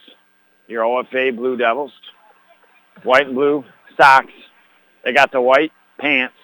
Your OFA Blue Devils, white and blue socks. They got the white pants,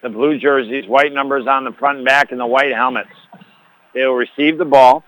the blue jerseys, white numbers on the front and back, and the white helmets. They will receive the ball,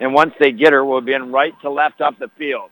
and once they get her, we'll be in right to left up the field.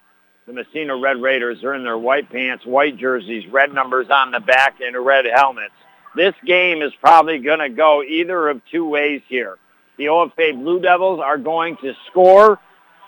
The Massena Red Raiders are in their white pants, white jerseys, red numbers on the back, and red helmets. This game is probably going to go either of two ways here. The OFA Blue Devils are going to score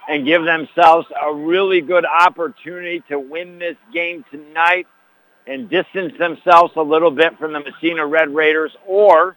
and give themselves a really good opportunity to win this game tonight and distance themselves a little bit from the Massena Red Raiders, or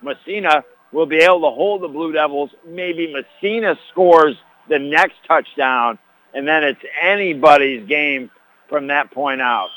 Massena will be able to hold the Blue Devils. Maybe Massena scores the next touchdown, and then it's anybody's game from that point out.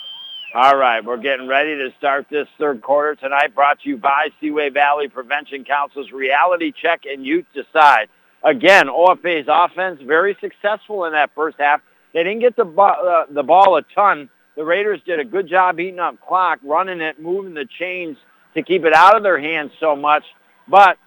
All right, we're getting ready to start this third quarter tonight, brought to you by Seaway Valley Prevention Council's Reality Check and Youth Decide. Again, OFA's offense very successful in that first half. They didn't get the, uh, the ball a ton. The Raiders did a good job eating up clock, running it, moving the chains to keep it out of their hands so much. But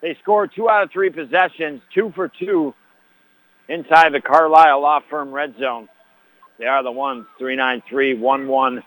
they scored two out of three possessions, two for two inside the Carlisle Law Firm red zone. They are the ones, 393-1111.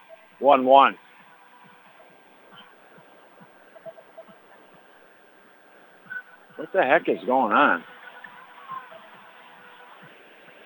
What the heck is going on?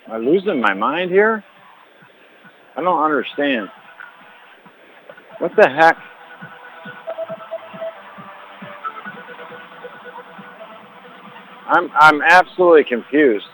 Am I losing my mind here? I don't understand. What the heck? I'm I'm absolutely confused.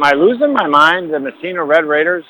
Am I losing my mind? The Massena Red Raiders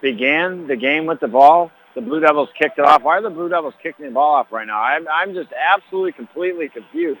began the game with the ball. The Blue Devils kicked it off. Why are the Blue Devils kicking the ball off right now? I'm, I'm just absolutely, completely confused.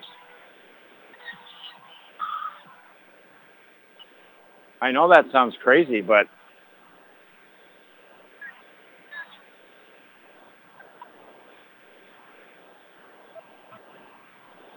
I know that sounds crazy, but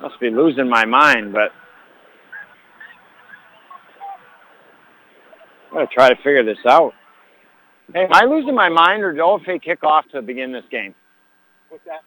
must be losing my mind, but I'm going to try to figure this out. Hey, am I losing my mind or did OFA kick off to begin this game? What's that?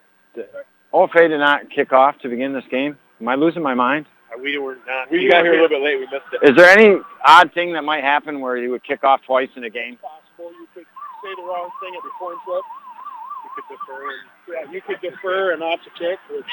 OFA did not kick off to begin this game? Am I losing my mind? Uh, we were not. We got here a little bit late. We missed it. Is there any odd thing that might happen where you would kick off twice in a game? Possible. You could say the wrong thing at the coin flip. You could defer. And, yeah, you could defer and opt to kick, which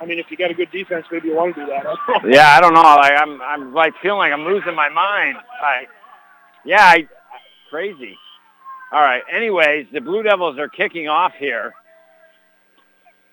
I mean, if you got a good defense, maybe you want to do that. yeah, I don't know. Like I'm, I'm like feeling like I'm losing my mind. I, Yeah, I, crazy. All right. Anyways, the Blue Devils are kicking off here.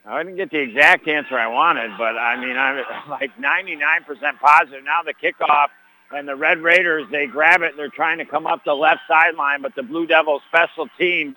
I didn't get the exact answer I wanted, but I mean, I'm like 99% positive. Now the kickoff and the Red Raiders, they grab it and they're trying to come up the left sideline, but the Blue Devils special teams,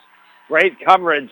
great coverage.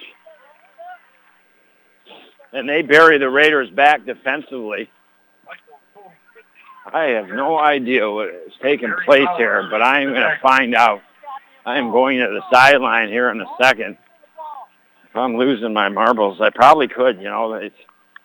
And they bury the Raiders back defensively. I have no idea what is taking place here, but I am going to find out. I am going to the sideline here in a second. If I'm losing my marbles, I probably could. You know, it's,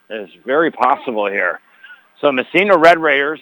it's very possible here. So Massena Red Raiders,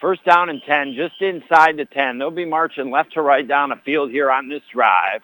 first down and 10, just inside the 10. They'll be marching left to right down the field here on this drive.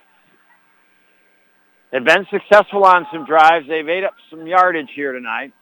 They've been successful on some drives. They've ate up some yardage here tonight.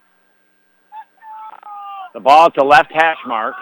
The ball at the left hash mark.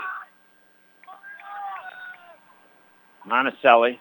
Monticelli,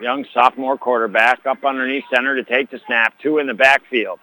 young sophomore quarterback, up underneath center to take the snap. Two in the backfield.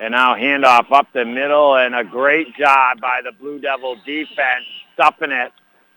And now handoff up the middle and a great job by the Blue Devil defense stuffing it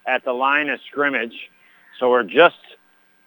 at the line of scrimmage. So we're just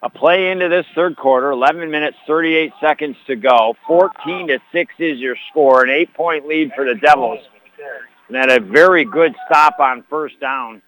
a play into this third quarter, 11 minutes, 38 seconds to go. 14 to 6 is your score, an eight-point lead for the Devils. And then a very good stop on first down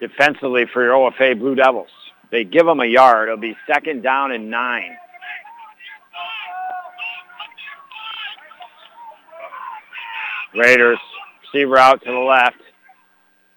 defensively for your OFA Blue Devils. They give them a yard. It'll be second down and nine. Raiders, receiver out to the left.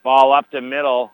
Ball up the middle.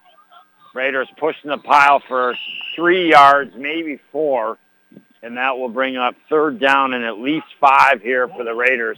Raiders pushing the pile for three yards, maybe four. And that will bring up third down and at least five here for the Raiders.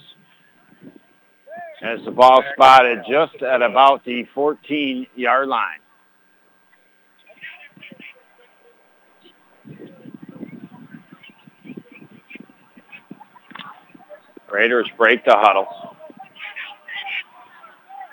As the ball spotted just at about the 14-yard line. Raiders break the huddle.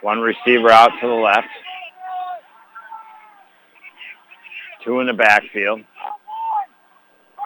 One receiver out to the left. Two in the backfield.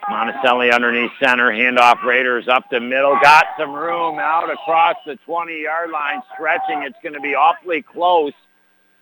Monticelli underneath center. Handoff Raiders up the middle. Got some room out across the 20-yard line. Stretching. It's going to be awfully close.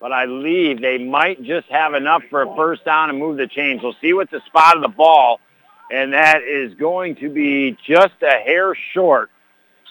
But I believe they might just have enough for a first down and move the chains. We'll see what the spot of the ball. And that is going to be just a hair short.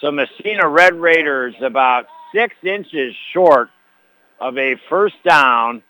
So Massena Red Raiders about six inches short of a first down.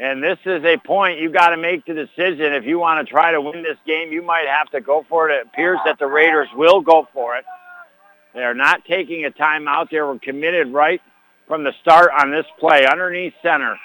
And this is a point you've got to make the decision. If you want to try to win this game, you might have to go for it. It appears that the Raiders will go for it. They're not taking a timeout. They were committed right from the start on this play underneath center.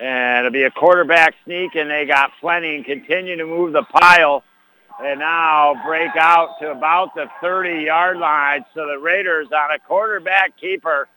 And it'll be a quarterback sneak, and they got plenty and continue to move the pile. And now break out to about the 30-yard line. So the Raiders on a quarterback keeper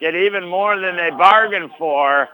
get even more than they bargained for.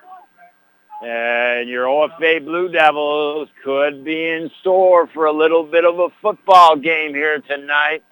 And your OFA Blue Devils could be in store for a little bit of a football game here tonight.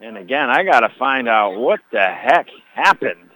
And again, I got to find out what the heck happened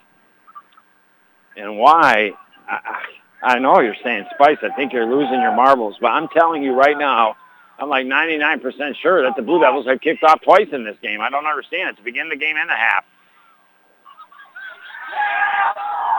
and why. I, I know you're saying Spice. I think you're losing your marbles, but I'm telling you right now, I'm like 99% sure that the Blue Devils have kicked off twice in this game. I don't understand it to begin the game and a half.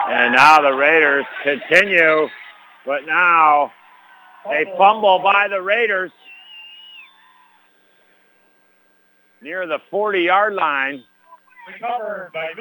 And now the Raiders continue, but now a fumble by the Raiders near the 40-yard line. Recovered by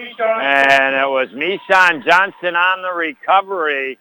And it was Mishan Johnson on the recovery.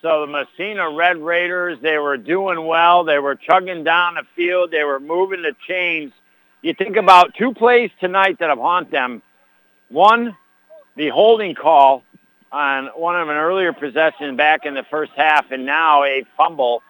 So the Massena Red Raiders, they were doing well. They were chugging down the field. They were moving the chains. You think about two plays tonight that have haunt them. One, the holding call on one of an earlier possession back in the first half, and now a fumble.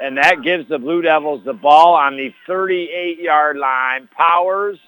And that gives the Blue Devils the ball on the 38-yard line. Powers,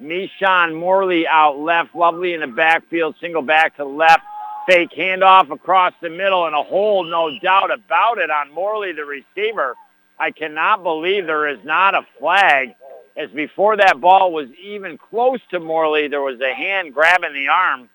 Mishan Morley out left, Lovely in the backfield, single back to left, fake handoff across the middle, and a hold, no doubt about it, on Morley, the receiver. I cannot believe there is not a flag, as before that ball was even close to Morley, there was a hand grabbing the arm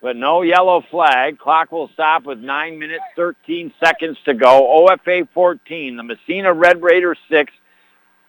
but no yellow flag. Clock will stop with 9 minutes, 13 seconds to go. OFA 14, the Massena Red Raiders 6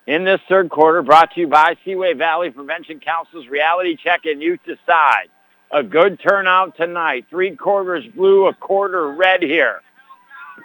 in this third quarter, brought to you by Seaway Valley Prevention Council's Reality Check and Youth Decide. A good turnout tonight. Three quarters blue, a quarter red here.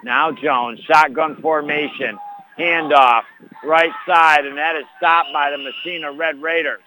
Now Jones, shotgun formation, handoff, right side, and that is stopped by the Massena Red Raiders.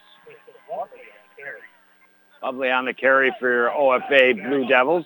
Lovely on the carry for your OFA Blue Devils.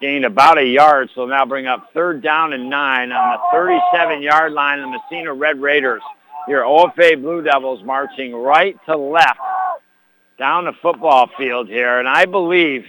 Gained about a yard, so now bring up third down and nine on the 37-yard line of the Massena Red Raiders. Your OFA Blue Devils marching right to left down the football field here, and I believe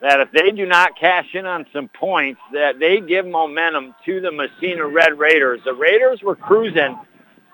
that if they do not cash in on some points, that they give momentum to the Massena Red Raiders. The Raiders were cruising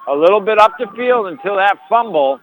a little bit up the field until that fumble,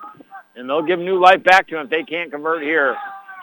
and they'll give new life back to him if they can't convert here.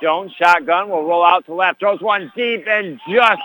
Jones, shotgun, will roll out to left, throws one deep and just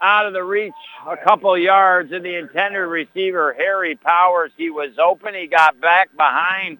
out of the reach a couple yards in the intended receiver, Harry Powers. He was open. He got back behind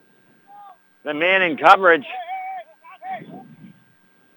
the man in coverage.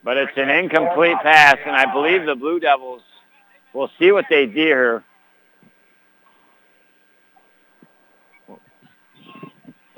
But it's an incomplete pass, and I believe the Blue Devils will see what they do here.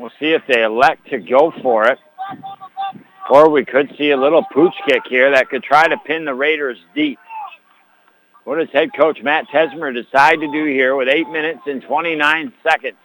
We'll see if they elect to go for it. Or we could see a little pooch kick here that could try to pin the Raiders deep. What does head coach Matt Tesmer decide to do here with 8 minutes and 29 seconds?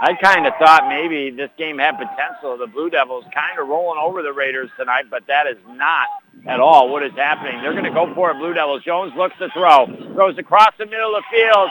I kind of thought maybe this game had potential. The Blue Devils kind of rolling over the Raiders tonight, but that is not at all what is happening. They're going to go for it, Blue Devils. Jones looks to throw. Throws across the middle of the field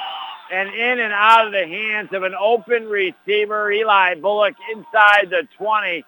and in and out of the hands of an open receiver, Eli Bullock, inside the 20.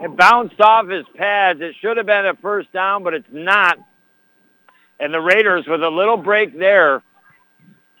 It bounced off his pads. It should have been a first down, but it's not. And the Raiders, with a little break there,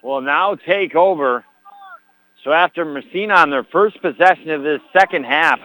will now take over. So after Massena on their first possession of this second half,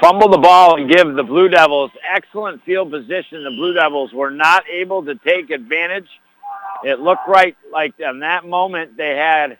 fumble the ball and give the Blue Devils excellent field position. The Blue Devils were not able to take advantage. It looked right like in that moment they had,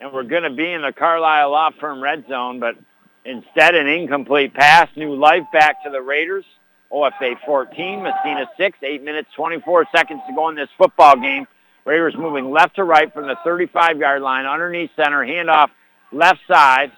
and we're going to be in the Carlisle Law Firm red zone, but instead an incomplete pass, new life back to the Raiders. OFA 14, Massena 6, 8 minutes, 24 seconds to go in this football game. Raiders moving left to right from the 35-yard line, underneath center, handoff left side,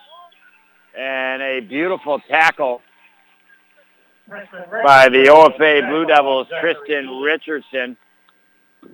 and a beautiful tackle by the OFA Blue Devils, Tristan Richardson.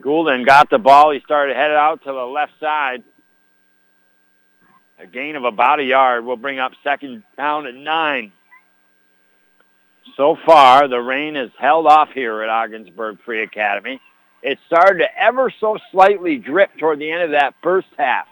Goulden got the ball. He started headed out to the left side. A gain of about a yard will bring up second down at nine. So far, the rain has held off here at Ogdensburg Free Academy. It started to ever so slightly drip toward the end of that first half.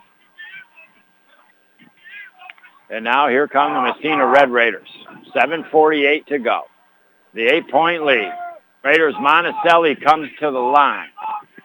And now here come the Massena Red Raiders. 7.48 to go. The eight-point lead. Raiders Monticelli comes to the line.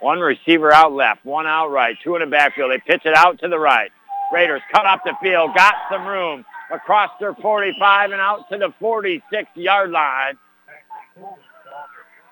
One receiver out left, one out right, two in the backfield. They pitch it out to the right. Raiders cut up the field, got some room across their 45 and out to the 46-yard line.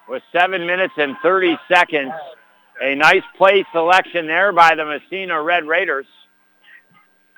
With seven minutes and 30 seconds, a nice play selection there by the Massena Red Raiders.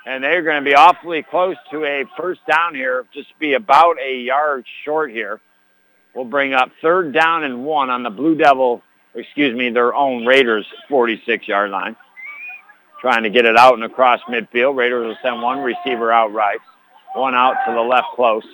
And they're going to be awfully close to a first down here, just be about a yard short here. We'll bring up third down and one on the Blue Devil, excuse me, their own Raiders 46-yard line. Trying to get it out and across midfield. Raiders will send one receiver out right, one out to the left close,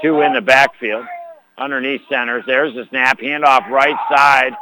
two in the backfield. Underneath centers, there's the snap, handoff right side,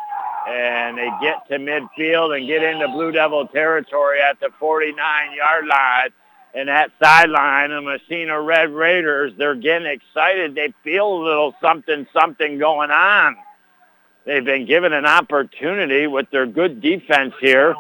and they get to midfield and get into Blue Devil territory at the 49-yard line. And that sideline, the Massena Red Raiders, they're getting excited. They feel a little something, something going on. They've been given an opportunity with their good defense here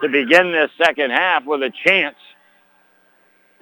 to begin this second half with a chance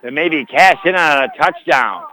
to maybe cash in on a touchdown.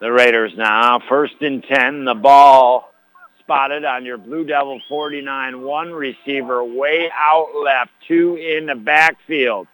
The Raiders now, first and 10, the ball spotted on your Blue Devil 49. One receiver way out left, two in the backfield.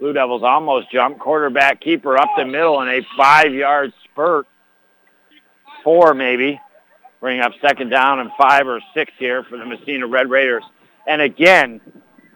Blue Devils almost jump. Quarterback keeper up the middle in a five-yard spurt. Four maybe. Bring up second down and five or six here for the Massena Red Raiders. And again,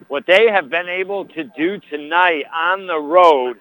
what they have been able to do tonight on the road,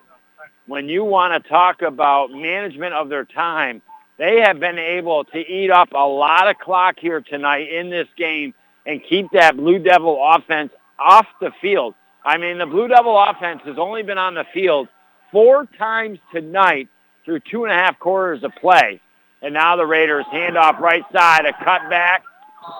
when you want to talk about management of their time, they have been able to eat up a lot of clock here tonight in this game and keep that Blue Devil offense off the field. I mean, the Blue Devil offense has only been on the field four times tonight through two and a half quarters of play. And now the Raiders hand off right side, a cutback,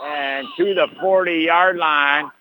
and to the 40-yard line.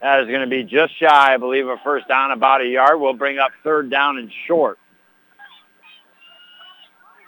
That is going to be just shy, I believe, a first down, about a yard. We'll bring up third down and short.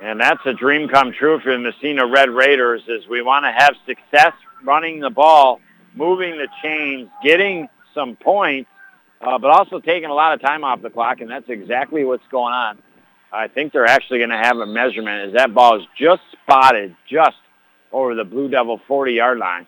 And that's a dream come true for the Massena Red Raiders is we want to have success running the ball, moving the chains, getting some points, uh, but also taking a lot of time off the clock, and that's exactly what's going on. I think they're actually going to have a measurement as that ball is just spotted just over the Blue Devil 40-yard line.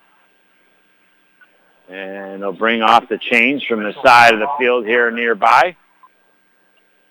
And they'll bring off the chains from the side of the field here nearby.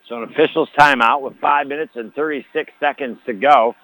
So an official's timeout with 5 minutes and 36 seconds to go.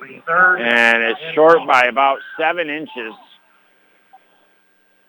And it's short by about 7 inches.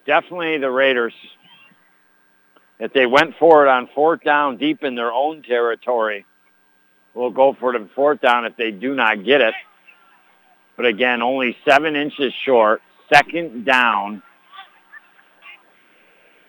Definitely the Raiders. If they went for it on fourth down deep in their own territory, We'll go for it on fourth down if they do not get it. But again, only 7 inches short. Second down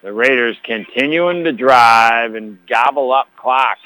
the Raiders continuing to drive and gobble up clock.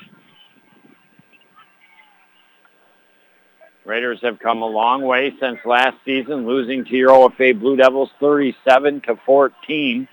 Raiders have come a long way since last season, losing to your OFA Blue Devils 37 to 14.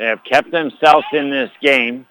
They have kept themselves in this game.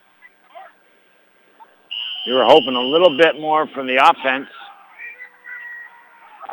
You were hoping a little bit more from the offense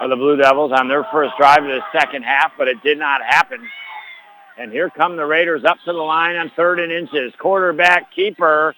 of the Blue Devils on their first drive of the second half, but it did not happen. And here come the Raiders up to the line on third and inches. Quarterback, keeper.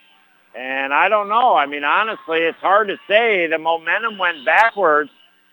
And I don't know. I mean, honestly, it's hard to say. The momentum went backwards.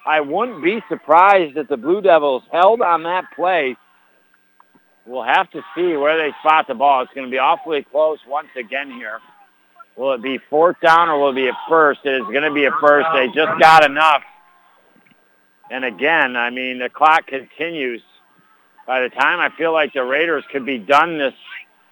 I wouldn't be surprised if the Blue Devils held on that play. We'll have to see where they spot the ball. It's going to be awfully close once again here. Will it be fourth down or will it be a first? It is going to be a first. They just got enough. And again, I mean, the clock continues by the time I feel like the Raiders could be done this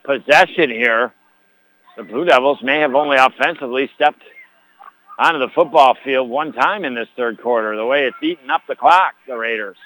possession here, the Blue Devils may have only offensively stepped onto the football field one time in this third quarter, the way it's eating up the clock, the Raiders.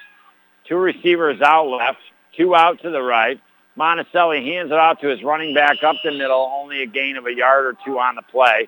Two receivers out left, two out to the right. Monticelli hands it out to his running back up the middle, only a gain of a yard or two on the play.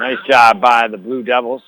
Nice job by the Blue Devils.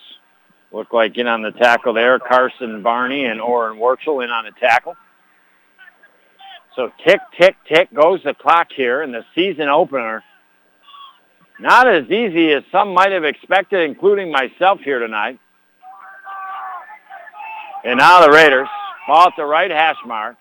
Look like in on the tackle there. Carson Barney and Owen Warchel in on the tackle. So tick, tick, tick goes the clock here in the season opener. Not as easy as some might have expected, including myself here tonight. And now the Raiders ball at the right hash mark.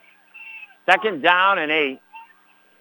Second down and eight.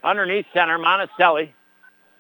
Underneath center, Monticelli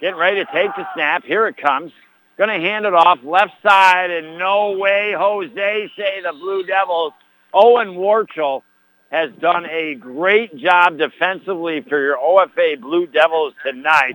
getting ready to take the snap. Here it comes. Going to hand it off left side, and no way, Jose, say the Blue Devils. Owen Warchel has done a great job defensively for your OFA Blue Devils tonight.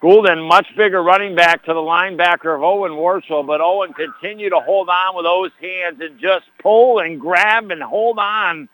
Goulden, much bigger running back to the linebacker of Owen Warchel, but Owen continued to hold on with those hands and just pull and grab and hold on.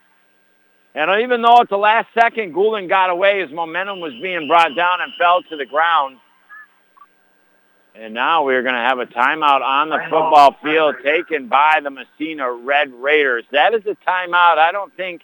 And even though at the last second Goulden got away, his momentum was being brought down and fell to the ground. And now we're going to have a timeout on the football field taken by the Massena Red Raiders. That is a timeout I don't think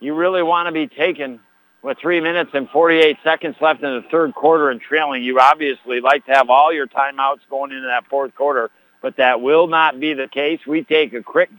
you really want to be taken with three minutes and 48 seconds left in the third quarter and trailing. You obviously like to have all your timeouts going into that fourth quarter, but that will not be the case. We take a quick,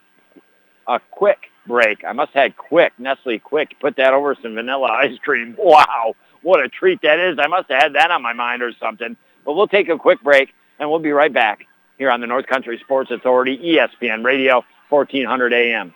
a quick break. I must have quick, Nestle quick. Put that over some vanilla ice cream. Wow, what a treat that is. I must have had that on my mind or something. But we'll take a quick break, and we'll be right back here on the North Country Sports Authority, ESPN Radio, 1400 AM.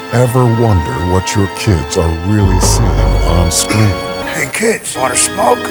Ever wonder what your kids are really seeing on screen? Hey kids, wanna smoke?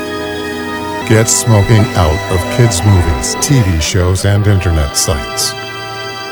Get smoking out of kids' movies, TV shows, and internet sites.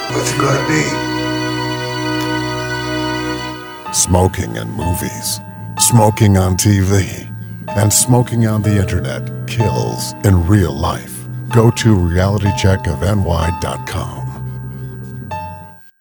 What's it gonna be? Smoking in movies, smoking on TV, and smoking on the internet kills in real life. Go to realitycheckofny.com.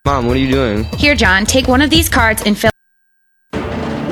Mom, what are you doing? Here, John, take one of these cards and fill.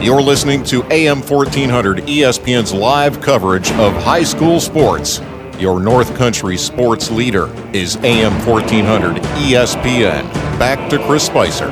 You're listening to AM 1400 ESPN's live coverage of high school sports. Your North Country sports leader is AM 1400 ESPN. Back to Chris Spicer.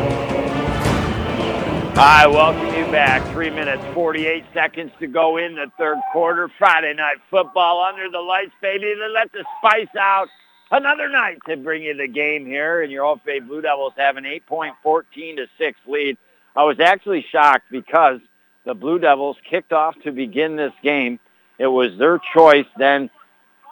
Hi, welcome you back. Three minutes, 48 seconds to go in the third quarter. Friday night football under the lights, baby. Let the spice out another night to bring you the game here, and your OFA Blue Devils have an 8.14 to 6 lead. I was actually shocked because the Blue Devils kicked off to begin this game. It was their choice then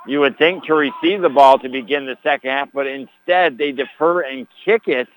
you would think to receive the ball to begin the second half, but instead they defer and kick it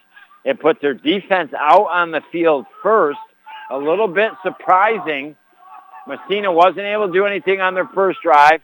and put their defense out on the field first. A little bit surprising. Massena wasn't able to do anything on their first drive.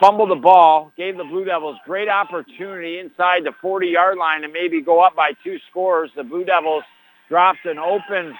Fumbled the ball, gave the Blue Devils great opportunity inside the 40-yard line to maybe go up by two scores. The Blue Devils dropped an open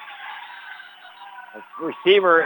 receiver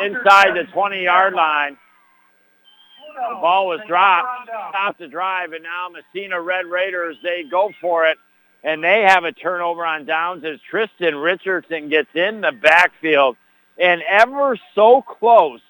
inside the 20-yard line the ball was dropped, stopped the drive, and now Massena Red Raiders, they go for it, and they have a turnover on downs as Tristan Richardson gets in the backfield. And ever so close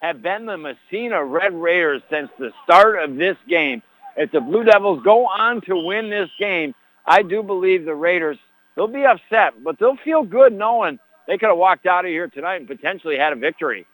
have been the Massena Red Raiders since the start of this game. If the Blue Devils go on to win this game, I do believe the Raiders, they'll be upset, but they'll feel good knowing they could have walked out of here tonight and potentially had a victory.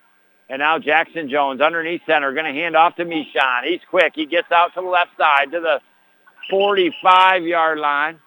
And now Jackson Jones underneath center going to hand off to Michon. He's quick. He gets out to the left side to the 45-yard line.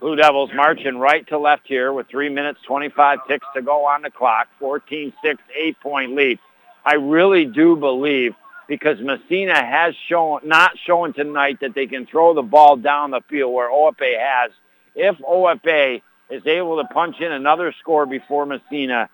Blue Devils marching right to left here with 3 minutes 25 ticks to go on the clock. 14-6, 8-point lead. I really do believe because Massena has shown, not shown tonight that they can throw the ball down the field where OFA has. If OFA is able to punch in another score before Massena,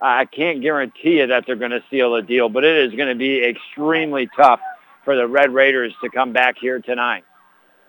I can't guarantee you that they're going to seal the deal, but it is going to be extremely tough for the Red Raiders to come back here tonight.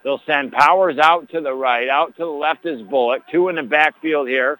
They'll send Powers out to the right. Out to the left is Bullock. Two in the backfield here.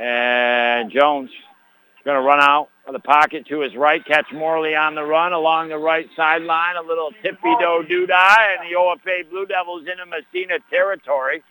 And Jones is going to run out of the pocket to his right, catch Morley on the run along the right sideline. A little tippy-do doo-dah, and the OFA Blue Devils into Massena territory.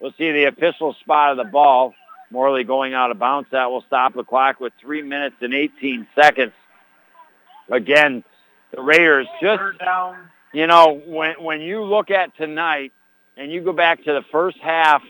We'll see the official spot of the ball. Morley going out of bounds. That will stop the clock with 3 minutes and 18 seconds. Again, the Raiders just, you know, when, when you look at tonight and you go back to the first half,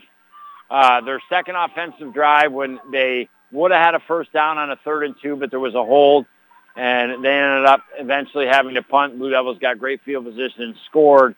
uh, their second offensive drive when they would have had a first down on a third and two, but there was a hold, and they ended up eventually having to punt. Blue Devils got great field position and scored.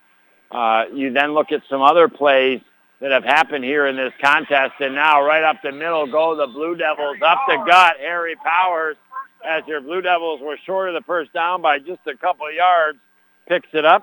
Uh, you then look at some other plays that have happened here in this contest. And now right up the middle go the Blue Devils. Up the gut, Harry Powers, as your Blue Devils were short of the first down by just a couple yards, picks it up.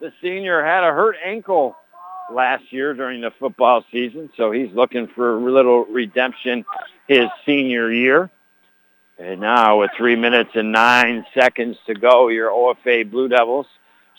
The senior had a hurt ankle last year during the football season, so he's looking for a little redemption his senior year. And now with three minutes and nine seconds to go, your OFA Blue Devils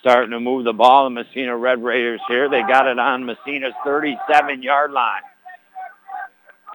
starting to move the ball. The Massena Red Raiders here. They got it on Massena's 37-yard line.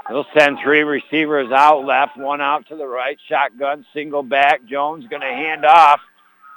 They'll send three receivers out left, one out to the right. Shotgun, single back. Jones going to hand off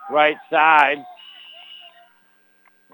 right side.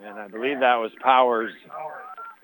And I believe that was Powers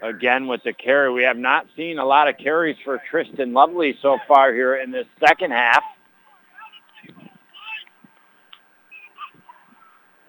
again with the carry. We have not seen a lot of carries for Tristan Lovely so far here in this second half.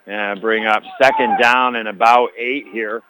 And bring up second down and about eight here.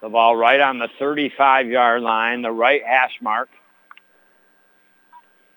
The ball right on the 35-yard line, the right hash mark.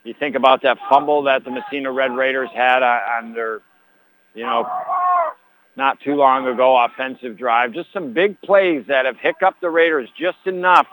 You think about that fumble that the Massena Red Raiders had uh, on their, you know, not too long ago offensive drive. Just some big plays that have hiccuped the Raiders just enough.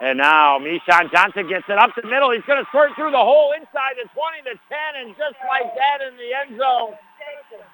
And now Mishan Johnson gets it up the middle. He's going to squirt through the hole inside the 20 to 10, and just like that in the end zone,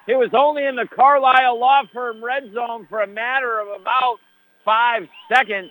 he was only in the Carlisle Law Firm red zone for a matter of about five seconds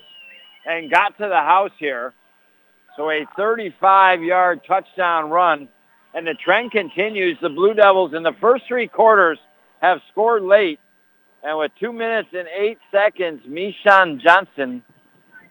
and got to the house here. So a 35-yard touchdown run. And the trend continues. The Blue Devils in the first three quarters have scored late. And with two minutes and eight seconds, Mishan Johnson,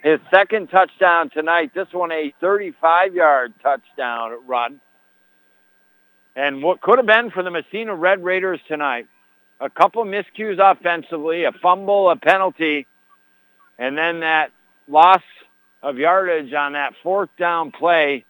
his second touchdown tonight. This one a 35-yard touchdown run. And what could have been for the Massena Red Raiders tonight, a couple miscues offensively, a fumble, a penalty, and then that loss of yardage on that fourth down play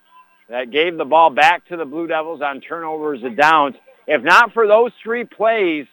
that gave the ball back to the Blue Devils on turnovers and downs. If not for those three plays,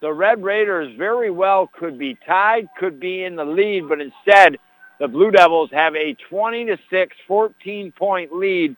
the Red Raiders very well could be tied, could be in the lead, but instead the Blue Devils have a 20 to 6, 14 point lead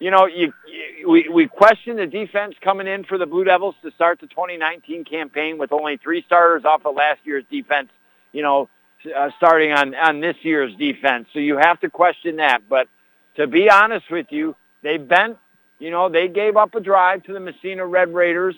you know, you, you we we question the defense coming in for the Blue Devils to start the 2019 campaign with only three starters off of last year's defense. You know, uh, starting on on this year's defense. So you have to question that. But to be honest with you, they bent. You know, they gave up a drive to the Massena Red Raiders,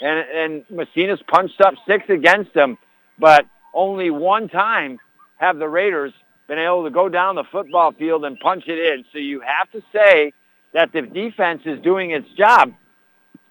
and and Massena's punched up six against them, but only one time have the Raiders been able to go down the football field and punch it in. So you have to say that the defense is doing its job.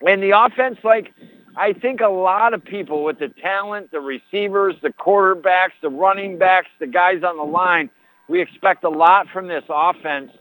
And the offense, like I think a lot of people with the talent, the receivers, the quarterbacks, the running backs, the guys on the line, we expect a lot from this offense.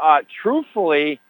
Uh, truthfully,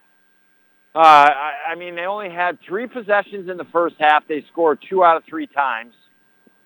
uh, I, I mean, they only had three possessions in the first half. They scored two out of three times.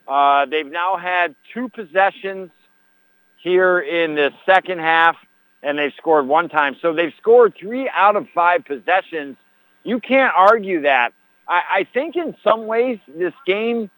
Uh, they've now had two possessions here in the second half, and they've scored one time. So they've scored three out of five possessions. You can't argue that. I, I think in some ways this game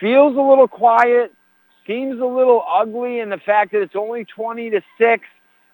feels a little quiet, seems a little ugly in the fact that it's only 20 to 6,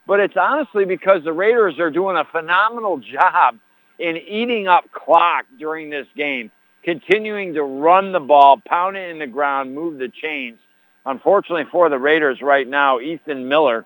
but it's honestly because the Raiders are doing a phenomenal job in eating up clock during this game, continuing to run the ball, pound it in the ground, move the chains. Unfortunately for the Raiders right now, Ethan Miller,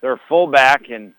their fullback and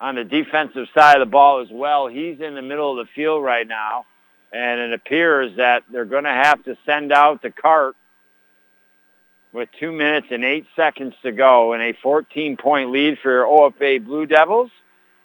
on the defensive side of the ball as well, he's in the middle of the field right now. And it appears that they're going to have to send out the cart with two minutes and eight seconds to go and a 14-point lead for OFA Blue Devils.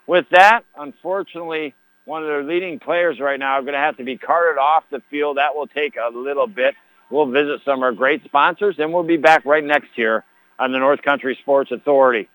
With that, unfortunately, one of their leading players right now are going to have to be carted off the field. That will take a little bit. We'll visit some of our great sponsors, and we'll be back right next year on the North Country Sports Authority.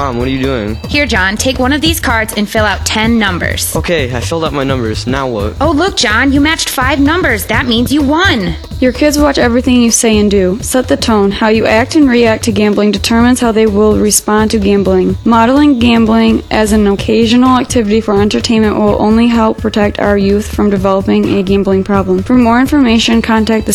Mom, what are you doing? Here, John, take one of these cards and fill out 10 numbers. Okay, I filled out my numbers. Now what? Oh, look, John, you matched five numbers. That means you won. Your kids watch everything you say and do. Set the tone. How you act and react to gambling determines how they will respond to gambling. Modeling gambling as an occasional activity for entertainment will only help protect our youth from developing a gambling problem. For more information, contact the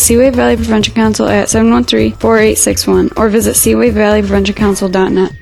Seaway Valley Prevention Council at 713-4861 or visit seawayvalleypreventioncouncil.net.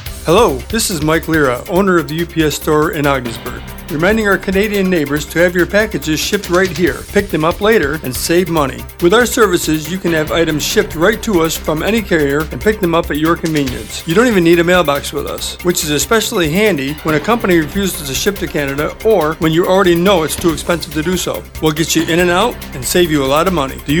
Hello, this is Mike Lira, owner of the UPS store in Ogdensburg. Reminding our Canadian neighbors to have your packages shipped right here. Pick them up later and save money. With our services, you can have items shipped right to us from any carrier and pick them up at your convenience. You don't even need a mailbox with us, which is especially handy when a company refuses to ship to Canada or when you already know it's too expensive to do so. We'll get you in and out and save you a lot of money. The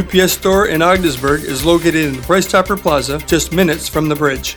UPS store in Ogdensburg is located in the Price Chopper Plaza, just minutes from the bridge.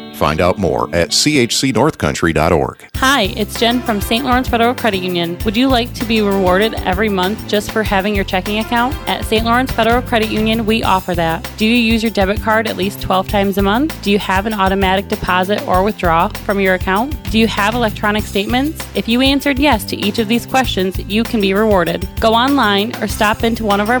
Find out more at chcnorthcountry.org. Hi, it's Jen from St. Lawrence Federal Credit Union. Would you like to be rewarded every month just for having your checking account? At St. Lawrence Federal Credit Union, we offer that. Do you use your debit card at least 12 times a month? Do you have an automatic deposit or withdraw from your account? Do you have electronic statements? If you answered yes to each of these questions, you can be rewarded. Go online or stop into one of our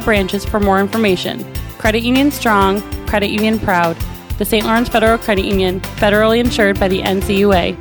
branches for more information. Credit Union Strong, Credit Union Proud the St. Lawrence Federal Credit Union, federally insured by the NCUA.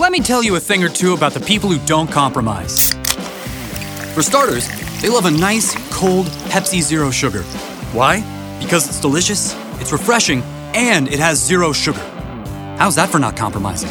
Let me tell you a thing or two about the people who don't compromise. For starters, they love a nice, cold Pepsi Zero Sugar. Why? Because it's delicious, it's refreshing, and it has zero sugar. How's that for not compromising?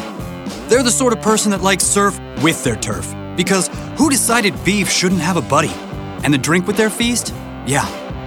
They're the sort of person that likes surf with their turf. Because who decided beef shouldn't have a buddy? And the drink with their feast? Yeah,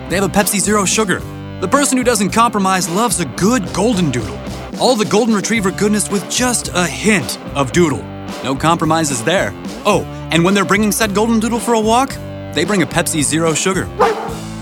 they have a Pepsi Zero Sugar. The person who doesn't compromise loves a good golden doodle. All the golden retriever goodness with just a hint of doodle. No compromises there. Oh, and when they're bringing said golden doodle for a walk, they bring a Pepsi Zero Sugar.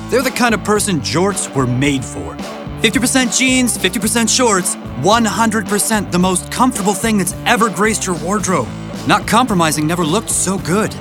They're the kind of person jorts were made for. 50% jeans, 50% shorts, 100% the most comfortable thing that's ever graced your wardrobe. Not compromising never looked so good.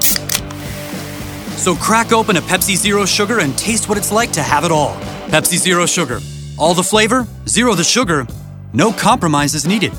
So crack open a Pepsi Zero Sugar and taste what it's like to have it all. Pepsi Zero Sugar. All the flavor, zero the sugar, no compromises needed.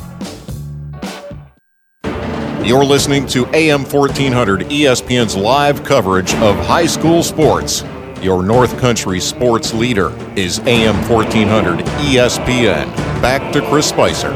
You're listening to AM 1400 ESPN's live coverage of high school sports. Your North Country sports leader is AM 1400 ESPN. Back to Chris Spicer.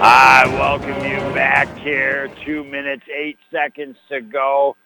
I welcome you back here. Two minutes, eight seconds to go.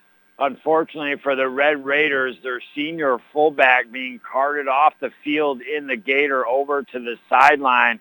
Unfortunately for the Red Raiders, their senior fullback being carted off the field in the Gator over to the sideline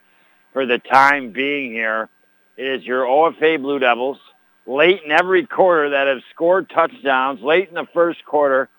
for the time being here. It is your OFA Blue Devils late in every quarter that have scored touchdowns. Late in the first quarter,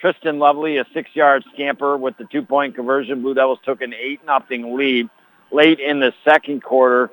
Tristan Lovely, a six-yard scamper with the two-point conversion. Blue Devils took an 8-nothing lead. Late in the second quarter,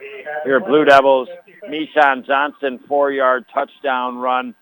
your Blue Devils, Mishan Johnson, four-yard touchdown run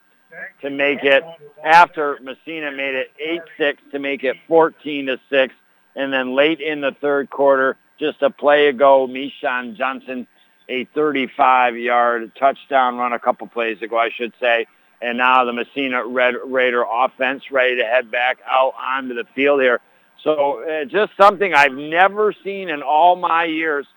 to make it after Massena made it 8-6 to make it 14 to 6 And then late in the third quarter, just a play ago, Mishan Johnson, a 35-yard touchdown run a couple plays ago, I should say. And now the Massena Red Raider offense ready to head back out onto the field here. So uh, just something I've never seen in all my years.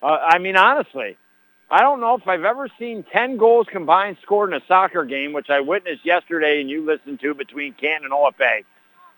Uh, I mean, honestly, I don't know if I've ever seen 10 goals combined scored in a soccer game, which I witnessed yesterday and you listened to between Canton and OFA.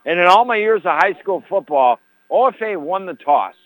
And in all my years of high school football, OFA won the toss.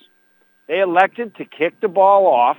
They elected to kick the ball off.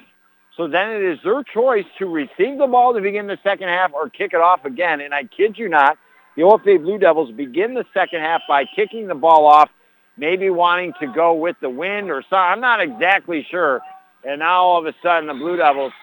So then it is their choice to receive the ball to begin the second half or kick it off again. And I kid you not, the OFA Blue Devils begin the second half by kicking the ball off, maybe wanting to go with the wind or something. I'm not exactly sure. And now all of a sudden the Blue Devils,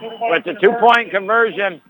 with the two-point conversion,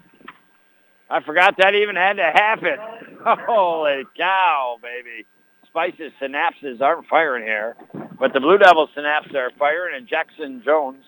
I forgot that even had to happen. Holy cow, baby. Spice's synapses aren't firing here. But the Blue Devils synapses are firing, and Jackson Jones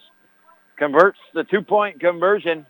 converts the two-point conversion,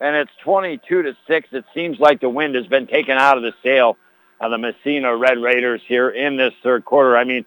and it's 22 to 6. It seems like the wind has been taken out of the sail of the Massena Red Raiders here in this third quarter. I mean,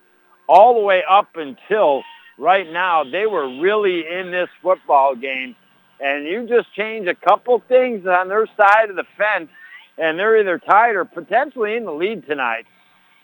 all the way up until right now, they were really in this football game, and you just change a couple things on their side of the fence, and they're either tied or potentially in the lead tonight.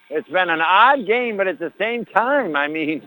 It's been an odd game, but at the same time, I mean,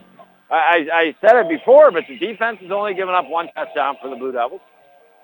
I, I said it before, but the defense has only given up one touchdown for the Blue Devils.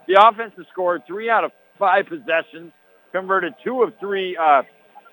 The offense has scored three out of five possessions, converted two of three, uh,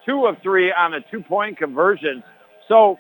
two of three on the two-point conversions. So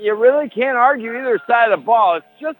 you really can't argue either side of the ball. It's just,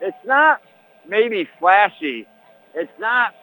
it's not maybe flashy. It's not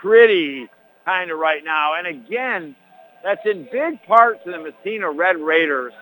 pretty kind of right now. And again, that's in big part to the Massena Red Raiders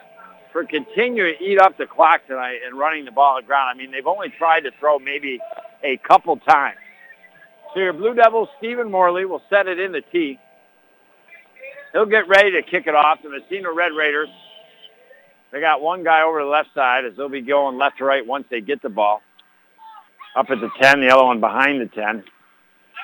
for continuing to eat up the clock tonight and running the ball the ground. I mean, they've only tried to throw maybe a couple times. So your Blue Devils, Stephen Morley, will set it in the tee. He'll get ready to kick it off. The Massena Red Raiders, they got one guy over the left side as they'll be going left to right once they get the ball. Up at the 10, the other one behind the 10.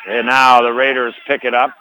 And now the Raiders pick it up.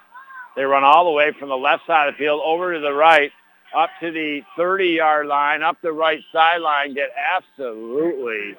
They run all the way from the left side of the field over to the right, up to the 30-yard line, up the right sideline, get absolutely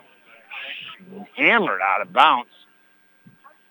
hammered out of bounds.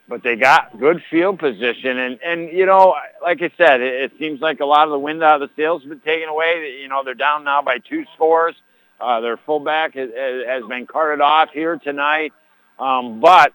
But they got good field position, and and you know, like I said, it, it seems like a lot of the wind out of the sails has been taken away. You know, they're down now by two scores. Uh, their fullback has, has been carted off here tonight, um, but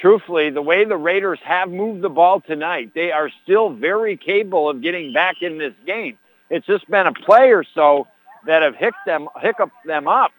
truthfully, the way the Raiders have moved the ball tonight, they are still very capable of getting back in this game. It's just been a play or so that have hicked them, hiccuped them up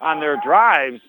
on their drives.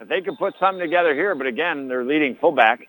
If they could put something together here, but again, they're leading fullback.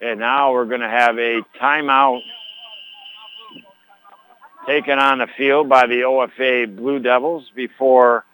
And now we're going to have a timeout taken on the field by the OFA Blue Devils before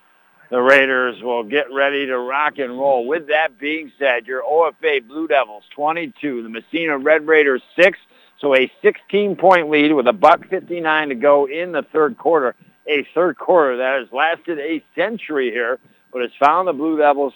the Raiders will get ready to rock and roll. With that being said, your OFA Blue Devils 22, the Massena Red Raiders 6, so a 16-point lead with a buck 59 to go in the third quarter. A third quarter that has lasted a century here, but has found the Blue Devils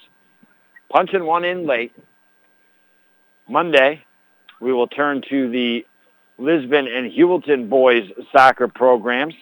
punching one in late. Monday, we will turn to the Lisbon and Heuvelton boys soccer programs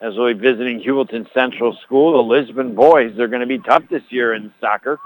as we'll be visiting Heuvelton Central School. The Lisbon boys, they're going to be tough this year in soccer.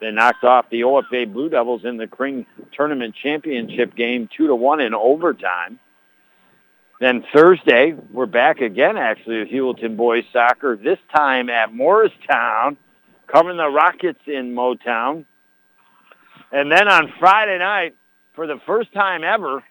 They knocked off the OFA Blue Devils in the Kring Tournament Championship game 2 to one in overtime. Then Thursday, we're back again actually with Heuvelton boys soccer, this time at Morristown, covering the Rockets in Motown. And then on Friday night, for the first time ever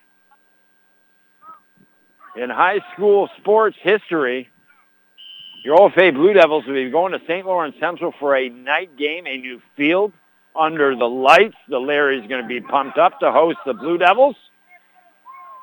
in high school sports history, your OFA Blue Devils will be going to St. Lawrence Central for a night game, a new field under the lights. The Larry's going to be pumped up to host the Blue Devils.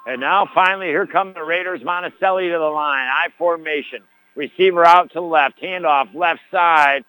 And now finally, here come the Raiders. Monticelli to the line. I formation. Receiver out to the left. Handoff left side.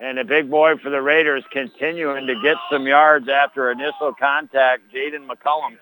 And the big boy for the Raiders continuing to get some yards after initial contact, Jaden McCullum.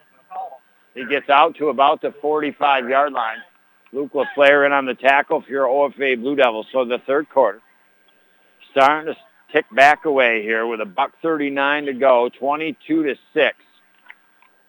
He gets out to about the 45-yard line. Luke LaFleur in on the tackle for your OFA Blue Devils. So the third quarter starting to tick back away here with a buck 39 to go, 22 to 6.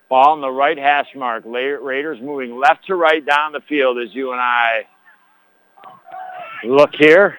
Ball in the right hash mark. Raiders moving left to right down the field as you and I look here.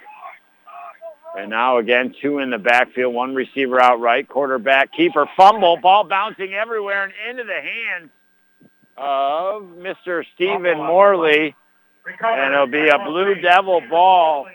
And now again, two in the backfield, one receiver out right, quarterback, keeper, fumble, ball bouncing everywhere and into the hands of Mr. Stephen Morley. And it'll be a Blue Devil ball.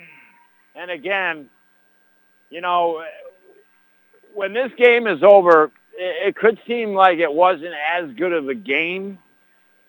And again, you know, when this game is over, it, could seem like it wasn't as good of a game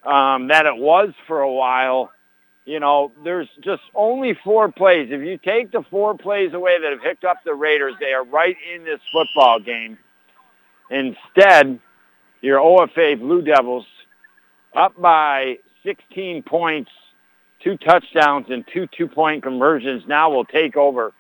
um, that it was for a while. You know, there's just only four plays. If you take the four plays away that have picked up the Raiders, they are right in this football game. Instead, your OFA Blue Devils up by 16 points, two touchdowns and two two-point conversions now will take over.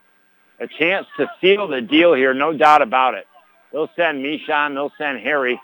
A chance to seal the deal here, no doubt about it. They'll send Mishan. They'll send Harry.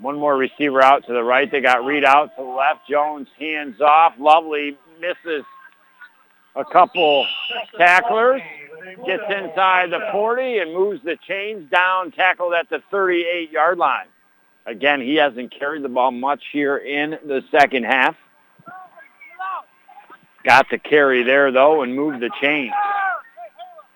One more receiver out to the right. They got Reed out to the left. Jones hands off. Lovely misses a couple tacklers. Gets inside the 40 and moves the chains down, tackled at the 38-yard line. Again, he hasn't carried the ball much here in the second half. Got the carry there, though, and moved the chains.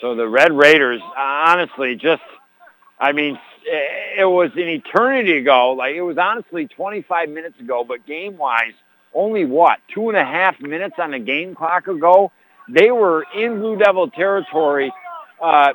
So the Red Raiders, honestly, just, I mean, it was an eternity ago. Like, it was honestly 25 minutes ago, but game-wise, only what, two and a half minutes on the game clock ago? They were in Blue Devil territory, uh,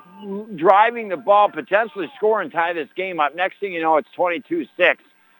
driving the ball, potentially score and tie this game up. Next thing you know, it's 22-6,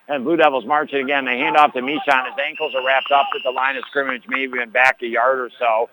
and Blue Devils marching again. They hand off to Michon. His ankles are wrapped up at the line of scrimmage, maybe even back a yard or so.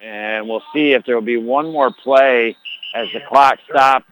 And we'll see if there will be one more play as the clock stops.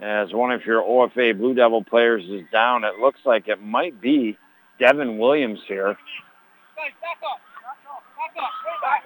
as one of your OFA Blue Devil players is down. It looks like it might be Devin Williams here.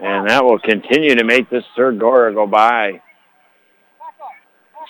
And that will continue to make this third quarter go by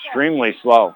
extremely slow.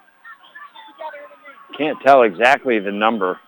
Can't tell exactly the number.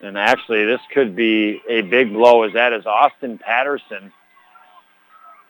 And actually, this could be a big blow as that is Austin Patterson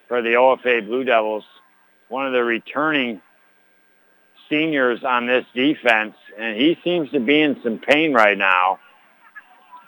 for the OFA Blue Devils, one of the returning seniors on this defense, and he seems to be in some pain right now.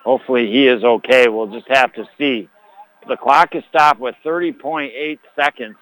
Hopefully he is okay. We'll just have to see. The clock is stopped with 30.8 seconds.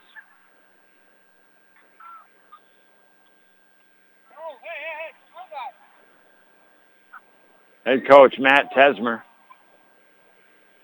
Head coach Matt Tesmer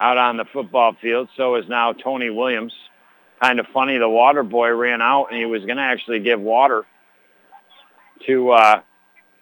out on the football field. So is now Tony Williams kind of funny. The water boy ran out and he was going to actually give water to uh,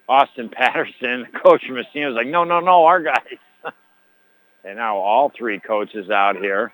Austin Patterson. Coach Messina was like, no, no, no, our guys. and now all three coaches out here.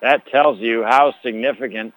That tells you how significant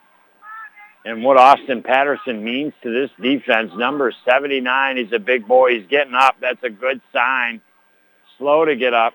and what Austin Patterson means to this defense. Number 79, he's a big boy. He's getting up. That's a good sign. Slow to get up.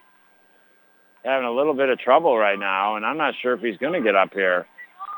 Having a little bit of trouble right now, and I'm not sure if he's going to get up here.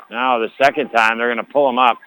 Now the second time they're going to pull him up.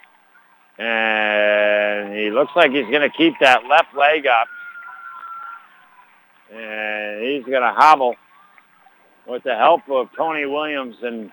And he looks like he's going to keep that left leg up. And he's going to hobble with the help of Tony Williams and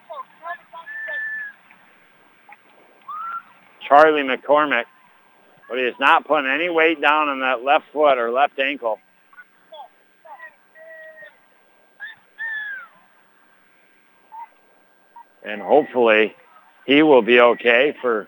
Charlie McCormick. But he's not putting any weight down on that left foot or left ankle. And hopefully he will be okay for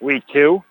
week two.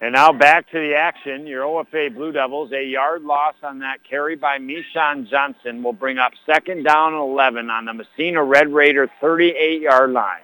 And now back to the action. Your OFA Blue Devils, a yard loss on that carry by Mishan Johnson will bring up second down and 11 on the Massena Red Raider 38-yard line.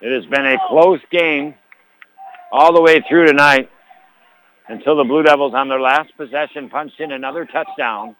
It has been a close game all the way through tonight until the Blue Devils on their last possession punched in another touchdown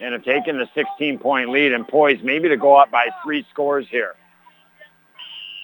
and have taken the 16-point lead and poised maybe to go up by three scores here.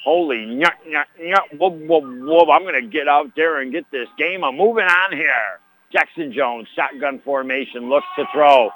Holy nyut, nyut, nyut, whoop, whoop, whoop. I'm going to get out there and get this game. I'm moving on here. Jackson Jones, shotgun formation, looks to throw.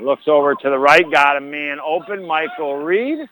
Looks over to the right, got a man open, Michael Reed,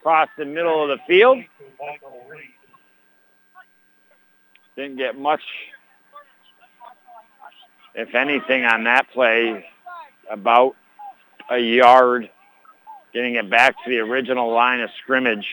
across the middle of the field. Didn't get much, if anything, on that play. About a yard, getting it back to the original line of scrimmage.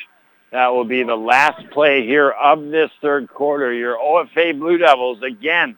That will be the last play here of this third quarter. Your OFA Blue Devils, again,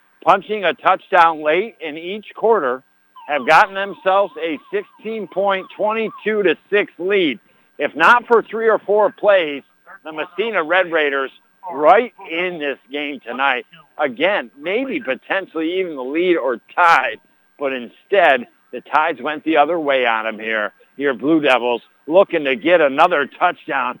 punching a touchdown late in each quarter, have gotten themselves a 16-point, 22 to 6 lead. If not for three or four plays, the Massena Red Raiders right in this game tonight. Again, maybe potentially even the lead or tied, but instead the Tides went the other way on them here. Your Blue Devils looking to get another touchdown.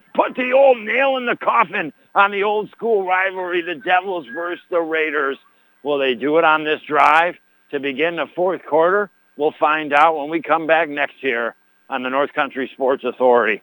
Put the old nail in the coffin on the old school rivalry, the Devils versus the Raiders. Will they do it on this drive to begin the fourth quarter? We'll find out when we come back next year on the North Country Sports Authority.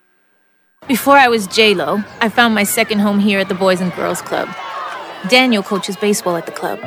Before I was J-Lo, I found my second home here at the Boys and Girls Club. Daniel coaches baseball at the club.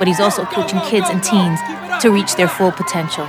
Nice hit, Adrian. But he's also coaching kids and teens to reach their full potential.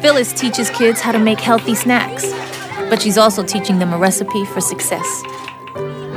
Phyllis teaches kids how to make healthy snacks, but she's also teaching them a recipe for success.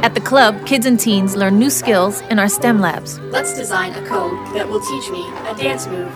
At the club, kids and teens learn new skills in our STEM labs. Let's design a code that will teach me a dance move.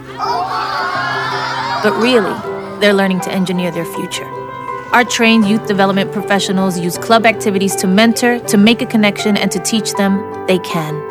But really, they're learning to engineer their future. Our trained youth development professionals use club activities to mentor, to make a connection, and to teach them they can.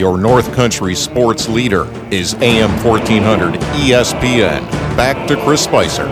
Your North Country sports leader is AM 1400 ESPN. Back to Chris Spicer.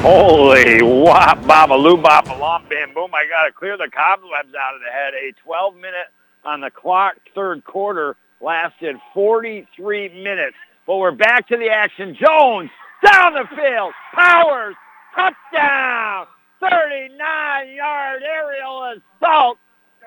Holy wop, babaloo, babalom, bam, boom. I got to clear the cobwebs out of the head. A 12-minute on the clock third quarter lasted 43 minutes. But we're back to the action. Jones down the field. Powers, touchdown. 39-yard aerial assault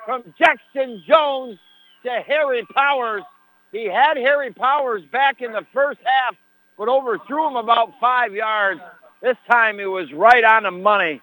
from Jackson Jones to Harry Powers. He had Harry Powers back in the first half, but overthrew him about five yards. This time it was right on the money.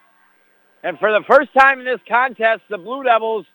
And for the first time in this contest, the Blue Devils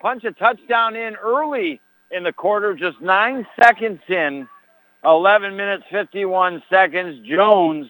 punch a touchdown in early in the quarter, just nine seconds in, 11 minutes, 51 seconds. Jones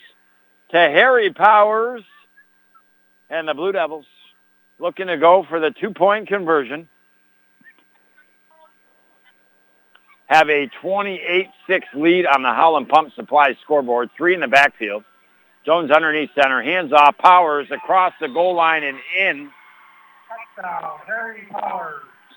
to Harry Powers. And the Blue Devils looking to go for the two-point conversion. Have a 28-6 lead on the Howland Pump Supply scoreboard, three in the backfield. Jones underneath center, hands off, Powers across the goal line and in.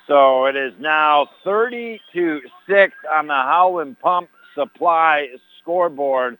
So it is now 30 to 6 on the Howland Pump Supply scoreboard.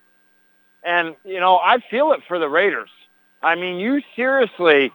And, you know, I feel it for the Raiders. I mean, you seriously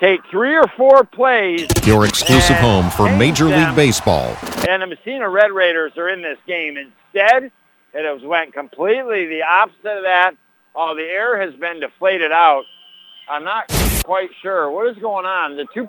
take three or four plays. Your exclusive home for Major League Baseball. And the Massena Red Raiders are in this game. Instead, it has went completely the opposite of that. Oh, the air has been deflated out. I'm not quite sure. What is going on? The two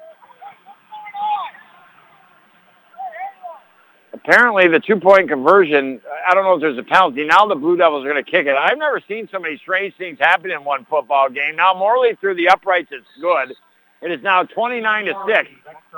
apparently the two-point conversion, I don't know if there's a penalty. Now the Blue Devils are going to kick it. I've never seen so many strange things happen in one football game. Now Morley through the uprights is good. It is now 29 to 6.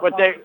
But they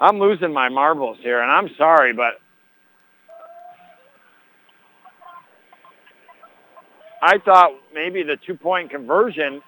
I'm losing my marbles here, and I'm sorry, but I thought maybe the two-point conversion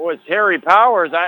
was Harry Powers. I,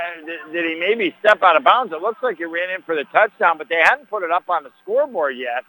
did, he maybe step out of bounds? It looks like he ran in for the touchdown, but they hadn't put it up on the scoreboard yet.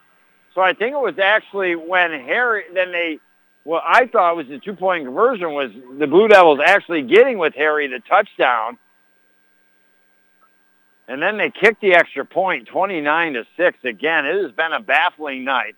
So I think it was actually when Harry, then they, what I thought was the two-point conversion was the Blue Devils actually getting with Harry the touchdown. And then they kicked the extra point, 29 to 6. Again, it has been a baffling night.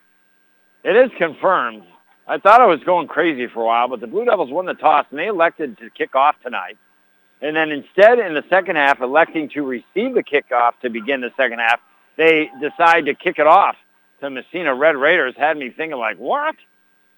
It is confirmed. I thought I was going crazy for a while, but the Blue Devils won the toss, and they elected to kick off tonight. And then instead, in the second half, electing to receive the kickoff to begin the second half, they decide to kick it off to Massena Red Raiders. Had me thinking like, what?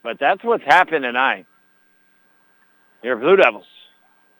But that's what's happened tonight. Your Blue Devils,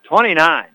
29.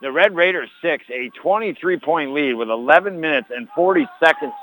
The Red Raiders 6, a 23-point lead with 11 minutes and 40 seconds,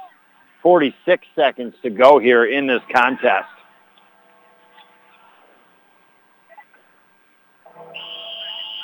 46 seconds to go here in this contest.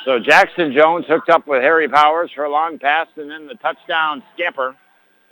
So Jackson Jones hooked up with Harry Powers for a long pass and then the touchdown skipper.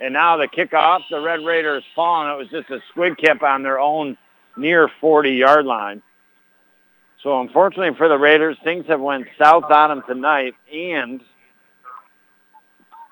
And now the kickoff, the Red Raiders falling. It was just a squib kick on their own near 40-yard line. So unfortunately for the Raiders, things have went south on them tonight, and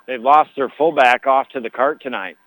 they've lost their fullback off to the cart tonight.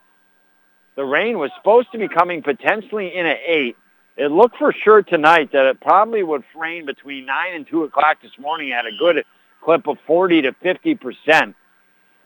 The rain was supposed to be coming potentially in at 8, it looked for sure tonight that it probably would rain between 9 and 2 o'clock this morning at a good clip of 40 to 50 percent.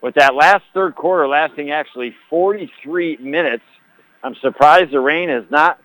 With that last third quarter lasting actually 43 minutes, I'm surprised the rain has not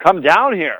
come down here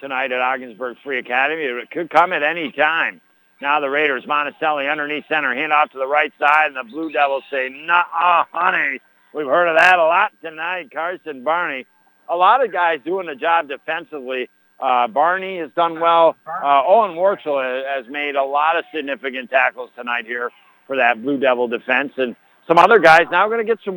tonight at Ogdensburg Free Academy. It could come at any time. Now the Raiders, Monticelli underneath center, hand off to the right side, and the Blue Devils say, nah, honey. We've heard of that a lot tonight. Carson Barney a lot of guys doing the job defensively. Uh, Barney has done well. Uh, Owen Warchel has made a lot of significant tackles tonight here for that Blue Devil defense. And some other guys now going to get some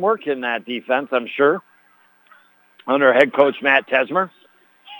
work in that defense, I'm sure, under head coach Matt Tesmer.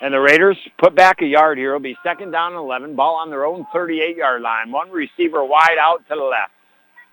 And the Raiders put back a yard here. It'll be second down and 11. Ball on their own 38-yard line. One receiver wide out to the left.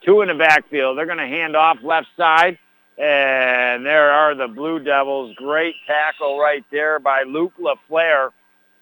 Two in the backfield. They're going to hand off left side. And there are the Blue Devils. Great tackle right there by Luke LaFleur.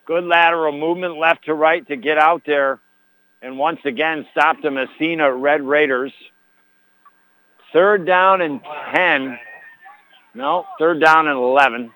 Good lateral movement left to right to get out there. And once again, stop the Massena Red Raiders. Third down and 10. No, third down and 11.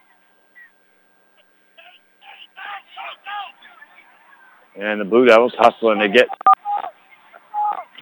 And the Blue Devils hustling to get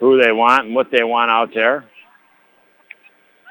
who they want and what they want out there.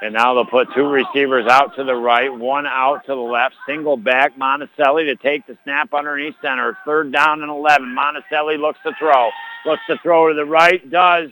And now they'll put two receivers out to the right, one out to the left, single back. Monticelli to take the snap underneath center. Third down and 11. Monticelli looks to throw. Looks to throw to the right, does.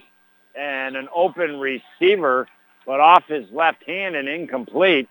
And an open receiver, but off his left hand and incomplete.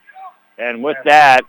And with that,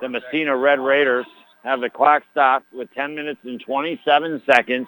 the Massena Red Raiders have the clock stopped with 10 minutes and 27 seconds.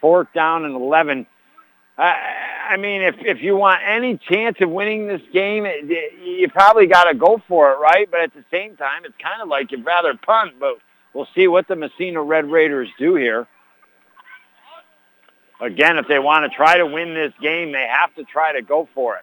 Fourth down and 11. I mean, if if you want any chance of winning this game, you probably got to go for it, right? But at the same time, it's kind of like you'd rather punt. But we'll see what the Massena Red Raiders do here. Again, if they want to try to win this game, they have to try to go for it.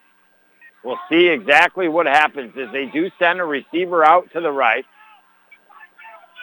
We'll see exactly what happens as they do send a receiver out to the right,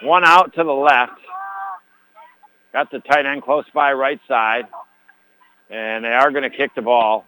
one out to the left. Got the tight end close by right side and they are going to kick the ball.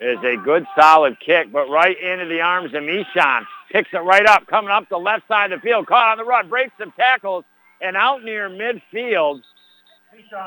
It is a good, solid kick, but right into the arms of Mishon. Picks it right up, coming up the left side of the field, caught on the run, breaks some tackles, and out near midfield.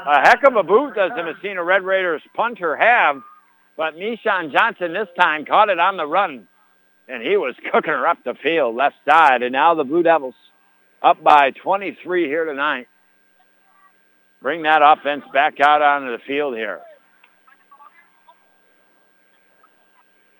A heck of a boot does the Massena Red Raiders punter have, but Mishon Johnson this time caught it on the run, and he was cooking her up the field, left side, and now the Blue Devils up by 23 here tonight. Bring that offense back out onto the field here.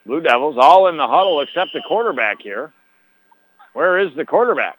Blue Devils all in the huddle except the quarterback here. Where is the quarterback?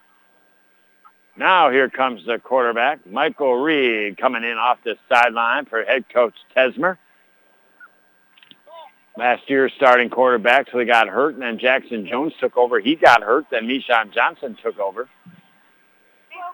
Now here comes the quarterback, Michael Reed, coming in off the sideline for head coach Tesmer. Last year starting quarterback, so he got hurt, and then Jackson Jones took over. He got hurt, then Mishon Johnson took over.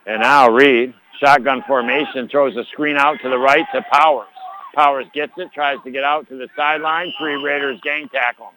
And now Reed, shotgun formation, throws a screen out to the right to Powers. Powers gets it, tries to get out to the sideline. Three Raiders gang tackle him.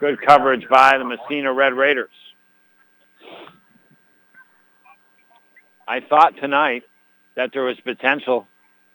Good coverage by the Massena Red Raiders. I thought tonight that there was potential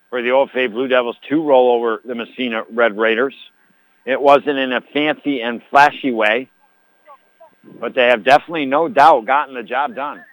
for the OFA Blue Devils to roll over the Massena Red Raiders. It wasn't in a fancy and flashy way, but they have definitely no doubt gotten the job done.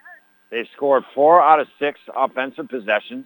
They've scored four out of six offensive possessions.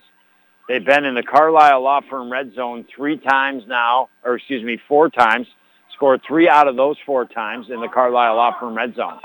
They've been in the Carlisle Law Firm red zone three times now, or excuse me, four times. Scored three out of those four times in the Carlisle Law Firm red zone.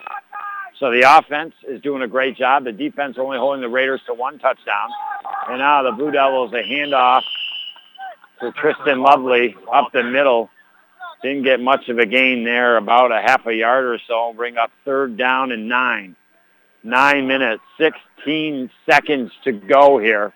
So the offense is doing a great job. The defense only holding the Raiders to one touchdown. And now the Blue Devils, a handoff to Tristan Lovely up the middle. Didn't get much of a gain there, about a half a yard or so. Bring up third down and nine. Nine minutes, 16 seconds to go here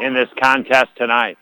in this contest tonight.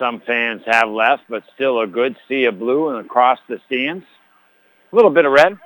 Some fans have left, but still a good sea of blue and across the stands. A little bit of red.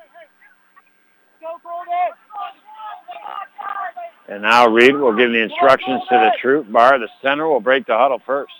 And now Reed will give the instructions to the troop. Bar, the center, will break the huddle first.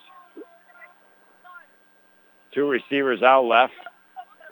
Two receivers out left,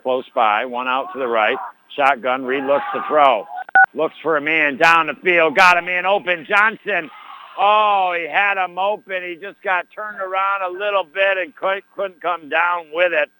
close by. One out to the right. Shotgun. Reed looks to throw. Looks for a man down the field. Got a man open. Johnson. Oh, he had him open. He just got turned around a little bit and couldn't come down with it.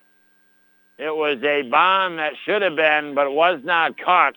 It was a bomb that should have been, but was not caught.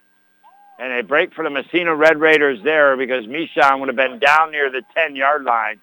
And a break for the Massena Red Raiders there because Michon would have been down near the 10-yard line.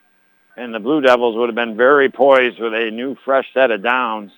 And the Blue Devils would have been very poised with a new fresh set of downs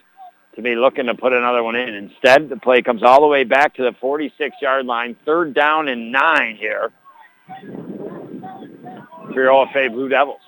to be looking to put another one in. Instead, the play comes all the way back to the 46-yard line. Third down and nine here for your OFA Blue Devils.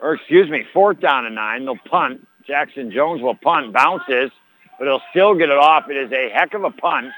Or excuse me, fourth down and nine. They'll punt. Jackson Jones will punt. Bounces, but he'll still get it off. It is a heck of a punt.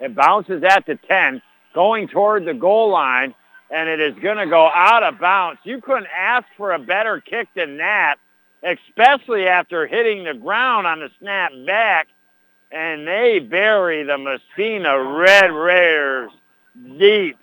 It bounces at the 10, going toward the goal line, and it is going to go out of bounds. You couldn't ask for a better kick than that, especially after hitting the ground on the snap back. And they bury the Massena Red Raiders deep,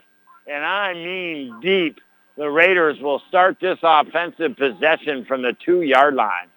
and I mean deep. The Raiders will start this offensive possession from the two-yard line.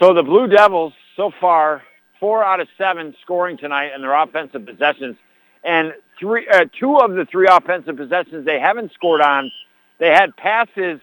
So the Blue Devils, so far, four out of seven scoring tonight in their offensive possessions. And three, uh, two of the three offensive possessions they haven't scored on, they had passes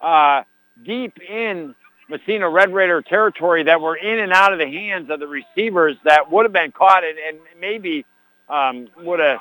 uh, deep in Massena Red Raider territory that were in and out of the hands of the receivers that would have been caught and, and maybe um, would have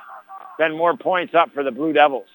been more points up for the Blue Devils.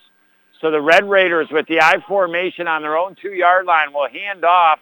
So the Red Raiders with the I formation on their own two-yard line will hand off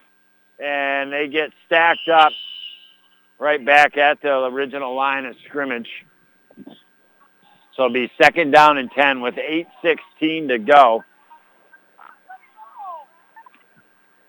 and they get stacked up right back at the original line of scrimmage. So it'll be second down and 10 with 8.16 to go.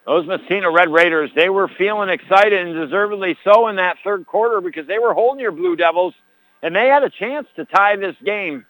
Those Massena Red Raiders, they were feeling excited and deservedly so in that third quarter because they were holding your Blue Devils and they had a chance to tie this game.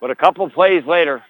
But a couple plays later,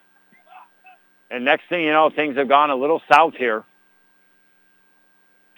and next thing you know, things have gone a little south here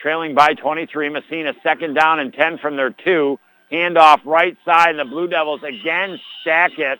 trailing by 23. Massena second down and 10 from their two. Handoff right side, and the Blue Devils again stack it.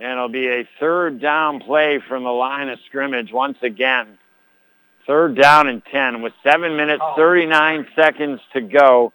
And it'll be a third down play from the line of scrimmage once again. Third down and 10 with 7 minutes, 39 seconds to go.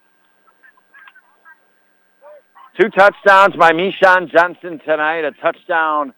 Two touchdowns by Mishon Johnson tonight, a touchdown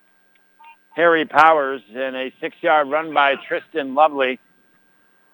Harry Powers, and a six-yard run by Tristan Lovely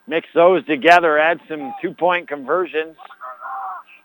mix those together, add some two-point conversions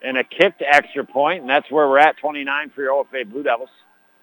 and a kicked extra point, and that's where we're at, 29 for your OFA Blue Devils.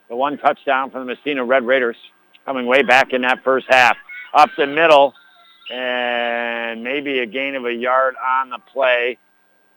The one touchdown from the Massena Red Raiders coming way back in that first half. Up the middle, and maybe a gain of a yard on the play.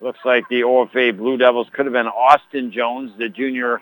Looks like the OFA Blue Devils could have been Austin Jones, the junior,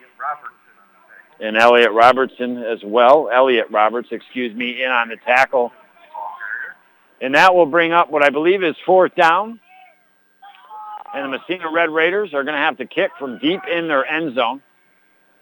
and Elliot Robertson as well. Elliot Roberts, excuse me, in on the tackle. And that will bring up what I believe is fourth down. And the Massena Red Raiders are going to have to kick from deep in their end zone.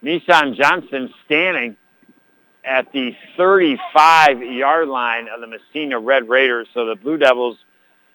Nissan Johnson standing at the 35-yard line of the Massena Red Raiders. So the Blue Devils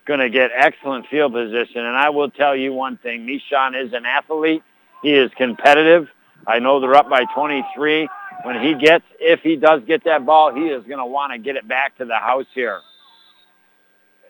going to get excellent field position. And I will tell you one thing. Nishan is an athlete. He is competitive. I know they're up by 23. When he gets, if he does get that ball, he is going to want to get it back to the house here.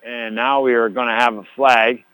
And now we are going to have a flag.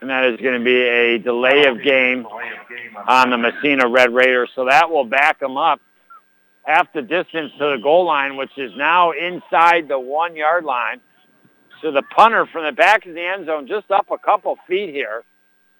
And that is going to be a delay of game on the Massena Red Raiders. So that will back them up half the distance to the goal line, which is now inside the one-yard line. So the punter from the back of the end zone, just up a couple feet here.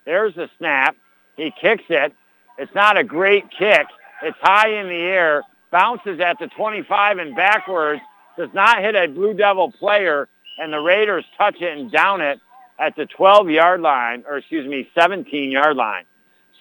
There's the snap. He kicks it. It's not a great kick. It's high in the air, bounces at the 25 and backwards, does not hit a Blue Devil player, and the Raiders touch it and down it at the 12-yard line, or excuse me, 17-yard line.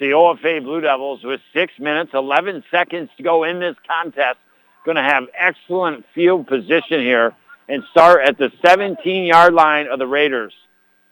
The OFA Blue Devils with 6 minutes, 11 seconds to go in this contest, going to have excellent field position here and start at the 17-yard line of the Raiders.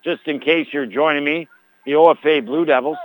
Just in case you're joining me, the OFA Blue Devils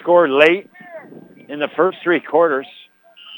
scored late in the first three quarters,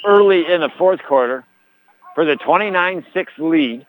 early in the fourth quarter for the 29-6 lead.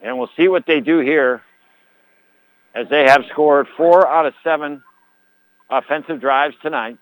And we'll see what they do here as they have scored four out of seven offensive drives tonight.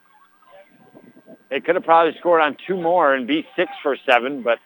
They could have probably scored on two more and be six for seven, but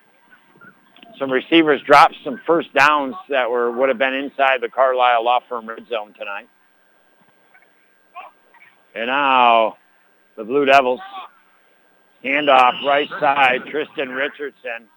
some receivers dropped some first downs that were would have been inside the Carlisle Law Firm red zone tonight. And now the Blue Devils handoff right side. Tristan Richardson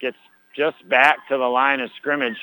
gets just back to the line of scrimmage.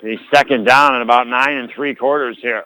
He's second down at about nine and three quarters here.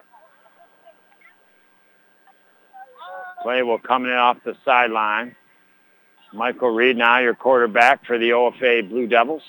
Play will come in off the sideline. Michael Reed now your quarterback for the OFA Blue Devils.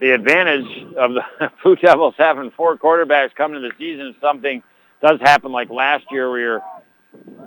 The advantage of the Blue Devils having four quarterbacks coming to the season is something does happen like last year where your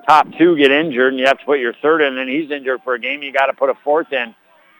top two get injured and you have to put your third in and he's injured for a game. You got to put a fourth in.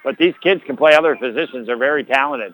But these kids can play other positions. They're very talented.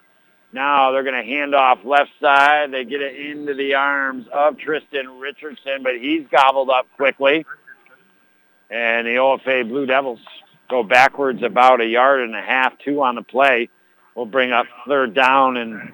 Now they're going to hand off left side. They get it into the arms of Tristan Richardson, but he's gobbled up quickly. And the OFA Blue Devils go backwards about a yard and a half, two on the play. We'll bring up third down and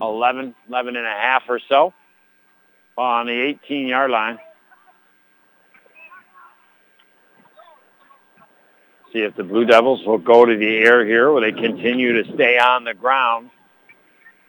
11, 11 and a half or so on the 18-yard line. See if the Blue Devils will go to the air here. Will they continue to stay on the ground?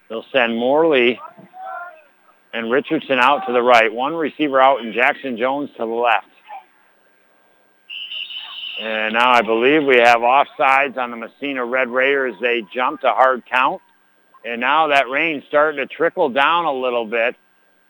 They'll send Morley and Richardson out to the right. One receiver out and Jackson Jones to the left. And now I believe we have offsides on the Massena Red Raiders. They jumped a hard count. And now that rain's starting to trickle down a little bit.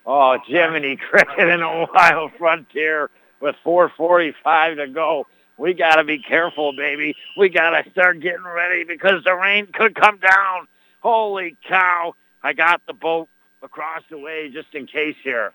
Oh, Jiminy Cricket and Ohio Frontier with 4.45 to go. We got to be careful, baby. We got to start getting ready because the rain could come down. Holy cow. I got the boat across the way just in case here.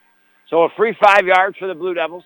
So a free five yards for the Blue Devils.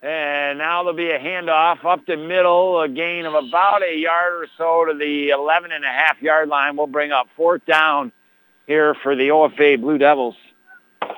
And now there'll be a handoff up the middle, a gain of about a yard or so to the 11 and a half yard line. We'll bring up fourth down here for the OFA Blue Devils.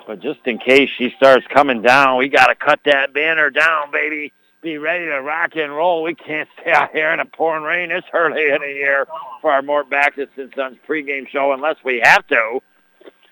But just in case she starts coming down, we got to cut that banner down, baby. Be ready to rock and roll. We can't stay out here in a pouring rain this early in the year for our Mort Backus and Sons pregame show unless we have to.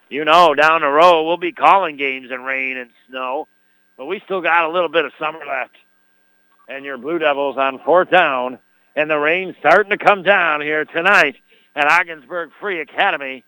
You know, down the road, we'll be calling games in rain and snow. But we still got a little bit of summer left. And your Blue Devils on fourth down. And the rain's starting to come down here tonight at Ogdensburg Free Academy.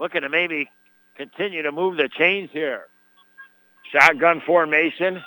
Looking to maybe continue to move the chains here. Shotgun formation.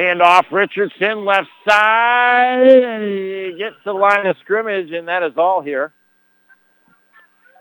Hand off Richardson, left side. And he gets the line of scrimmage, and that is all here.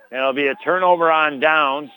And it'll be a turnover on downs.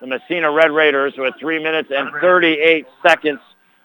The Massena Red Raiders with 3 minutes and 38 seconds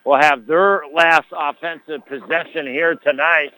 will have their last offensive possession here tonight.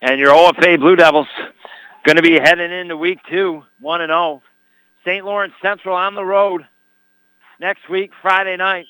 And your OFA Blue Devils going to be heading into week two, 1 and 0. St. Lawrence Central on the road next week, Friday night.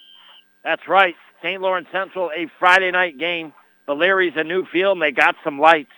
That's right, St. Lawrence Central, a Friday night game. But Larry's a new field, and they got some lights.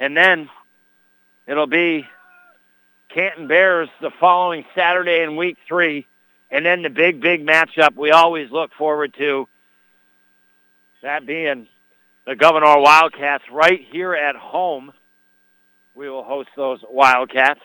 And then it'll be Canton Bears the following Saturday in week three. And then the big, big matchup we always look forward to, that being the Gouverneur Wildcats right here at home. We will host those Wildcats.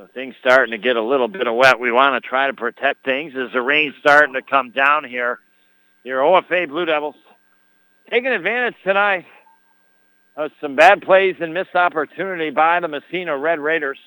So things starting to get a little bit of wet. We want to try to protect things as the rain's starting to come down here. Your OFA Blue Devils taking advantage tonight of some bad plays and missed opportunity by the Massena Red Raiders.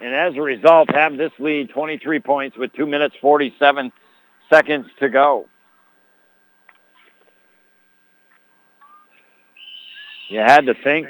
And as a result, have this lead 23 points with 2 minutes 47 seconds to go. You had to think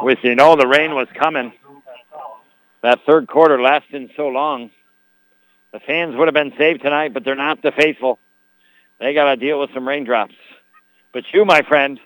with you know the rain was coming. That third quarter lasting so long. The fans would have been saved tonight, but they're not the faithful. They got to deal with some raindrops. But you, my friend,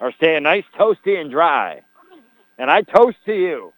are staying nice, toasty, and dry. And I toast to you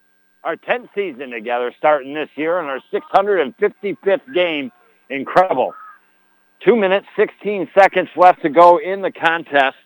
our 10th season together starting this year and our 655th game. Incredible. Two minutes, 16 seconds left to go in the contest.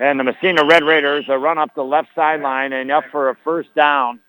And the Massena Red Raiders are run up the left sideline enough for a first down.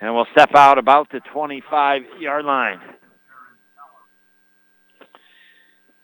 And will step out about the 25-yard line.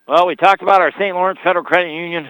Well, we talked about our St. Lawrence Federal Credit Union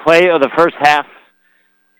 play of the first half,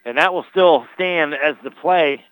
and that will still stand as the play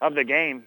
of the game.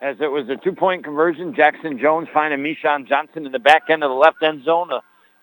As it was a two-point conversion, Jackson Jones finding Mishan Johnson in the back end of the left end zone,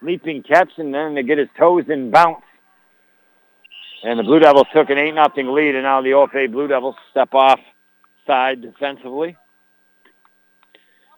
leaping catch, and then to get his toes in bounce. And the Blue Devils took an 8 nothing lead, and now the OFA Blue Devils step off side defensively.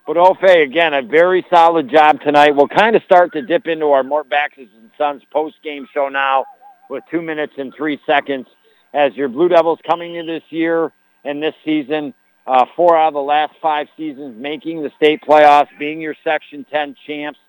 But OFA, again, a very solid job tonight. We'll kind of start to dip into our Mort Backus and Sons post-game show now with two minutes and three seconds as your Blue Devils coming in this year and this season, uh, four out of the last five seasons making the state playoffs, being your Section 10 champs,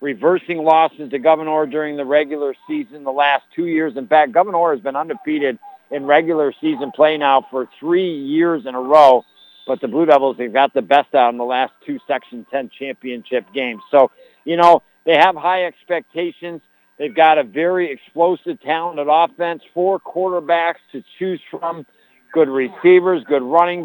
reversing losses to Gouverneur during the regular season the last two years. In fact, Gouverneur has been undefeated in regular season play now for three years in a row but the Blue Devils they've got the best out in the last two Section 10 championship games. So, you know, they have high expectations. They've got a very explosive, talented offense, four quarterbacks to choose from, good receivers, good running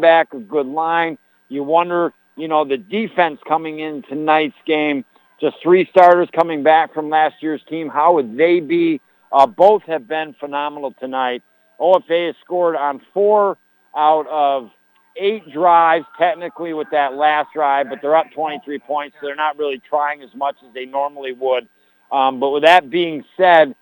back, a good line. You wonder, you know, the defense coming in tonight's game, just three starters coming back from last year's team. How would they be? Uh, both have been phenomenal tonight. OFA has scored on four out of eight drives technically with that last drive, but they're up 23 points, so they're not really trying as much as they normally would. Um, but with that being said,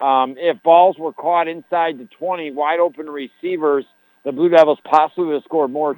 um, if balls were caught inside the 20, wide open receivers, the Blue Devils possibly would have scored more,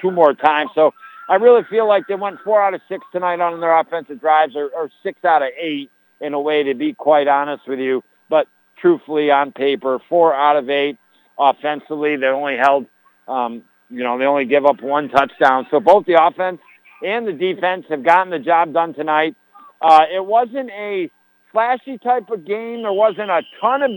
two more times. So I really feel like they went four out of six tonight on their offensive drives, or, or six out of eight in a way, to be quite honest with you. But truthfully, on paper, four out of eight offensively. They only held um, you know, they only give up one touchdown. So both the offense and the defense have gotten the job done tonight. Uh, it wasn't a flashy type of game. There wasn't a ton of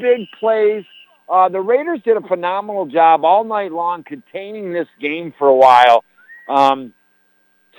big plays. Uh, the Raiders did a phenomenal job all night long containing this game for a while. Um,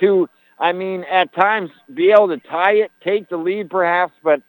to, I mean, at times be able to tie it, take the lead perhaps, but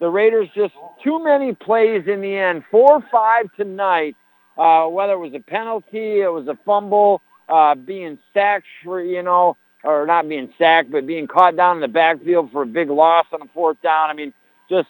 the Raiders just too many plays in the end. Four or five tonight uh, whether it was a penalty, it was a fumble, uh, being sacked for, you know, or not being sacked, but being caught down in the backfield for a big loss on the fourth down. I mean, just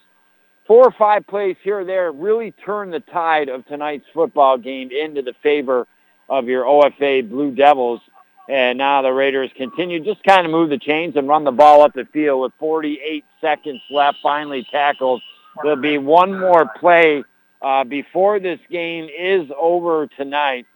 four or five plays here or there really turned the tide of tonight's football game into the favor of your OFA Blue Devils. And now the Raiders continue just kind of move the chains and run the ball up the field with 48 seconds left, finally tackled. There'll be one more play uh, before this game is over tonight.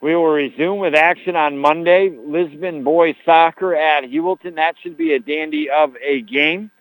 We will resume with action on Monday. Lisbon boys soccer at Heuvelton. That should be a dandy of a game.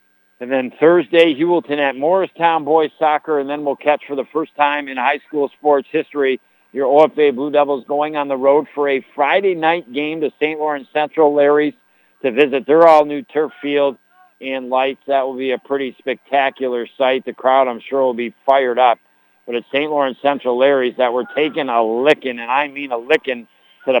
And then Thursday, Heuvelton at Morristown boys soccer. And then we'll catch for the first time in high school sports history your OFA Blue Devils going on the road for a Friday night game to St. Lawrence Central Larries to visit their all-new turf field and lights. That will be a pretty spectacular sight. The crowd, I'm sure, will be fired up. But at St. Lawrence Central Larries, that we're taking a licking, and I mean a licking, to the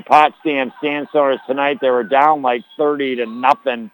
Potsdam Sandstoners tonight. They were down like 30 to nothing,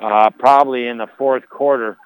uh, probably in the fourth quarter.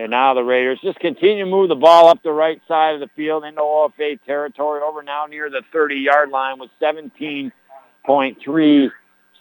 And now the Raiders just continue to move the ball up the right side of the field into OFA territory over now near the 30-yard line with 17.3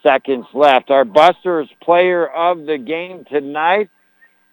seconds left. Our Busters player of the game tonight,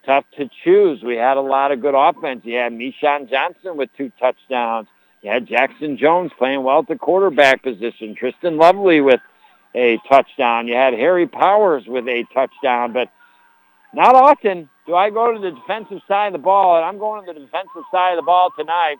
tough to choose. We had a lot of good offense. You had Mishon Johnson with two touchdowns. You had Jackson Jones playing well at the quarterback position. Tristan Lovely with a touchdown. You had Harry Powers with a touchdown. But not often do I go to the defensive side of the ball, and I'm going to the defensive side of the ball tonight.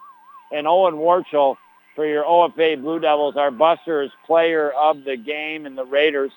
And Owen Warchel for your OFA Blue Devils, our Busters player of the game and the Raiders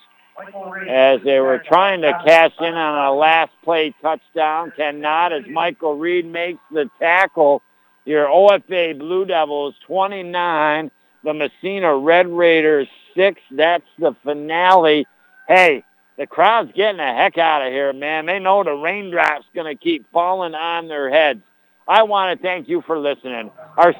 as they were trying to cash in on a last play touchdown. Cannot as Michael Reed makes the tackle. Your OFA Blue Devils 29, the Massena Red Raiders 6. That's the finale. Hey, the crowd's getting the heck out of here, man. They know the raindrops going to keep falling on their heads. I want to thank you for listening. Our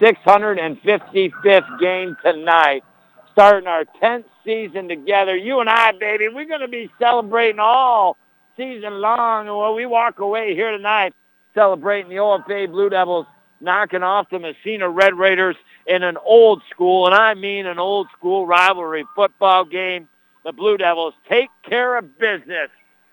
655th game tonight, starting our 10th season together. You and I, baby, we're going to be celebrating all season long. And when we walk away here tonight, celebrating the OFA Blue Devils knocking off the Massena Red Raiders in an old school, and I mean an old school rivalry football game. The Blue Devils take care of business.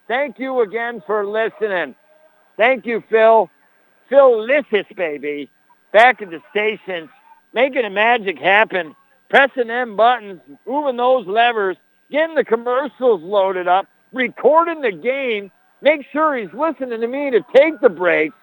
Thank you again for listening. Thank you, Phil. Phil Lithis, baby, back at the stations, making the magic happen, pressing them buttons, moving those levers, getting the commercials loaded up, recording the game, make sure he's listening to me to take the breaks.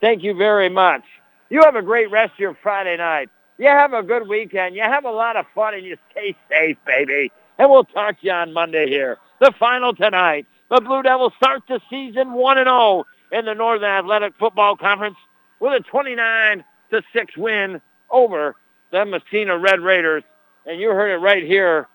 Thank you very much. You have a great rest of your Friday night. You have a good weekend. You have a lot of fun and you stay safe, baby. And we'll talk to you on Monday here. The final tonight. The Blue Devils start the season 1-0 in the Northern Athletic Football Conference with a 29 to 6 win over the Massena Red Raiders. And you heard it right here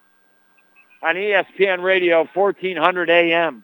on ESPN Radio 1400 AM.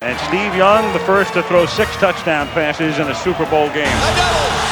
And Steve Young, the first to throw six touchdown passes in a Super Bowl game.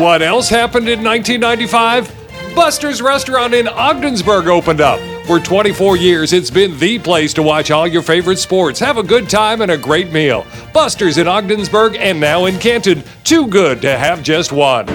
What else happened in 1995? Buster's Restaurant in Ogdensburg opened up. For 24 years, it's been the place to watch all your favorite sports, have a good time, and a great meal. Buster's in Ogdensburg and now in Canton. Too good to have just one.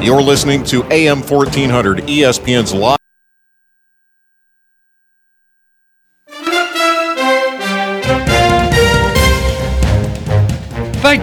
You're listening to AM 1400 ESPN's live.